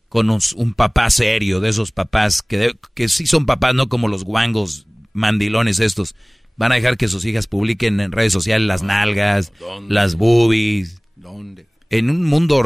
con un, papá serio, de esos papás que, que sí son papás, no como los guangos mandilones estos, van a dejar que sus hijas publiquen en redes sociales las nalgas, las boobies? ¿Dónde? En un mundo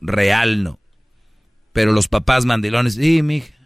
real, no. Pero los papás mandilones, sí, mija.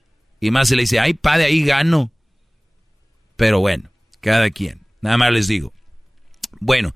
Y más se le dice, ay, padre, ahí gano. Pero bueno, cada quien. Nada más les digo. Bueno,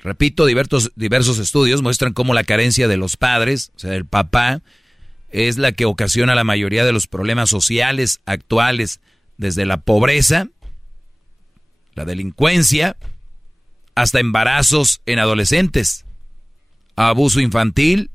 repito, diversos, diversos estudios muestran cómo la carencia de los padres, o sea, del papá, es la que ocasiona la mayoría de los problemas sociales actuales, desde la pobreza, la delincuencia, hasta embarazos en adolescentes, abuso infantil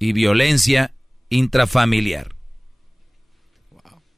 y violencia intrafamiliar.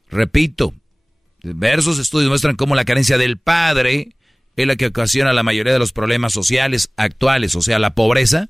Repito, diversos estudios muestran cómo la carencia del padre es la que ocasiona la mayoría de los problemas sociales actuales, o sea, la pobreza.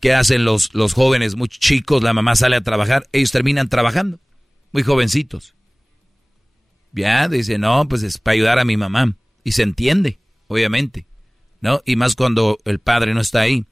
¿Qué hacen los, los jóvenes muy chicos? La mamá sale a trabajar, ellos terminan trabajando, muy jovencitos. Ya, dice, no, pues es para ayudar a mi mamá. Y se entiende, obviamente, ¿no? Y más cuando el padre no está ahí.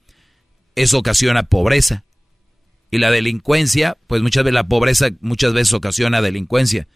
Eso ocasiona pobreza. Y la delincuencia, pues muchas veces la pobreza muchas veces ocasiona delincuencia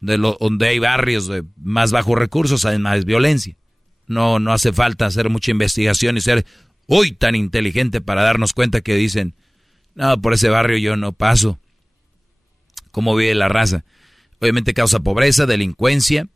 de lo, donde hay barrios de más bajos recursos hay más violencia. No, no hace falta hacer mucha investigación y ser uy tan inteligente para darnos cuenta que dicen, no, por ese barrio yo no paso. ¿Cómo vive la raza? Obviamente causa pobreza, delincuencia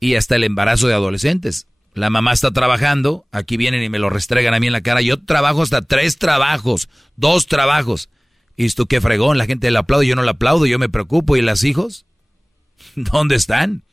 y hasta el embarazo de adolescentes. La mamá está trabajando, aquí vienen y me lo restregan a mí en la cara. Yo trabajo hasta tres trabajos, dos trabajos. ¿Y esto qué fregón? La gente le aplaude, yo no le aplaudo, yo me preocupo. ¿Y las hijos? ¿Dónde están?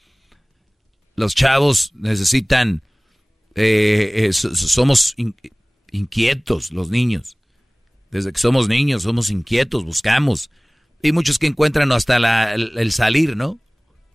Los chavos necesitan, eh, eh, somos inquietos los niños. Desde que somos niños somos inquietos, buscamos. Y muchos que encuentran hasta el, salir, ¿no?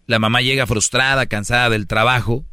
La mamá llega frustrada, cansada del trabajo.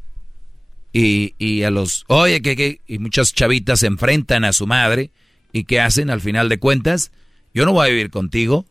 Y, y a los, oye, que, que, y muchas chavitas se enfrentan a su madre. ¿Y qué hacen al final de cuentas? Yo no voy a vivir contigo.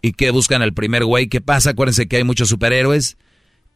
¿Y qué buscan al primer güey? ¿Qué pasa? Acuérdense que hay muchos superhéroes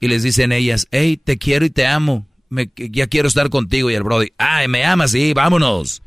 y les dicen ellas, hey, te quiero y te amo, me, ya quiero estar contigo y el Brody, ay, me amas, sí, vámonos.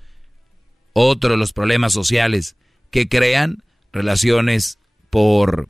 Otro de los problemas sociales que crean relaciones por,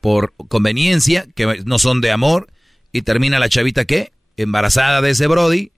por conveniencia, que no son de amor, y termina la chavita ¿qué? embarazada de ese Brody,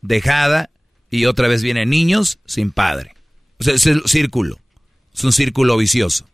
dejada, y otra vez vienen niños sin padre. O sea, es el círculo, es un círculo vicioso.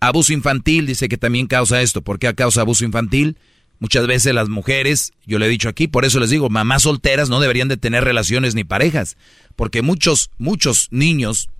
Abuso infantil dice que también causa esto. ¿Por qué causa abuso infantil? Muchas veces las mujeres, yo le he dicho aquí, por eso les digo, mamás solteras no deberían de tener relaciones ni parejas, porque muchos, muchos niños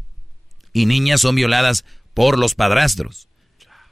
y niñas son violadas por los padrastros.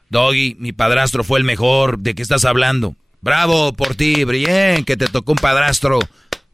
Doggy, mi padrastro fue el mejor, ¿de qué estás hablando? Bravo por ti, bien, que te tocó un padrastro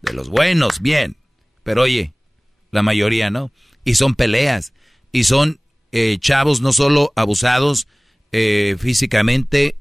de los buenos, bien. Pero oye, la mayoría no. Y son peleas, y son eh, chavos no solo abusados eh, físicamente,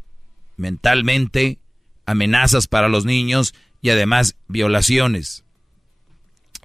mentalmente, amenazas para los niños y además violaciones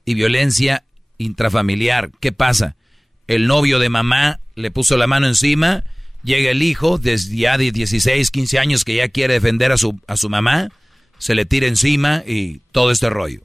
y violencia intrafamiliar. ¿Qué pasa? El novio de mamá le puso la mano encima, llega el hijo desde ya de 16, 15 años que ya quiere defender a su, a su mamá, se le tira encima y todo este rollo.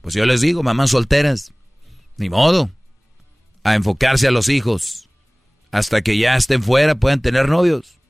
Pues yo les digo, mamás solteras, ni modo, a enfocarse a los hijos hasta que ya estén fuera, puedan tener novios.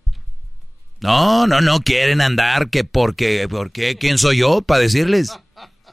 No, no, no quieren andar que porque, porque, ¿quién soy yo para decirles?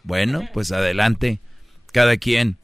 Bueno, pues adelante, cada quien.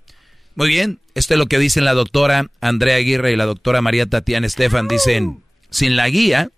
Muy bien, esto es lo que dicen la doctora Andrea Aguirre y la doctora María Tatiana Estefan. Dicen, sin la guía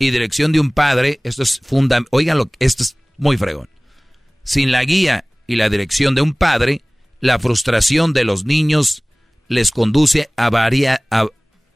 y dirección de un padre, esto es fundamental, oigan, esto es muy fregón. Sin la guía y la dirección de un padre, la frustración de los niños les conduce a, varia,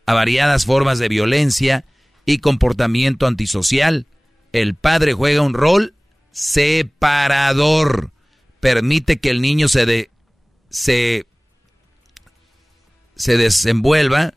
a variadas formas de violencia y comportamiento antisocial. El padre juega un rol separador. Permite que el niño se, de, se, se desenvuelva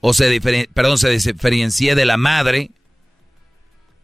o se, perdón, se diferencie de la madre.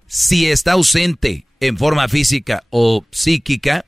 Si está ausente en forma física o psíquica,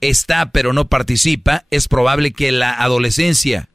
está pero no participa, es probable que la adolescencia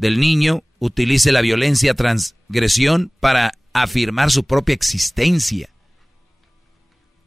del niño utilice la violencia transgresión para afirmar su propia existencia.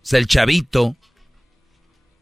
O sea, el chavito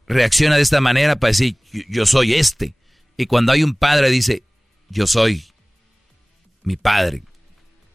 reacciona de esta manera para decir, yo soy este. Y cuando hay un padre dice, yo soy mi padre.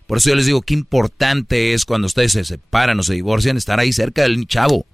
Por eso yo les digo, qué importante es cuando ustedes se separan o se divorcian, estar ahí cerca del chavo,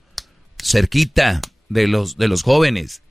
cerquita de los, de los jóvenes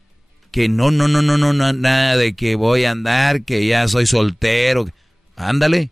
que no, no, no, no, no, nada de que voy a andar, que ya soy soltero. Ándale.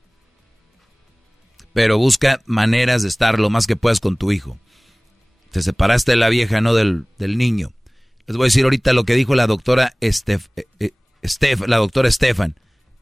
Pero busca maneras de estar lo más que puedas con tu hijo. Te separaste de la vieja, no del, niño. Les voy a decir ahorita lo que dijo la doctora Estef, eh, eh, la doctora Estefan.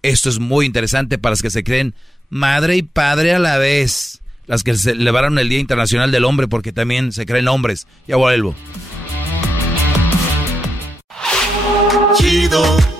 Esto es muy interesante para las que se creen madre y padre a la vez. Las que celebraron el Día Internacional del Hombre porque también se creen hombres. Ya vuelvo.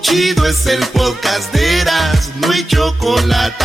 Chido, es el podcast de Eras, no hay chocolate.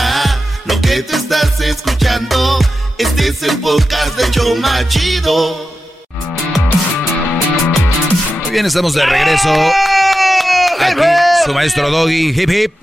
Lo que te estás escuchando, este es el podcast de Choma Chido. Muy bien, estamos de regreso. Aquí, su maestro Doggy, hip hip.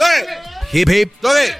Hip hip. Doggy.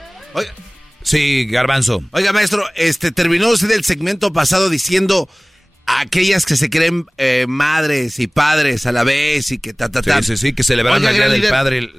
Sí, Garbanzo. Oiga, maestro, este terminó usted el segmento pasado diciendo aquellas que se creen eh, madres y padres a la vez y que ta, ta, ta. Sí, sí, sí, que celebran el Día del Padre.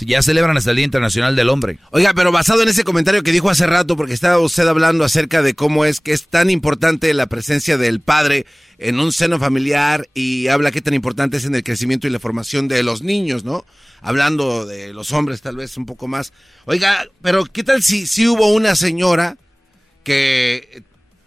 ya celebran hasta el Día Internacional del Hombre. Oiga, pero basado en ese comentario que dijo hace rato, porque estaba usted hablando acerca de cómo es que es tan importante la presencia del padre en un seno familiar y habla qué tan importante es en el crecimiento y la formación de los niños, ¿no? Hablando de los hombres tal vez un poco más. Oiga, pero ¿qué tal si, si hubo una señora que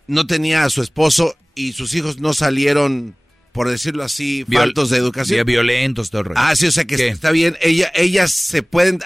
no tenía a su esposo y sus hijos no salieron, por decirlo así, faltos de educación. violentos, todo Ah, sí, o sea que está bien. Ella, ellas se pueden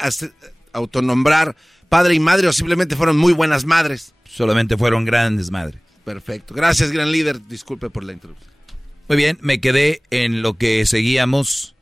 autonombrar padre y madre o simplemente fueron muy buenas madres. Solamente fueron grandes madres. Perfecto. Gracias, gran líder. Disculpe por la interrupción. Muy bien, me quedé en lo que seguíamos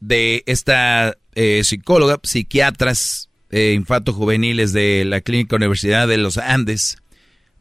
de esta eh, psicóloga, psiquiatras eh, juveniles de la Clínica Universidad de los Andes,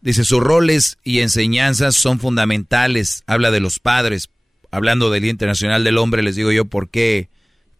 Dice, sus roles y enseñanzas son fundamentales. Habla de los padres. Hablando del Día Internacional del Hombre, les digo yo por qué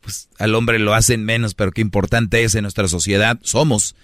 pues, al hombre lo hacen menos, pero qué importante es en nuestra sociedad. Somos.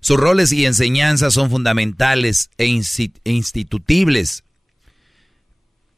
Sus roles y enseñanzas son fundamentales e, e institutibles.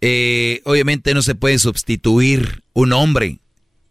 Eh, obviamente no se puede sustituir un hombre,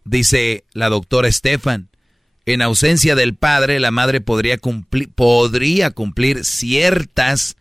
dice la doctora Stefan. En ausencia del padre, la madre podría podría cumplir ciertas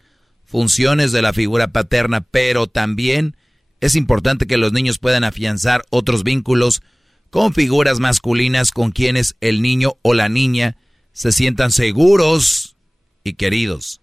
funciones de la figura paterna, pero también es importante que los niños puedan afianzar otros vínculos con figuras masculinas con quienes el niño o la niña se sientan seguros y queridos.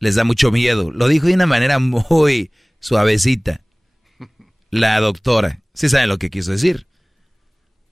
Les da mucho miedo. Lo dijo de una manera muy suavecita. La doctora. Sí saben lo que quiso decir.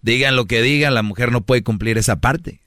Digan lo que digan, la mujer no puede cumplir esa parte.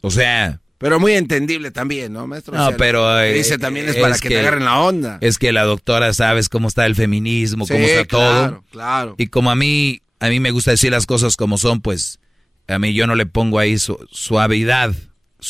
O sea, pero muy entendible también, ¿no, maestro? No, pero... Eh, dice también es, para que, te agarren la onda. Es que la doctora sabes cómo está el feminismo, cómo está todo. claro. Y como a mí, a mí me gusta decir las cosas como son, pues a mí yo no le pongo ahí suavidad.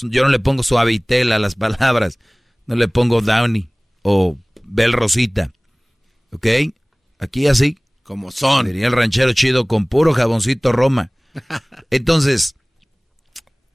Yo no le pongo suavitel a las palabras. No le pongo downy o bel rosita. ¿Ok? Aquí así. Como son. Diría el ranchero chido con puro jaboncito Roma. Entonces,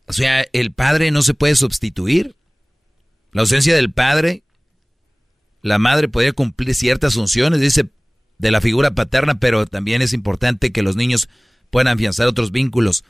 o sea, el padre no se puede sustituir. La ausencia del padre, la madre podría cumplir ciertas funciones, dice, de la figura paterna, pero también es importante que los niños puedan afianzar otros vínculos.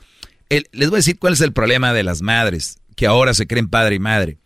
les voy a decir cuál es el problema de las madres, que ahora se creen padre y madre.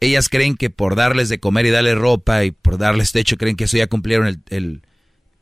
Ellas creen que por darles de comer y darles ropa y por darles techo, creen que eso ya cumplieron el,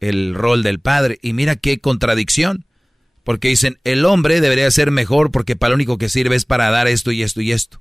el rol del padre. Y mira qué contradicción. Porque dicen, el hombre debería ser mejor porque para lo único que sirve es para dar esto y esto y esto.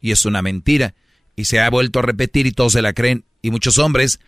Y es una mentira. Y se ha vuelto a repetir y todos se la creen. Y muchos hombres,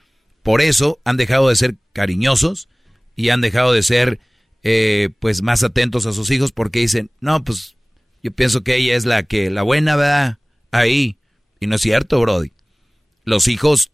por eso, han dejado de ser cariñosos y han dejado de ser, eh, pues, más atentos a sus hijos porque dicen, no, pues, yo pienso que ella es la que, la buena, va Ahí. Y no es cierto, Brody. Los hijos,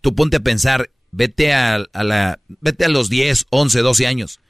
tú ponte a pensar, vete a, a la, vete a los 10, 11, 12 años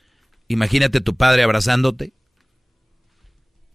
Imagínate tu padre abrazándote,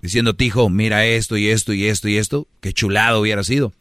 diciéndote, hijo, mira esto y esto y esto y esto. Qué chulado hubiera sido.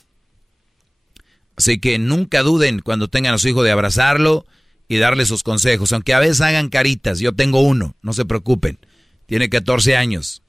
Así que nunca duden cuando tengan a su hijo de abrazarlo y darle sus consejos, aunque a veces hagan caritas. Yo tengo uno, no se preocupen. Tiene 14 años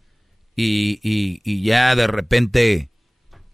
y, y ya de repente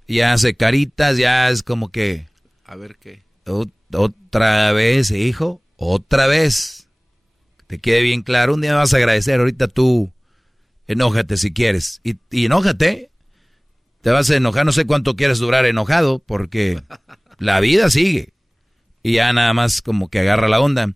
ya hace caritas, ya es como que... A ver qué. Otra vez, hijo, otra vez te quede bien claro. Un día me vas a agradecer, ahorita tú enójate si quieres. Y, y enójate. Te vas a enojar, no sé cuánto quieres durar enojado, porque la vida sigue. Y ya nada más como que agarra la onda.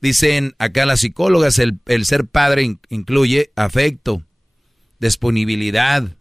Dicen acá las psicólogas, el, el ser padre incluye afecto, disponibilidad.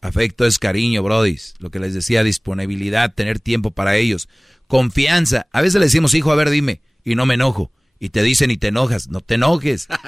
Afecto es cariño, brodis. Lo que les decía, disponibilidad, tener tiempo para ellos. Confianza. A veces le decimos, hijo, a ver, dime, y no me enojo y te dicen y te enojas, no te enojes.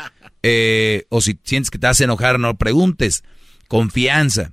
Eh, o si sientes que te vas a enojar, no preguntes. Confianza,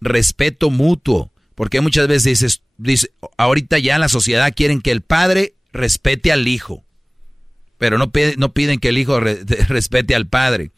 respeto mutuo, porque muchas veces dices, dice, ahorita ya la sociedad quieren que el padre respete al hijo, pero no, no piden que el hijo respete al padre.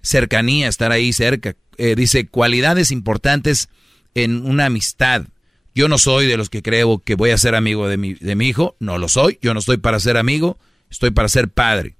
Cercanía, estar ahí cerca. Eh, dice, cualidades importantes en una amistad. Yo no soy de los que creo que voy a ser amigo de mi, de mi hijo, no lo soy, yo no estoy para ser amigo, Estoy para ser padre.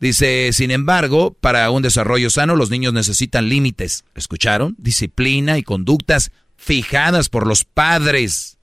Dice, sin embargo, para un desarrollo sano los niños necesitan límites. ¿Escucharon? Disciplina y conductas fijadas por los padres,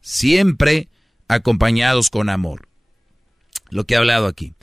siempre acompañados con amor. Lo que he hablado aquí.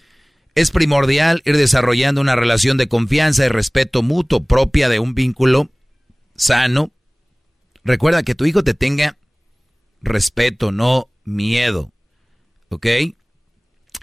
Es primordial ir desarrollando una relación de confianza y respeto mutuo propia de un vínculo sano. Recuerda que tu hijo te tenga respeto, no miedo. ¿Ok?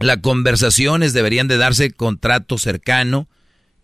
Las conversaciones deberían de darse con trato cercano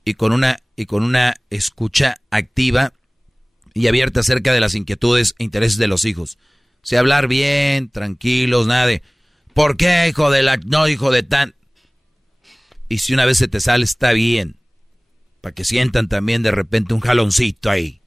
y con una, y con una escucha activa y abierta acerca de las inquietudes e intereses de los hijos. O hablar bien, tranquilos, nada de ¿por qué, hijo de la no, hijo de tan? Y si una vez se te sale, está bien. Para que sientan también de repente un jaloncito ahí.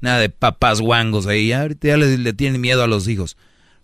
Nada de papás guangos ahí. Ahorita ya le tienen miedo a los hijos.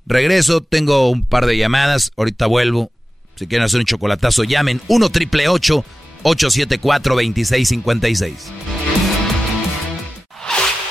Regreso, tengo un par de llamadas. Ahorita vuelvo. Si quieren hacer un chocolatazo, llamen 1 triple 874 2656.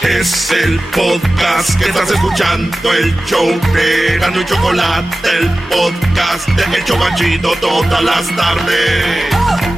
Es el podcast que estás escuchando, el show de Gano y Chocolate, el podcast de Hecho Banchito todas las tardes.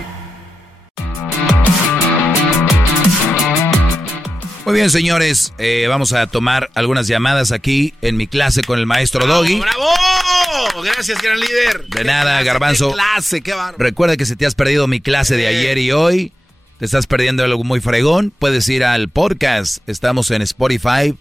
Muy bien, señores, eh, vamos a tomar algunas llamadas aquí en mi clase con el maestro Doggy. ¡Bravo! Gracias, gran líder. De nada, Garbanzo. Qué clase, qué. Recuerda que si te has perdido mi clase de ayer y hoy, te estás perdiendo algo muy fregón, puedes ir al podcast. Estamos en Spotify,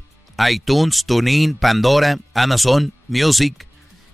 iTunes, TuneIn, Pandora, Amazon, Music.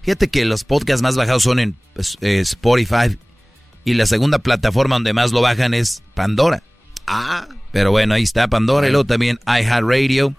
Fíjate que los podcasts más bajados son en pues, eh, Spotify y la segunda plataforma donde más lo bajan es Pandora. Ah. Pero bueno, ahí está Pandora y luego también iHeartRadio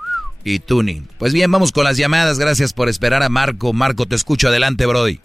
y Tuning. Pues bien, vamos con las llamadas. Gracias por esperar a Marco. Marco, te escucho. Adelante, Brody.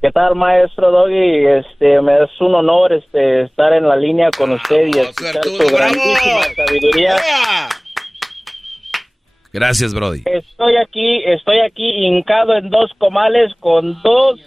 ¿Qué tal, maestro Doggy? Este, me es un honor este, estar en la línea con usted y escuchar su grandísima sabiduría. Gracias, Brody. Estoy aquí, estoy aquí hincado en dos comales con dos,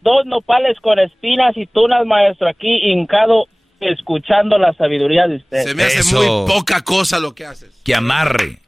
dos nopales con espinas y tunas, maestro. Aquí hincado escuchando la sabiduría de usted. Se me hace Eso. muy poca cosa lo que haces. Que amarre.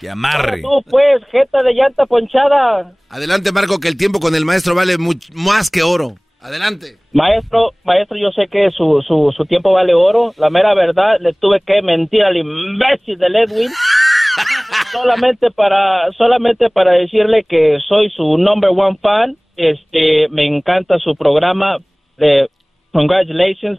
Que amarre. Tú, pues, jeta de llanta ponchada. Adelante, Marco, que el tiempo con el maestro vale much- más que oro. Adelante. Maestro, maestro, yo sé que su, su, su tiempo vale oro. La mera verdad, le tuve que mentir al imbécil de Edwin. solamente para solamente para decirle que soy su number one fan. Este, me encanta su programa. De congratulations,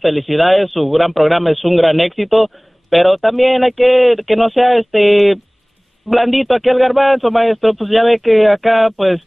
felicidades. Su gran programa es un gran éxito. Pero también hay que que no sea este blandito aquel garbanzo, maestro. Pues ya ve que acá, pues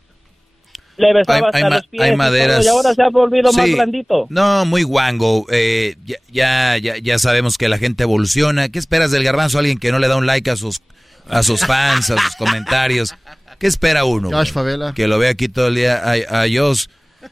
le besaba Hay- hasta hay los pies hay y todo, maderas- y ahora se ha volvido más blandito. No, muy guango. Eh, ya, ya, ya, ya sabemos que la gente evoluciona. ¿Qué esperas del garbanzo? Alguien que no le da un like a sus, a sus fans, a sus comentarios. ¿Qué espera uno? Josh? Favela. Que lo vea aquí todo el día. A, a Jos,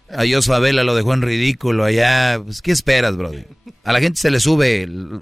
a Jos Favela lo dejó en ridículo allá. Pues, ¿Qué esperas, brother? A la gente se le sube, el-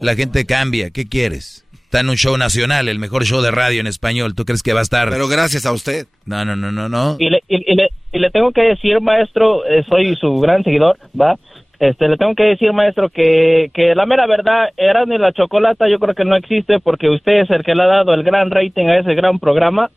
la gente cambia. ¿Qué quieres? Está en un show nacional, el mejor show de radio en español. ¿Tú crees que va a estar? Pero gracias a usted. No, no, no, no, no. Y le, y, y le, y le tengo que decir, maestro, eh, soy su gran seguidor, ¿va? Este, le tengo que decir, maestro, que, que la mera verdad, Erasmo y la Chocolata yo creo que no existe porque usted es el que le ha dado el gran rating a ese gran programa.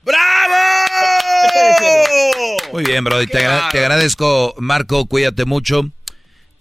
Muy bien, Brody. Te, agra- te agradezco, Marco. Cuídate mucho.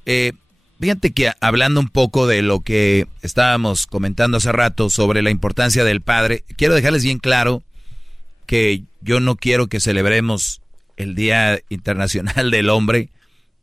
Eh, fíjate que hablando un poco de lo que estábamos comentando hace rato sobre la importancia del padre, quiero dejarles bien claro que yo no quiero que celebremos el Día Internacional del Hombre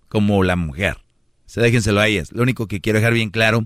como la mujer. Se déjenselo a ellas. Lo único que quiero dejar bien claro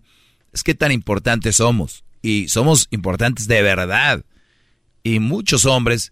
es qué tan importantes somos. Y somos importantes de verdad. Y muchos hombres,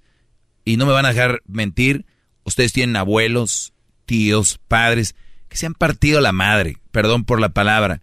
y no me van a dejar mentir, ustedes tienen abuelos, tíos, padres, que se han partido la madre, perdón por la palabra,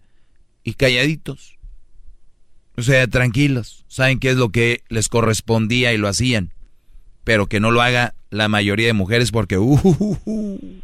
y calladitos. O sea, tranquilos, saben qué es lo que les correspondía y lo hacían, pero que no lo haga la mayoría de mujeres porque, uh, uh, uh,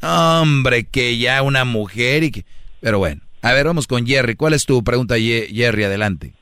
hombre, que ya una mujer y que... Pero bueno, a ver, vamos con Jerry. ¿Cuál es tu pregunta, Jerry? Adelante.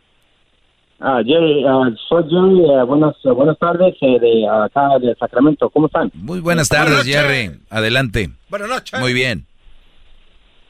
Ah, Jerry, ah, soy Jerry, eh, buenas, buenas tardes eh, de acá de Sacramento, ¿cómo están? Muy buenas tardes, Jerry. Adelante. Buenas noches. Muy bien.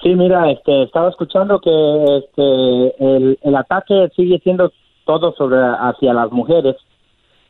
Sí, mira, este, estaba escuchando que este, el, el ataque sigue siendo todo sobre hacia las mujeres.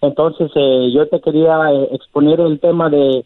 Entonces, eh, yo te quería eh, exponer el tema de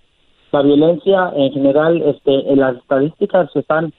la violencia en general. Este, en las estadísticas están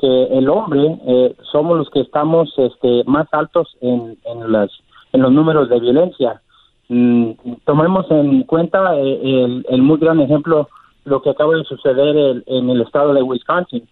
que el hombre eh, somos los que estamos este, más altos en, en, las, en los números de violencia. Mm, tomemos en cuenta eh, el, el muy gran ejemplo lo que acaba de suceder el- en el estado de Wisconsin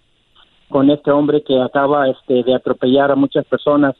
con este hombre que acaba este, de atropellar a muchas personas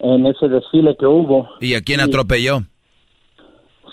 en ese desfile que hubo. ¿Y a quién atropelló?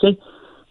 Sí,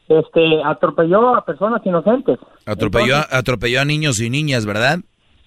este, atropelló a personas inocentes. Atropelló, a- atropelló a niños y niñas, ¿verdad?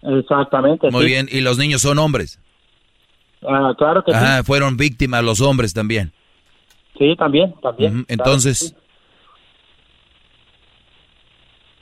Exactamente. Muy sí. bien. ¿Y los niños son hombres? Ah, claro que Ah, fueron víctimas los hombres también. Sí. También, también. Entonces, sí.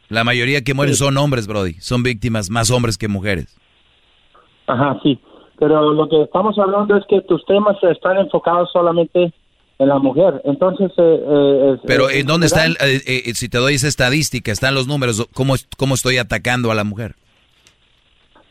la mayoría que mueren son hombres, Brody. Son víctimas más hombres que mujeres. Ajá, sí. Pero lo que estamos hablando es que tus temas están enfocados solamente en la mujer. Entonces, eh, eh, Pero eh, ¿en dónde está, eh, si te doy esa estadística, están los números, ¿cómo, cómo estoy atacando a la mujer?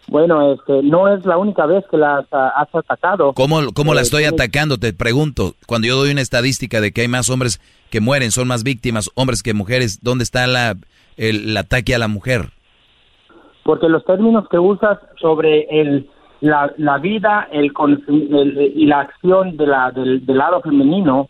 Bueno, este, no es la única vez que la has, has atacado. ¿Cómo, cómo la Eh, estoy sí. atacando? Te pregunto. Cuando yo doy una estadística de que hay más hombres que mueren, son más víctimas hombres que mujeres, ¿dónde está la, el, el ataque a la mujer? Porque los términos que usas sobre el, la, la vida el, y la acción de la, del, lado femenino,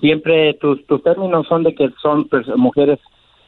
siempre tus, tus términos son de que son pues, mujeres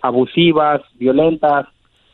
abusivas, violentas,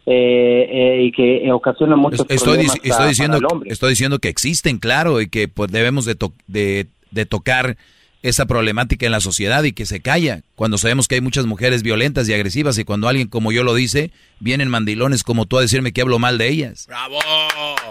eh, eh, y que ocasionan muchos estoy, estoy diciendo estoy diciendo que existen claro y que pues debemos de, de, de tocar esa problemática en la sociedad y que se calla cuando sabemos que hay muchas mujeres violentas y agresivas y cuando alguien como yo lo dice, vienen mandilones como tú a decirme que hablo mal de ellas. ¡Bravo!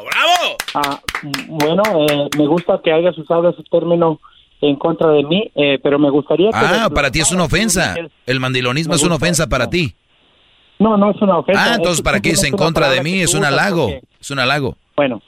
¡Bravo! Ah, bueno, eh, me gusta que hayas usado ese término en contra de mí, eh, pero me gustaría que... Ah, para ti es una ofensa. El mandilonismo es una ofensa para ti. No, no es una ofensa. Ah, entonces ¿para qué es en contra de mí? Es un halago. Es un halago. Bueno,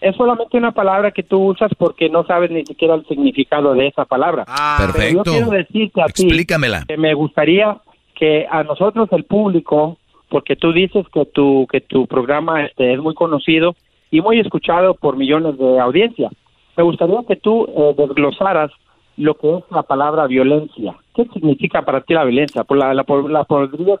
es solamente una palabra que tú usas porque no sabes ni siquiera el significado de esa palabra. Ah, perfecto. yo quiero decirte a Explícamela. que me gustaría que a nosotros el público, porque tú dices que tu que tu programa este es muy conocido y muy escuchado por millones de audiencia. Me gustaría que tú eh, desglosaras lo que es la palabra violencia. ¿Qué significa para ti la violencia? Por la, la, la podrías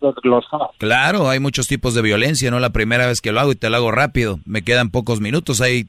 desglosar. Claro, hay muchos tipos de violencia, no la primera vez que lo hago y te lo hago rápido. Me quedan pocos minutos. Hay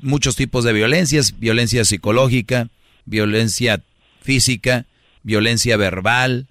muchos tipos de violencias, violencia psicológica, violencia física, violencia verbal,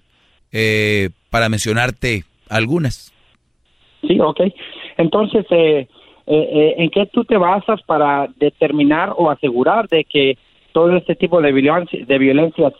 eh, para mencionarte algunas. Sí, ok. Entonces, eh, eh, ¿en qué tú te basas para determinar o asegurar de que todo este tipo de violencia, de violencias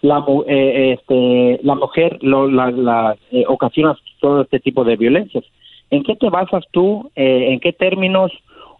la, este, la mujer lo, la, ocasiona todo este tipo de violencias? ¿En qué te basas tú? ¿En qué términos?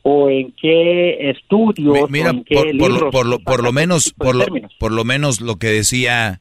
o en qué estudios mira por, lo, por, lo, menos por lo, por lo menos lo que decía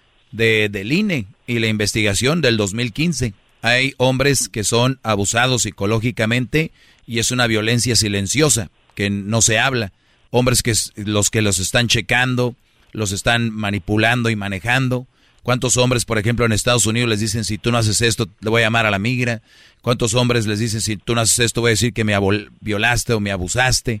de del INE y la investigación del 2015 hay hombres que son abusados psicológicamente y es una violencia silenciosa que no se habla hombres que los que los están checando los están manipulando y manejando ¿Cuántos hombres, por ejemplo, en Estados Unidos les dicen, si tú no haces esto, le voy a llamar a la migra? ¿Cuántos hombres les dicen, si tú no haces esto, voy a decir que me violaste o me abusaste?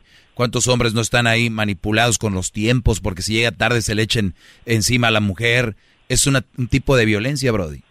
¿Cuántos hombres no están ahí manipulados con los tiempos porque si llega tarde se le echen encima a la mujer? Es un tipo de violencia, Brody.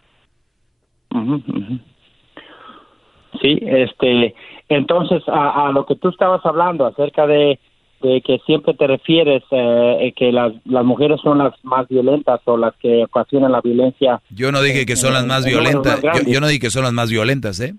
Sí, este, entonces a lo que tú estabas hablando acerca de que siempre te refieres eh, que las, las mujeres son las más violentas o las que ocasionan la violencia. Yo no dije que son las más violentas. Yo, no dije que son las más violentas, ¿eh?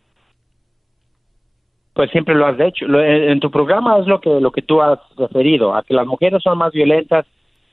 Pues siempre lo has hecho. en, tu programa es lo que lo que tú has referido a que las mujeres son más violentas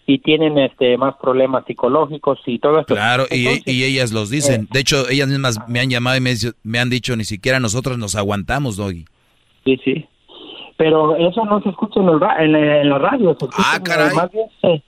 y tienen este más problemas psicológicos y todo esto. Claro, y, y, ellas los dicen. Eh. de hecho, ellas mismas me han llamado y me, me han dicho ni siquiera nosotros nos aguantamos, Doggy. Sí, sí pero eso no se escucha en, el, en, la radio. ah, caray. Más bien, se,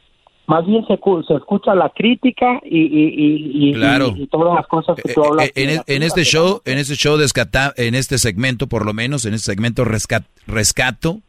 más bien se, se escucha la crítica y, y, y, y, todas las cosas que tú eh, hablas. Eh, en, este show, en este show, descata, en este segmento, por lo menos, en este segmento rescat, rescato,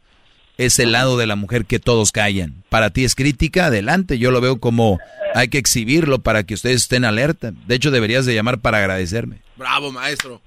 es el lado de la mujer que todos callan. Para ti es crítica, adelante. Yo lo veo como hay que exhibirlo para que ustedes estén alerta. De hecho, deberías de llamar para agradecerme. Bravo, maestro.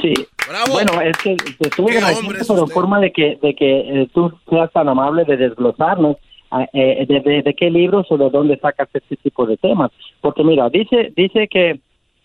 Sí. Bueno, es que te estuve agradeciendo, pero forma de que, de que eh, tú seas tan amable de desglosarnos ah, eh, de, qué libros o de dónde sacas este tipo de temas. Porque mira, dice, dice que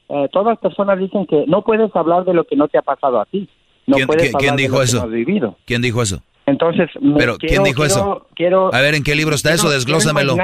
eh, todas las personas dicen que no puedes hablar de lo que no te ha pasado a ti. No ¿Quién, puedes ¿quién dijo de eso? Que no has vivido. ¿Quién dijo eso? Entonces, pero ¿quién dijo eso? Quiero, a ver, ¿en qué libro está eso? Desglósamelo.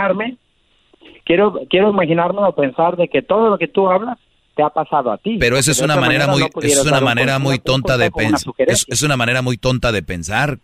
quiero, quiero imaginarme o pensar de que todo lo que tú hablas ha pasado a ti. Pero esa es una manera, muy, es una manera muy tonta de pensar. Es, una manera muy tonta de pensar.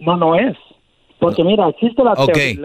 No, no es. Porque mira, existe la, okay.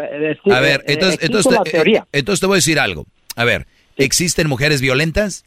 a ver, entonces, entonces, teoría. entonces te voy a decir algo. A ver, ¿existen mujeres violentas?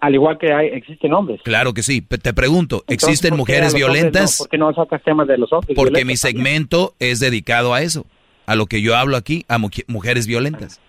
Al igual que hay, existen hombres. Claro que sí. Te pregunto, ¿existen mujeres violentas? ¿Por qué no sacas temas de los hombres? Porque mi segmento es dedicado a eso. A lo que yo hablo aquí, a mujeres violentas.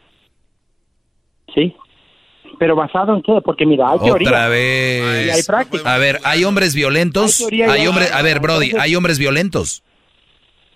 Sí, pero basado en qué? Porque mira, hay teoría. Otra vez. hay práctica. A ver, hay hombres violentos. Hay, hombres, a ver, Brody, hay hombres violentos.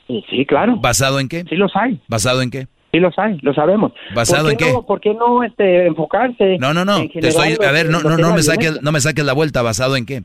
Sí, claro. ¿Basado en qué? Sí los hay. ¿Basado en qué? Sí los hay, lo sabemos. ¿Basado en qué? ¿Por qué no este, enfocarse? No, no, no. Te estoy, a ver, no, no, no me saques, no me saques la vuelta. ¿Basado en qué?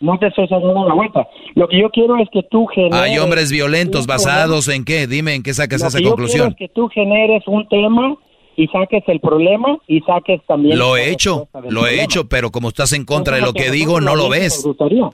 No te estoy sacando la vuelta. Lo que yo quiero es que tú generes. Hay hombres violentos, ¿basados en qué? Dime en qué sacas esa conclusión. Yo quiero es que tú generes un tema y saques el problema y saques también... Lo he hecho, lo he hecho, pero como estás en contra de lo que digo, no lo ves.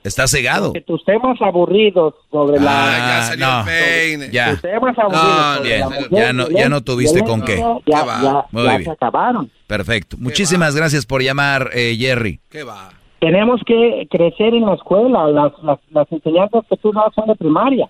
Estás cegado. Que tus temas aburridos sobre la... Ah, ya, no, ya. Tus temas aburridos bien, ya, no, ya no tuviste con qué. Ya, ya, Muy bien. se acabaron. Perfecto. Muchísimas gracias por llamar, eh, Jerry. ¿Qué va? Tenemos que crecer en la escuela. Las, las, las enseñanzas que tú das son de primaria.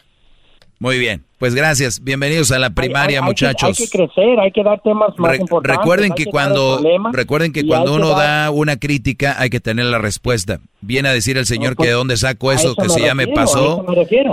Muy bien, pues gracias. Bienvenidos a la primaria, muchachos. hay que crecer, hay que dar temas más importantes. Recuerden que, cuando recuerden que cuando uno da una crítica hay que tener la respuesta. Viene a decir el señor que de dónde saco eso, que si ya me pasó.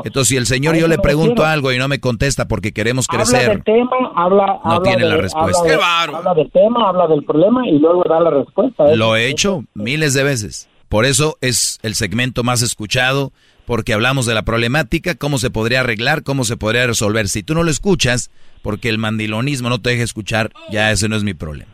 Entonces si el señor yo le pregunto algo y no me contesta porque queremos crecer. Habla del tema, habla, no tiene la respuesta. Habla, del tema, habla del problema y luego da la respuesta. Lo he hecho miles de veces. Por eso es el segmento más escuchado porque hablamos de la problemática, cómo se podría arreglar, cómo se podría resolver. Si tú no lo escuchas, porque el mandilonismo no te deja escuchar, ya ese no es mi problema.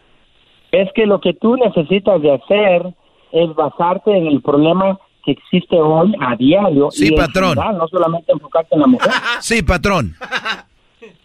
Es que lo que tú necesitas de hacer es basarte en el problema que existe hoy a diario. Sí, patrón. no solamente enfocarte en la mujer. sí, patrón.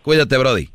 Cuídate, Brody.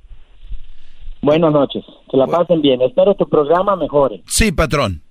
Buenas noches. Que la pasen bien. Espero tu programa mejore. Sí, patrón.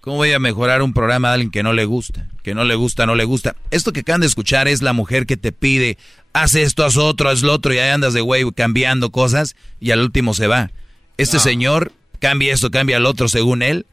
¿Cómo voy a mejorar un programa de alguien que no le gusta? Que no le gusta, no le gusta. Esto que acaban de escuchar es la mujer que te pide, haz esto, haz otro, haz lo otro, y ahí andas de güey cambiando cosas y al último se va. Este señor cambia esto, cambia lo otro según él.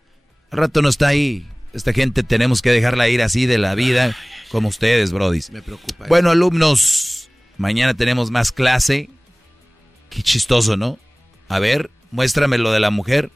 Al rato no está ahí. Esta gente tenemos que dejarla ir así de la vida, como ustedes, brodis. Me preocupa. Bueno, alumnos, mañana tenemos más clase. Qué chistoso, ¿no? A ver, muéstrame lo de la mujer.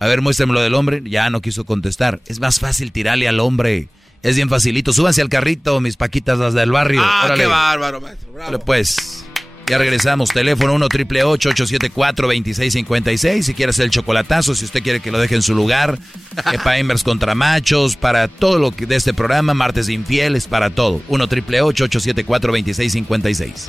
A ver, muéstrame lo del hombre. Ya no quiso contestar. Es más fácil tirarle al hombre. Es bien facilito. Súbanse al carrito, mis paquitas las del barrio. Ah, qué bárbaro, maestro. Bravo. Pues, ya regresamos. Teléfono 1 triple 874 2656 Si quieres el chocolatazo, si usted quiere que lo deje en su lugar. para hembras contra machos, para todo lo que de este programa. Martes infieles, para todo. 1 triple 874 2656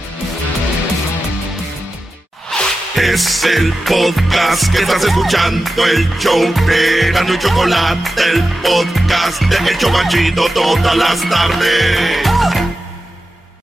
es el podcast que estás escuchando, el show de y Chocolate, el podcast de Hecho Machito todas las tardes.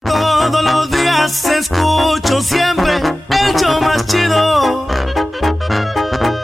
Todos los días escucho siempre el show más chido.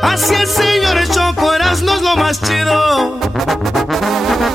Así es, señores, Choco, no es lo más chido.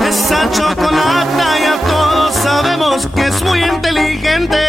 Esa chocolata ya todos sabemos que es muy inteligente.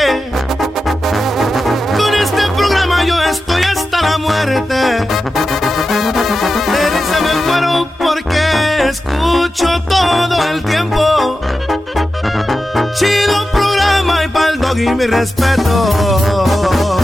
Y mi respeto.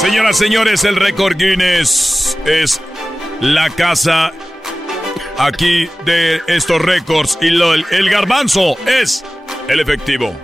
Señoras, señores, el récord Guinness es la casa aquí de estos récords y lo, el garbanzo es el efectivo.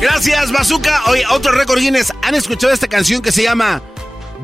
Gracias, Bazooka. Hoy, otro récord Guinness. ¿Han escuchado esta canción que se llama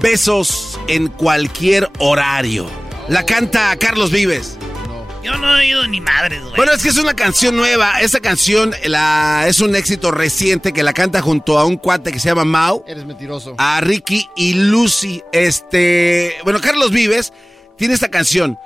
Besos en cualquier horario? La canta Carlos Vives. Yo no he oído ni madre, güey. Bueno, es que es una canción nueva. Esta canción la, es un éxito reciente que la canta junto a un cuate que se llama Mau. Eres mentiroso. A Ricky y Lucy. Este. Bueno, Carlos Vives tiene esta canción.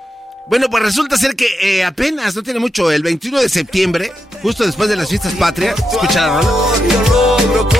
Bueno, pues resulta ser que eh, apenas, no tiene mucho, el 21 de septiembre, justo después de las fiestas patrias, escucha la rola.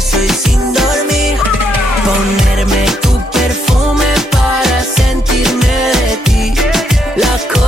sin dormir, ponerme tu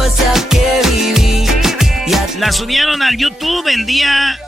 cosa que viví. La subieron al YouTube el día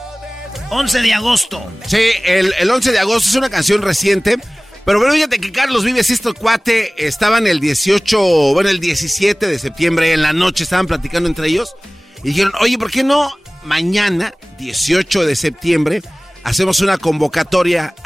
11 de agosto. Sí, el, el 11 de agosto es una canción reciente. Pero bueno, fíjate que Carlos Vives y este cuate estaban el 18, bueno, el 17 de septiembre en la noche, estaban platicando entre ellos y dijeron, oye, ¿por qué no mañana, 18 de septiembre, hacemos una convocatoria,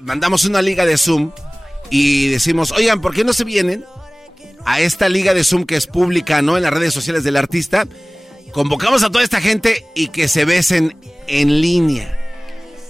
mandamos una liga de Zoom y decimos, oigan, ¿por qué no se vienen a esta liga de Zoom que es pública, ¿no? En las redes sociales del artista. Convocamos a toda esta gente y que se besen en línea.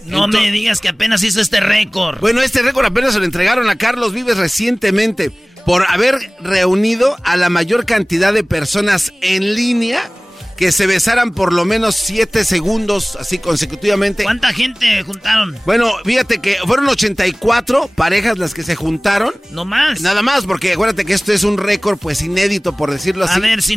No me digas que apenas hizo este récord. Bueno, este récord apenas se lo entregaron a Carlos Vives recientemente por haber reunido a la mayor cantidad de personas en línea que se besaran por lo menos siete segundos, así consecutivamente. ¿Cuánta gente juntaron? Bueno, fíjate que fueron 84 parejas las que se juntaron. No más. Nada más, porque acuérdate que esto es un récord, pues inédito, por decirlo así. A ver, si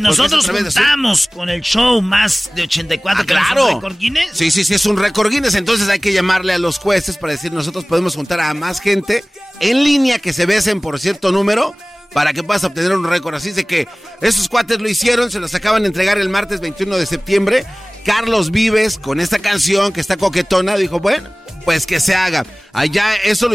nosotros juntamos con el show más de 84, ah, claro. ¿es un récord Guinness? Sí, sí, sí, es un récord Guinness. Entonces hay que llamarle a los jueces para decir, nosotros podemos juntar a más gente en línea que se besen por cierto número para que puedas obtener un récord. Así de que esos cuates lo hicieron, se los acaban de entregar el martes 21 de septiembre. Carlos Vives, con esta canción que está coquetona, dijo, bueno, pues que se haga. Allá eso lo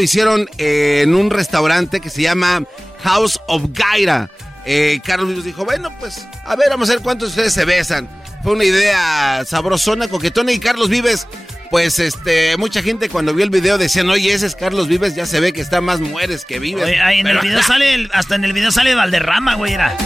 hicieron eh, en un restaurante que se llama House of Gaira. Eh, Carlos Vives dijo, bueno, pues a ver, vamos a ver cuántos ustedes se besan. Fue una idea sabrosona, coquetona y Carlos Vives pues este, mucha gente cuando vio el video decían, oye, ese es Carlos Vives, ya se ve que está más mueres que vives. Oye, en el video sale, hasta en el video sale Valderrama, güey, era.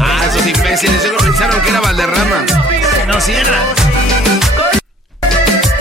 Ah, esos imbéciles, solo pensaron que era Valderrama. No.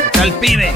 Está el pibe.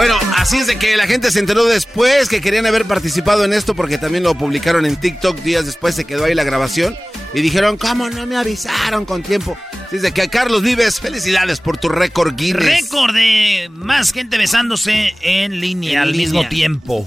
Bueno, así es de que la gente se enteró después que querían haber participado en esto porque también lo publicaron en TikTok. Días después se quedó ahí la grabación y dijeron, ¿cómo no me avisaron con tiempo? Así es de que a Carlos Vives, felicidades por tu récord Guinness. Récord de más gente besándose en línea al mismo tiempo.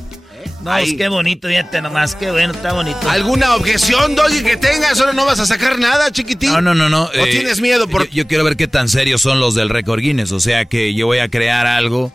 No, pues qué bonito, fíjate nomás, qué bueno, está bonito. ¿Alguna objeción, Doggy, que tengas? ¿Solo no vas a sacar nada, chiquitín? No, no, no, no. ¿O eh, tienes miedo por...? Yo, yo, quiero ver qué tan serios son los del récord Guinness. O sea que yo voy a crear algo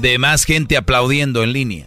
de más gente aplaudiendo en línea.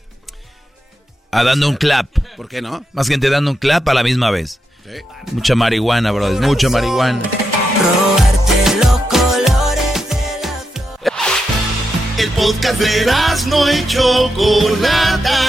A dando un clap. ¿Por qué no? Más gente dando un clap a la misma vez. Mucha marihuana, brothers. Mucha marihuana. El podcast de no hecho Chocolata.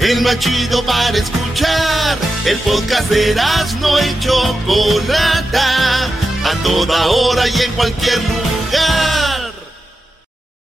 El más chido para escuchar. El podcast de no hecho Chocolata. A toda hora y en cualquier lugar.